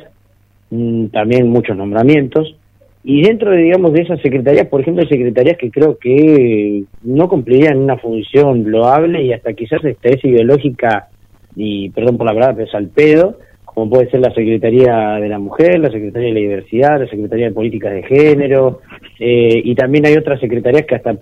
mm, también muchos nombramientos, y dentro de, digamos, de esas secretarías, por ejemplo, hay secretarías que creo que no cumplirían una función loable y hasta quizás es ideológica, y perdón por la palabra, pero es al pedo, como puede ser la Secretaría de la Mujer, la Secretaría de la Diversidad, la Secretaría de Políticas de Género, eh, y también hay otras secretarías que hasta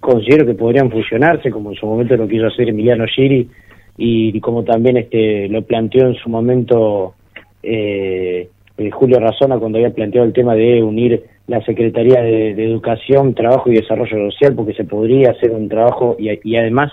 considero que podrían fusionarse, como en su momento lo quiso hacer Emiliano Giri, y, y como también este lo planteó en su momento eh, eh, Julio Razona cuando había planteado el tema de unir la Secretaría de, Educación, Trabajo y Desarrollo Social, porque se podría hacer un trabajo y, además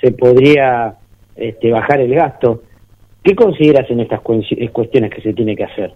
se podría este, bajar el gasto. ¿Qué consideras en estas cuenci- cuestiones que se tiene que hacer?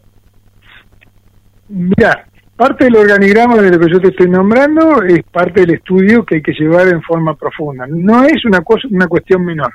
Mira, parte del organigrama de lo que yo te estoy nombrando es parte del estudio que hay que llevar en forma profunda. No es una una cuestión menor.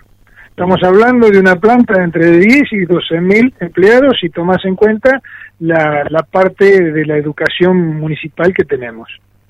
Estamos hablando de una planta de entre 10 y 12 mil empleados si tomas en cuenta la, la parte de la educación municipal que tenemos.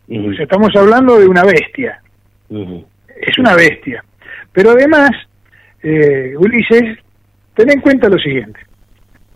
O sea, estamos hablando de una bestia. Es una bestia. Pero además, eh, Ulises, ten en cuenta lo siguiente.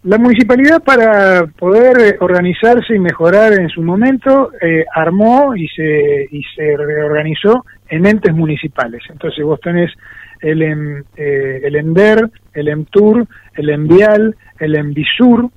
La municipalidad para poder organizarse y mejorar en su momento eh, armó y se, y se reorganizó en entes municipales. Entonces vos tenés el, em- eh, el ENDER, el EMTUR, el ENVIAL, el ENVISUR.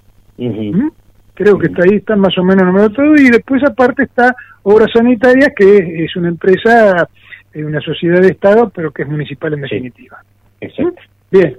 Creo que está ahí, está más o menos nombrado todo, y después aparte está Obras Sanitarias, que es una empresa, eh, una sociedad de Estado, pero que es municipal en definitiva. Exacto. Bien.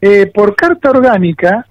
Eh, por carta orgánica,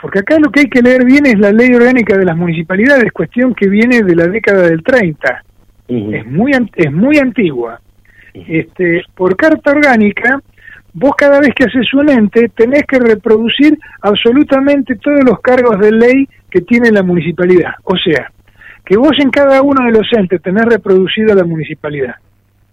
porque acá lo que hay que leer bien es la ley orgánica de las municipalidades, cuestión que viene de la década del 30. Es muy es muy antigua. Este, por carta orgánica, vos cada vez que haces un ente tenés que reproducir absolutamente todos los cargos de ley que tiene la municipalidad. O sea, que vos en cada uno de los entes tenés reproducida la municipalidad.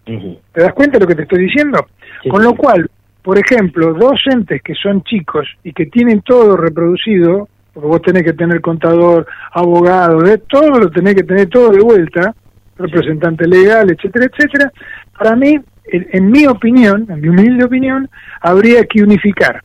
¿Te das cuenta de lo que te estoy diciendo? Con lo cual, por ejemplo, dos entes que son chicos y que tienen todo reproducido, porque vos tenés que tener contador, abogado, de todo lo tenés que tener todo de vuelta, representante legal, etcétera, etcétera. Para mí, en, en mi opinión, en mi humilde opinión, habría que unificar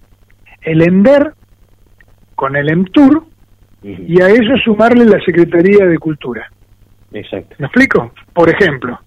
el ENDER con el EMTUR y a eso sumarle la Secretaría de Cultura. Exacto. ¿Me explico? Por ejemplo,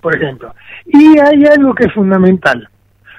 por ejemplo. Y hay algo que es fundamental.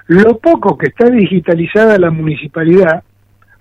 Lo poco que está digitalizada la municipalidad,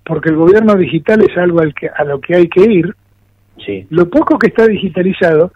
porque el gobierno digital es algo al que, a lo que hay que ir, Sí. lo poco que está digitalizado,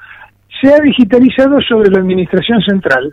se ha digitalizado sobre la administración central,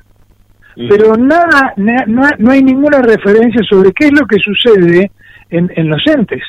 pero nada, na- no, no hay ninguna referencia sobre qué es lo que sucede en, en los entes.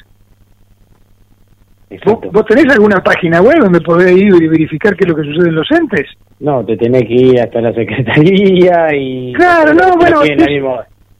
¿Vos, vos tenés alguna página web donde podés ir y verificar qué es lo que sucede en los entes? No, te tenés que ir hasta la secretaría y... Claro, no, bueno, es-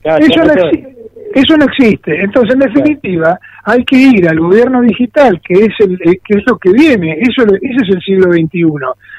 Claro, eso, no exi- eso no existe. Entonces, en definitiva, hay que ir al gobierno digital, que es el eh, que es lo que viene. Eso ese es el siglo XXI.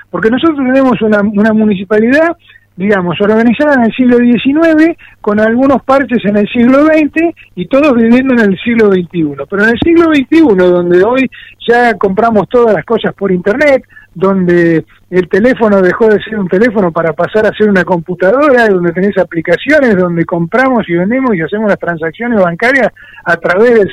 Porque nosotros tenemos una, una municipalidad, digamos, organizada en el siglo XIX, con algunos parches en el siglo XX y todos viviendo en el siglo XXI. Pero en el siglo XXI, donde hoy ya compramos todas las cosas por Internet, donde el teléfono dejó de ser un teléfono para pasar a ser una computadora, donde tenés aplicaciones, donde compramos y vendemos y hacemos las transacciones bancarias a través del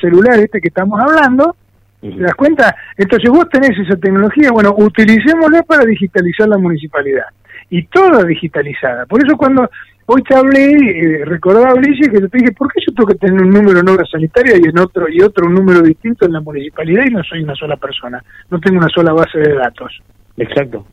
celular este que estamos hablando, ¿te das cuenta? Entonces vos tenés esa tecnología, bueno, utilicémosla para digitalizar la municipalidad. Y toda digitalizada. Por eso cuando hoy te hablé, eh, recordaba Ulises que te dije, ¿por qué yo tengo que tener un número en obra sanitaria y en otro y otro un número distinto en la municipalidad y no soy una sola persona? No tengo una sola base de datos. Exacto.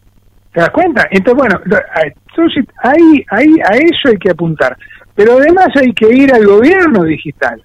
¿Te das cuenta? Entonces, bueno, entonces ahí, ahí, a eso hay que apuntar. Pero además hay que ir al gobierno digital.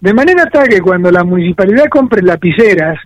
De manera tal que cuando la municipalidad compre lapiceras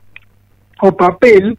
o papel,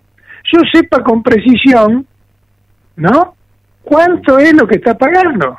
yo sepa con precisión, ¿no? ¿Cuánto es lo que está pagando?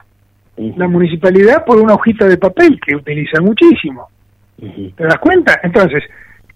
la municipalidad por una hojita de papel que utiliza muchísimo. ¿Te das cuenta? Entonces,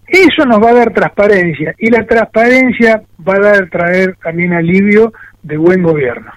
eso nos va a dar transparencia y la transparencia va a dar traer también alivio de buen gobierno.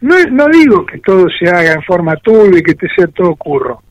No, no digo que todo se haga en forma turbia y que te sea todo curro,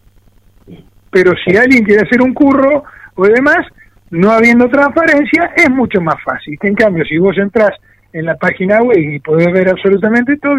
pero si alguien quiere hacer un curro o demás, no habiendo transparencia, es mucho más fácil. En cambio, si vos entras en la página web y podés ver absolutamente todo,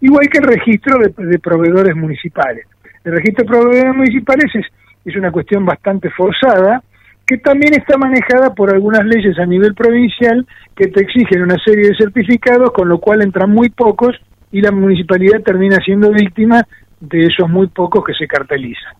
igual que el registro de, proveedores municipales. El registro de proveedores municipales es, es una cuestión bastante forzada, que también está manejada por algunas leyes a nivel provincial que te exigen una serie de certificados, con lo cual entran muy pocos y la municipalidad termina siendo víctima de esos muy pocos que se cartelizan.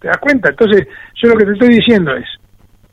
¿Te das cuenta? Entonces, yo lo que te estoy diciendo es,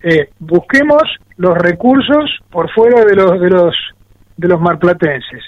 eh, busquemos los recursos por fuera de los de los de los marplatenses.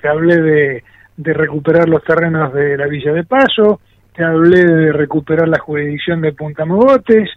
Te hablé de, de recuperar los terrenos de la Villa de Paso, te hablé de recuperar la jurisdicción de Punta Mogotes,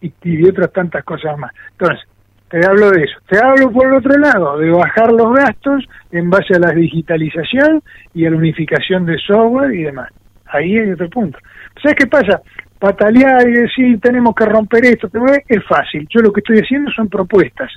y, de otras tantas cosas más. Entonces, te hablo de eso. Te hablo por el otro lado, de bajar los gastos en base a la digitalización y a la unificación de software y demás. Ahí hay otro punto. ¿Sabes qué pasa? Patalear y decir tenemos que romper esto, es fácil. Yo lo que estoy haciendo son propuestas,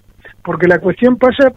porque la cuestión pasa,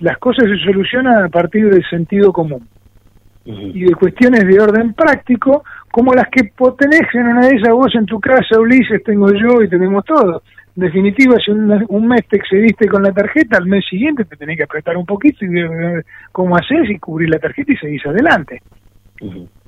las cosas se solucionan a partir del sentido común y de cuestiones de orden práctico, como las que tenés en una de esas vos en tu casa, Ulises, tengo yo y tenemos todos. En definitiva, si un, mes te excediste con la tarjeta, al mes siguiente te tenés que apretar un poquito y ver cómo haces y cubrir la tarjeta y seguís adelante.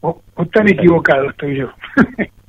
o, tan equivocado estoy yo.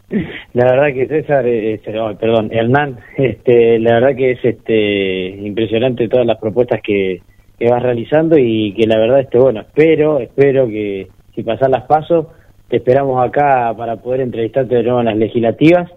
La verdad que César, eh, este, perdón, Hernán, este, la verdad que es este impresionante todas las propuestas que, que vas realizando y que la verdad, este, bueno, espero, espero que si pasar las pasos, te esperamos acá para poder entrevistarte de nuevo en las legislativas.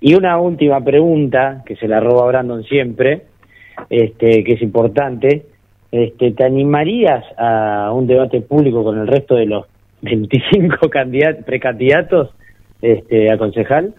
Y una última pregunta, que se la roba Brandon siempre, este, que es importante, este, ¿te animarías a un debate público con el resto de los 25 candidatos, precandidatos este, a concejal?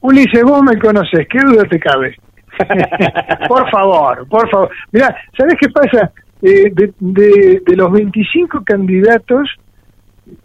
Ulises, vos me conoces, ¿qué duda te cabe? por favor, por favor. Mira, ¿sabés qué pasa? Eh, de, de, de, los 25 candidatos,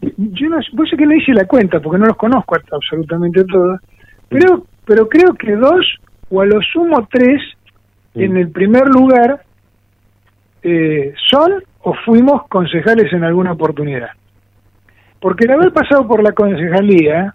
yo no vos sé que le hice la cuenta porque no los conozco absolutamente todos, pero, pero creo que dos o a lo sumo tres en el primer lugar eh, son o fuimos concejales en alguna oportunidad. Porque el haber pasado por la concejalía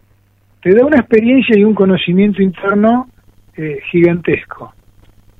te da una experiencia y un conocimiento interno eh, gigantesco.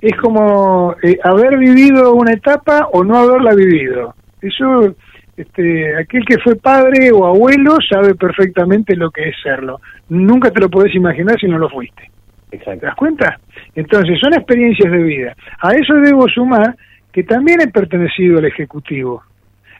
Es como eh, haber vivido una etapa o no haberla vivido. Eso este, aquel que fue padre o abuelo sabe perfectamente lo que es serlo. Nunca te lo podés imaginar si no lo fuiste. ¿Te das cuenta? Entonces, son experiencias de vida. A eso debo sumar que también he pertenecido al Ejecutivo.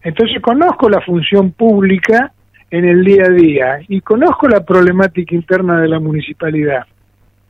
Entonces, conozco la función pública en el día a día y conozco la problemática interna de la municipalidad.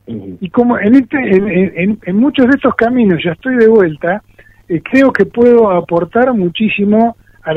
Y como en, este, en, en, muchos de estos caminos ya estoy de vuelta, eh, creo que puedo aportar muchísimo a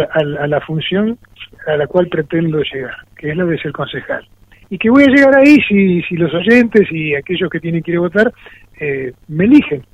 la, función a la cual pretendo llegar, que es la de ser concejal. Y que voy a llegar ahí si, si los oyentes y aquellos que tienen que ir a votar eh, me eligen.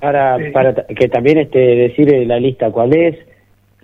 Para, eh, para que también este decir la lista cuál es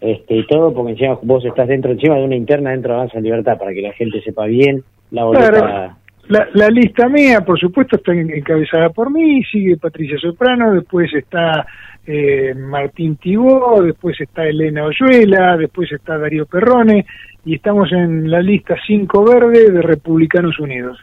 este y todo, porque encima vos estás dentro encima de una interna dentro de Avanza Libertad, para que la gente sepa bien la boleta. La, la, lista mía, por supuesto, está encabezada por mí, sigue Patricia Soprano, después está eh, Martín Tibó, después está Elena Oyuela, después está Darío Perrone, y estamos en la lista 5 verde de Republicanos Unidos.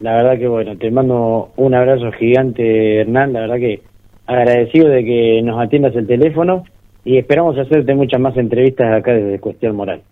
La verdad que bueno, te mando un abrazo gigante, Hernán, la verdad que agradecido de que nos atiendas el teléfono y esperamos hacerte muchas más entrevistas acá desde Cuestión Moral.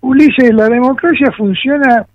Ulises, la democracia funciona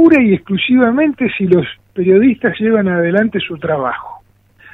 pura y exclusivamente si los periodistas llevan adelante su trabajo.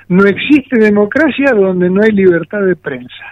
No existe democracia donde no hay libertad de prensa.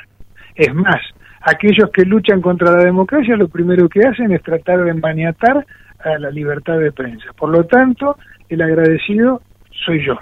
Es más, aquellos que luchan contra la democracia lo primero que hacen es tratar de maniatar a la libertad de prensa. Por lo tanto, el agradecido soy yo.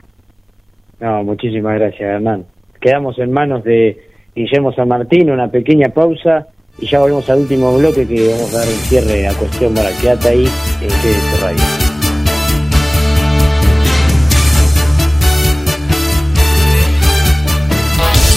No, muchísimas gracias, Hernán. Quedamos en manos de Guillermo San Martín, una pequeña pausa y ya volvemos al último bloque que vamos a dar un cierre a cuestión para quedate ahí en GDS Radio.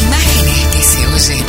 Imágenes que se oyen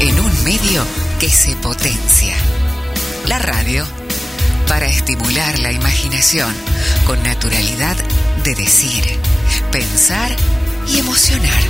en un medio que se potencia. La radio para estimular la imaginación con naturalidad de decir, pensar y emocionar.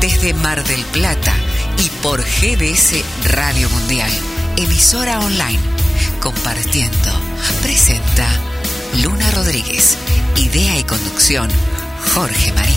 Desde Mar del Plata y por GDS Radio Mundial, emisora online, compartiendo, presenta Luna Rodríguez, idea y conducción, Jorge Marín.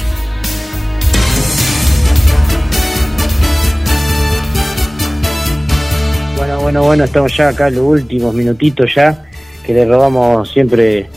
Bueno, bueno, bueno, estamos ya acá los últimos minutitos ya, que le robamos siempre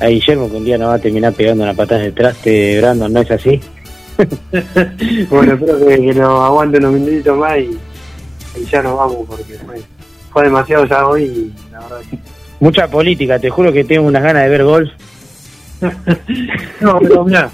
a Guillermo, que un día nos va a terminar pegando una patada de traste, Brandon, ¿no es así? bueno, espero que, que nos aguante unos minutitos más y, y ya nos vamos porque fue, fue demasiado ya hoy y la verdad que... Mucha política, te juro que tengo unas ganas de ver golf. No, pero mirá,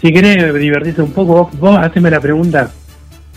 si querés divertirte un poco, vos, vos haceme la pregunta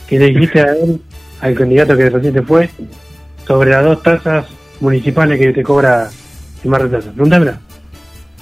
que le dijiste a él, al candidato que recién te fue, sobre las dos tasas municipales que te cobra el Mar del Plata. Pregúntamela.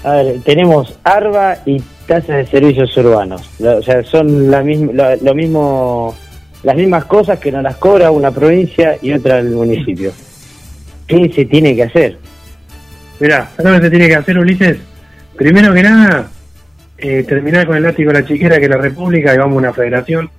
A ver, tenemos ARBA y tasas de servicios urbanos. O sea, son la misma, la- lo mismo, las mismas cosas que nos las cobra una provincia y otra el municipio. ¿Qué se tiene que hacer? Mirá, ¿sabes lo que se tiene que hacer, Ulises? Primero que nada, eh, terminar con el látigo de la chiquera que es la República y vamos a una federación.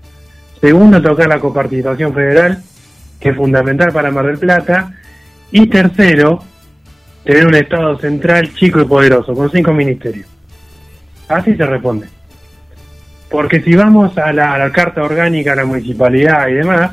Segundo, tocar la coparticipación federal, que es fundamental para Mar del Plata. Y tercero, tener un Estado central chico y poderoso, con cinco ministerios. Así se responde. Porque si vamos a la, a la carta orgánica, a la municipalidad y demás,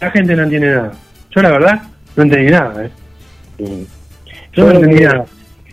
la gente no entiende nada. Yo la verdad no entendí nada. ¿eh? Yo no entendí nada.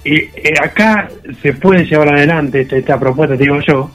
Y eh, acá se puede llevar adelante esta, esta propuesta, te digo yo.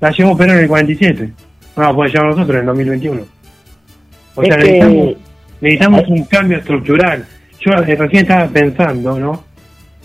La llevó Perón en el 47. No la podemos llevar nosotros en el 2021. O Es sea, necesitamos, necesitamos un cambio estructural. Yo eh, recién estaba pensando, ¿no?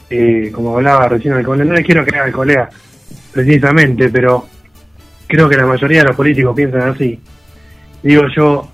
Eh, como hablaba recién el colega, no le quiero creer al colega precisamente, pero creo que la mayoría de los políticos piensan así. Digo yo,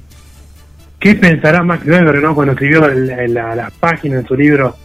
¿qué pensará Max Weber, ¿no? Cuando escribió el- el- la, la página en su libro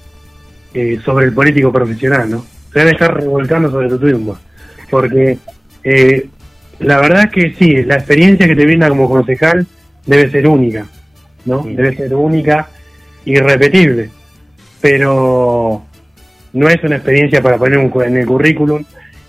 eh, sobre el político profesional, ¿no? Se debe estar revolcando sobre tu tumba. Porque eh, la verdad es que sí, la experiencia que te brinda como concejal debe ser única, ¿no? Debe ser única, irrepetible. Pero no es una experiencia para poner un en el currículum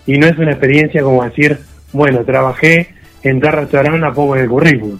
y no es una experiencia como decir, bueno, trabajé en tal restaurante, la pongo en el currículum.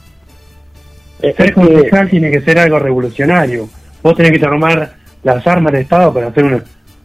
Ser concejal tiene que ser algo revolucionario. Vos tenés que tomar las armas del Estado para hacer un,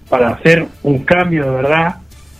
para hacer un cambio de verdad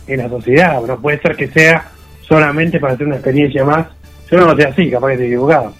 en la sociedad. No puede ser que sea solamente para hacer una experiencia más. Yo no lo sé así, capaz que estoy equivocado.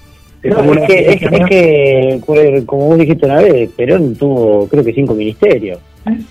Es No, que, es, experiencia es más. que, pues, como vos dijiste una vez, Perón tuvo creo que cinco ministerios.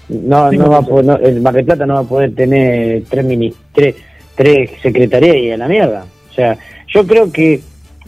No, no va a poder- no, el Mar del Plata no va a poder tener tres, mini- tres, tres secretarías y a la mierda. O sea, yo creo que,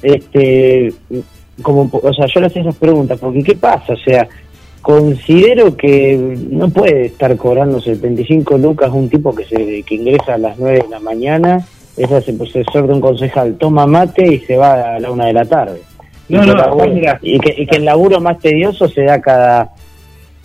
este, como, o sea, yo le hacía esas preguntas, porque ¿qué pasa? O sea, considero que no puede estar cobrando 75 lucas un tipo que se que ingresa a las 9 de la mañana, es asesor de un concejal, toma mate y se va a la una de la tarde. No, y, no, laburo- mira. y que, y que el laburo más tedioso se da cada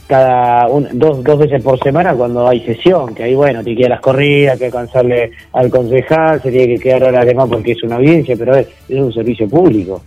cada un- dos, dos veces por semana cuando hay sesión, que ahí bueno, te quedan las corridas, que alcanzarle al concejal, se tiene que quedar horas de más porque es una audiencia, pero es, es un servicio público.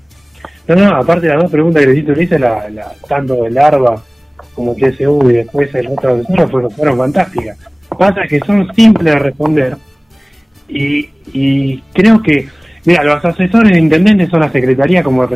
No, no, aparte las dos preguntas que le hiciste, Ulises, la, la, tanto el ARBA como TSU y después el otro asesor fueron, fueron fantásticas. Pasa que son simples de responder y, y creo que, mira, los asesores de intendentes son la secretaría como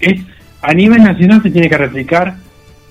es a nivel nacional se tiene que replicar,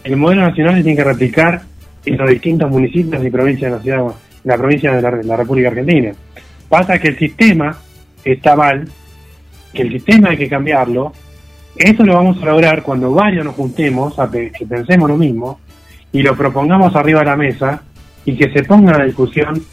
el modelo nacional se tiene que replicar en los distintos municipios y provincias de la ciudad, en la provincia de la, la República Argentina. Pasa que el sistema está mal, que el sistema hay que cambiarlo, eso lo vamos a lograr cuando varios nos juntemos, a que pensemos lo mismo y lo propongamos arriba de la mesa y que se ponga a discusión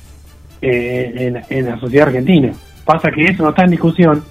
eh, en, en la sociedad argentina. Pasa que eso no está en discusión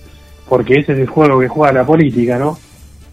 porque ese es el juego que juega la política, ¿no?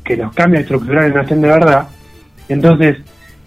Que los cambios estructurales no estén de verdad. Entonces,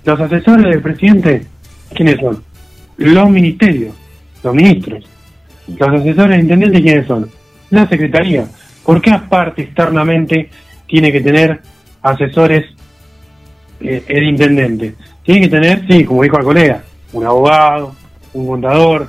los asesores del presidente, ¿quiénes son? Los ministerios, los ministros. Los asesores del intendente, ¿quiénes son? La secretaría. ¿Por qué aparte externamente tiene que tener asesores eh, el intendente? Tiene que tener, sí, como dijo el colega, un abogado, un contador,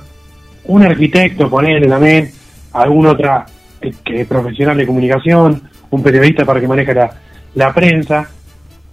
un arquitecto, ponerle también, algún otra eh, que profesional de comunicación, un periodista para que maneje la, la prensa,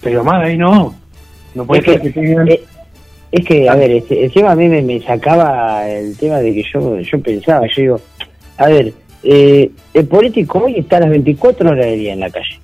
pero más de ahí no. No puede Es ser que- que tengan... eh, Es que, a ver, este, encima a mí me, me sacaba el tema de que yo, yo pensaba, yo digo, a ver, eh, el político hoy está a las 24 horas del día en la calle.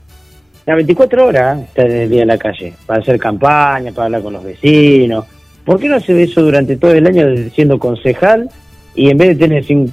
Las 24 horas está del día en la calle, para hacer campaña, para hablar con los vecinos. ¿Por qué no hace eso durante todo el año siendo concejal y en vez de tener cin-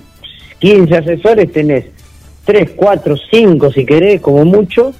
15 asesores tenés 3, 4, 5 si querés, como mucho,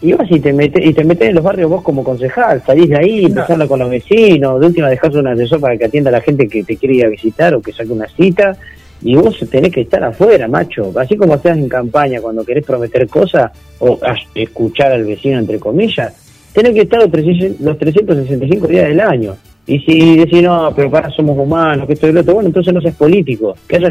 y vas y te metes y te metes en los barrios vos como concejal, salís de ahí, empezás hablar con los vecinos, de última dejás un asesor para que atienda a la gente que te quiere ir a visitar o que saque una cita, y vos tenés que estar afuera, macho, así como estás en campaña cuando querés prometer cosas o escuchar al vecino entre comillas, tenés que estar los 300 los 365 días del año. Y si decís, no, pero para somos humanos, que esto y lo otro, bueno, entonces no seas político, que haya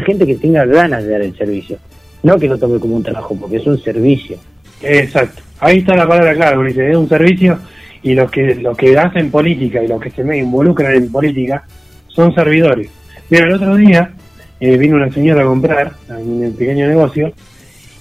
gente que tenga ganas de dar el servicio, no que lo tome como un trabajo, porque es un servicio. Exacto. Ahí está la palabra clave, Ulises. Es un servicio y los que los que hacen política y los que se involucran en política son servidores. Mira, el otro día eh, vino una señora a comprar en el pequeño negocio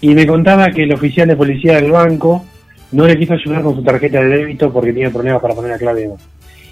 y me contaba que el oficial de policía del banco no le quiso ayudar con su tarjeta de débito porque tenía problemas para poner la clave.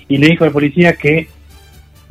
Y le dijo al policía que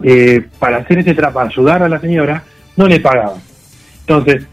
eh, para hacer ese trabajo, para ayudar a la señora, no le pagaban. Entonces,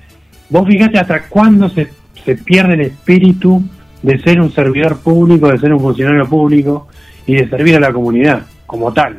vos fijate hasta cuándo se, se pierde el espíritu de ser un servidor público, de ser un funcionario público y de servir a la comunidad como tal.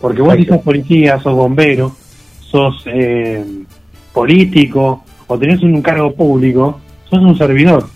Porque vos si sos policía, sos bombero, sos eh, político o tenés un cargo público, sos un servidor.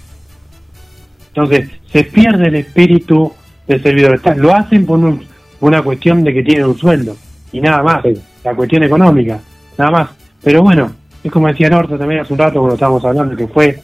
Entonces, se pierde el espíritu del servidor. Lo hacen por, un- por una cuestión de que tienen un sueldo y nada más, la cuestión económica, nada más. Pero bueno, es como decía Norte también hace un rato cuando estábamos hablando, que fue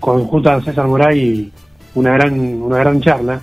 con junto a César Moray una gran, una gran charla.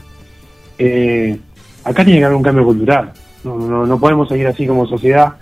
Eh, acá tiene que haber un cambio cultural. No, no, no podemos seguir así como sociedad,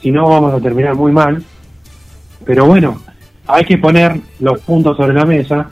si no vamos a terminar muy mal. Pero bueno, hay que poner los puntos sobre la mesa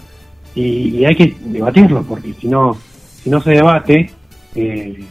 y, y hay que debatirlos, porque si no, si no se debate, eh,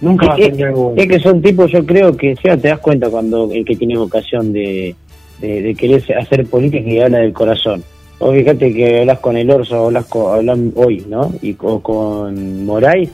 nunca va a Es ser algo. que, es que son tipos, yo creo que ya te das cuenta cuando el que tiene vocación de, de, de querer hacer política y habla del corazón. O fíjate que hablas con el Orso, hablas con, hablan hoy, ¿no? Y co- con Moray,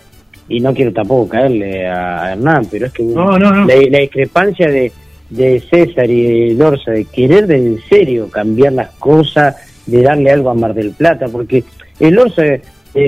y no quiero tampoco caerle a, Hernán, pero es que No, no, no. La, la discrepancia de, de César y de Orsa, de querer de en serio cambiar las cosas, de darle algo a Mar del Plata, porque el Orsa eh,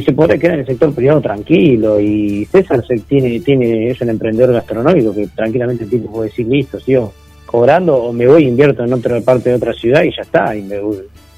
se podrá quedar en el sector privado tranquilo y César se tiene, tiene es un emprendedor gastronómico que tranquilamente el tipo puede decir, listo, sigo cobrando o me voy, invierto en otra parte de otra ciudad y ya está, y me,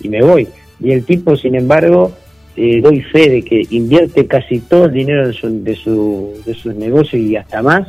y me voy. Y el tipo, sin embargo, eh, doy fe de que invierte casi todo el dinero de su, de su, de sus negocios y hasta más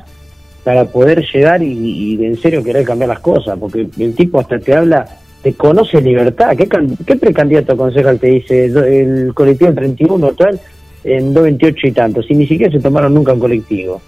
para poder llegar y, y de en serio querer cambiar las cosas, porque el tipo hasta te habla, te conoce libertad. ¿Qué, can- qué precandidato concejal te dice el colectivo 31 tal en 228 y tanto? Si ni siquiera se tomaron nunca un colectivo.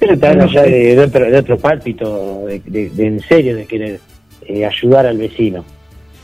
Pero te habla ya de, de otro, de otro pálpito, de, de- de en serio, de querer eh, ayudar al vecino.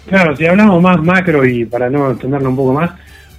Claro, si hablamos más macro y para no extenderlo un poco más,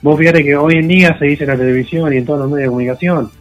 vos fíjate que hoy en día se dice en la televisión y en todos los medios de comunicación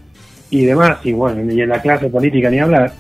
y demás, y bueno, y en la clase política ni hablar,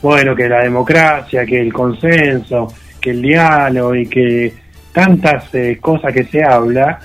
bueno, que la democracia, que el consenso, que el diálogo y que tantas eh, cosas que se habla,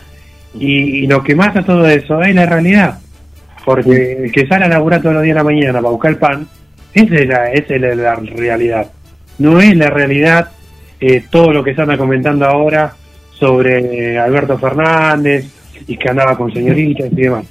y, y lo que mata todo eso es la realidad. Porque el que sale a laburar todos los días de la mañana para buscar el pan, esa es la, esa es la, la realidad. No es la realidad eh, todo lo que se anda comentando ahora sobre Alberto Fernández y que andaba con señoritas y demás.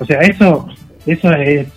O sea, eso, eso es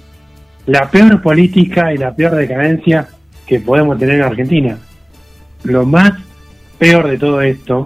la peor política y la peor decadencia que podemos tener en Argentina. Lo más peor de todo esto,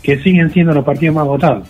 que siguen siendo los partidos más votados.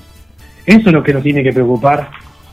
Eso es lo que nos tiene que preocupar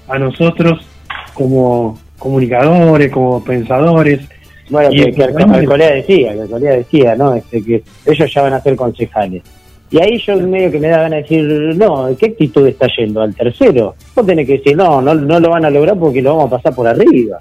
a nosotros como comunicadores, como pensadores. Bueno, Y que, que Alcolea decía, que Alcolea decía, ¿no? Este, que ellos ya van a ser concejales. Y ahí yo medio que me da ganas de decir, no, ¿qué actitud está yendo? ¿Al tercero? Vos tenés que decir, no, no, no lo van a lograr porque lo vamos a pasar por arriba.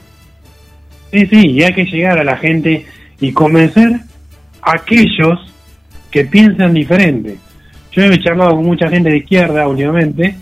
Sí, sí, y hay que llegar a la gente y convencer a aquellos que piensan diferente. Yo he charlado con mucha gente de izquierda últimamente,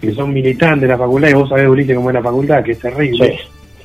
que son militantes de la facultad, y vos sabés, Ulises, cómo es la facultad, que es terrible.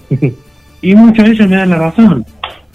y muchos de ellos me dan la razón.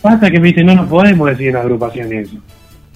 Pasa que me dicen, no nos podemos decir en la agrupación eso.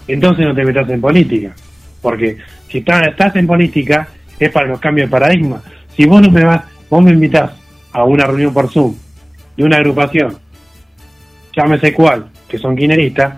Entonces no te metas en política. Porque si estás, estás en política, es para los cambios de paradigma. Si vos no me vas, vos me invitás a una reunión por Zoom de una agrupación, llámese cuál, que son kirchneristas,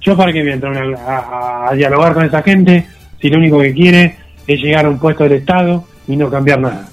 yo para qué voy a, a- a dialogar con esa gente si lo único que quiere es llegar a un puesto del Estado y no cambiar nada.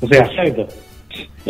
O sea, Exacto.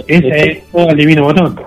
Ese es todo el divino botón.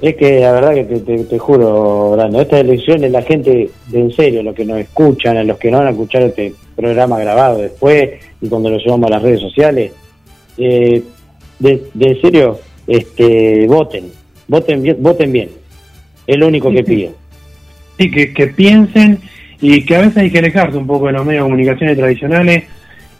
Es que la verdad que te, te, te juro, Brando, estas elecciones la gente de en serio, los que nos escuchan, a los que no van a escuchar este programa grabado después y cuando lo llevamos a las redes sociales, eh, de, de en serio, este, voten, voten bien, voten bien, es lo único que pido. Sí, que, que piensen y que a veces hay que alejarse un poco de los medios de comunicaciones tradicionales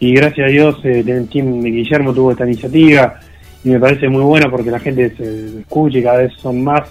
y gracias a Dios eh, el team de Guillermo tuvo esta iniciativa y me parece muy buena porque la gente se escucha y cada vez son más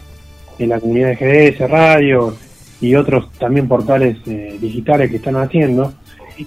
en la comunidad de GDS, radio y otros también portales eh, digitales que están haciendo.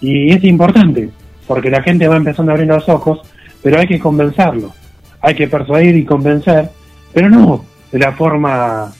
Y es importante porque la gente va empezando a abrir los ojos pero hay que convencerlo hay que persuadir y convencer pero no de la forma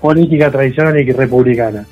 política tradicional y republicana,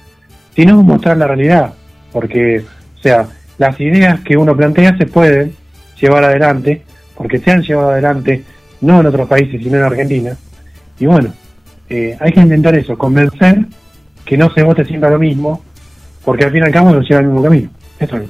sino mostrar la realidad, porque, o sea, las ideas que uno plantea se pueden llevar adelante, porque se han llevado adelante no en otros países, sino en Argentina, y bueno, eh, hay que intentar eso, convencer que no se vote siempre a lo mismo, porque al fin y al cabo nos lleva al mismo camino. Eso es.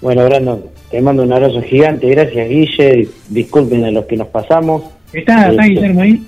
Bueno, Brandon, te mando un abrazo gigante, gracias Guille, disculpen a los que nos pasamos. ¿Está, está Guillermo ahí?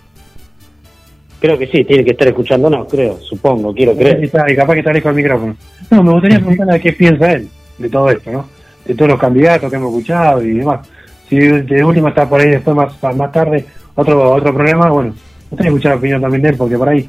Creo que sí, tiene que estar escuchándonos, creo, supongo, quiero creer. está ahí, capaz que está lejos del micrófono. No, me gustaría preguntarle qué piensa él de todo esto, ¿no? De todos los candidatos que hemos escuchado y demás. Si de última está por ahí después más más tarde otro otro programa, bueno, me gustaría escuchar la opinión también de él, porque por ahí,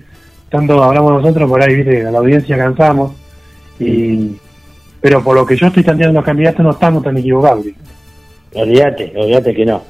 tanto hablamos nosotros, por ahí, viste, a la audiencia cansamos, y pero por lo que yo estoy tanteando los candidatos no estamos tan equivocados. Olvídate, olvídate que no.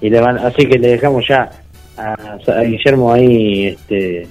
Y le van, así que le dejamos ya a, a Guillermo ahí, este,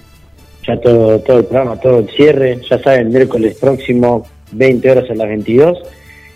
ya todo, todo el programa, todo el cierre, ya saben, miércoles próximo, 20 horas a las 22,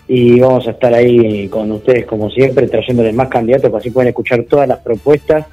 y vamos a estar ahí con ustedes como siempre, trayéndoles más candidatos, para así pueden escuchar todas las propuestas,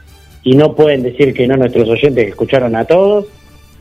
y no pueden decir que no nuestros oyentes que escucharon a todos,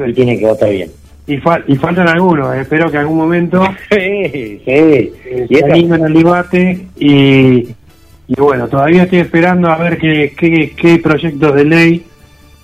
y tienen que votar bien. Y, fal- y faltan algunos, eh, espero que en algún momento Sí, sí. eh, Y se animen al debate y, y bueno, todavía estoy esperando a ver qué, qué, qué proyectos de ley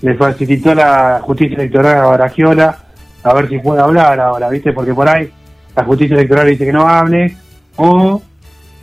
le facilitó la justicia electoral a Baragiola, a ver si puede hablar ahora, ¿viste? Porque por ahí la justicia electoral dice que no hable, o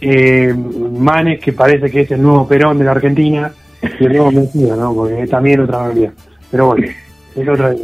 eh, Manes, que parece que es el nuevo Perón de la Argentina, y el nuevo Mesías, ¿no? Porque es también otra realidad. Pero bueno, es otra.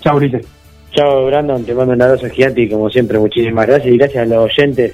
Chao, Ulises. Chao, Brandon, te mando un abrazo gigante y como siempre, muchísimas gracias. Y gracias a los oyentes,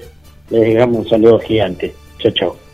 les dejamos un saludo gigante. Chao, chao.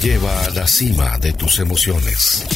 Lleva a la cima de tus emociones.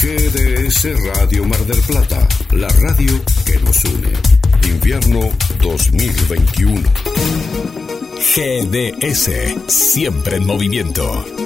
GDS Radio Mar del Plata, la radio que nos une. Invierno 2021. GDS, siempre en movimiento.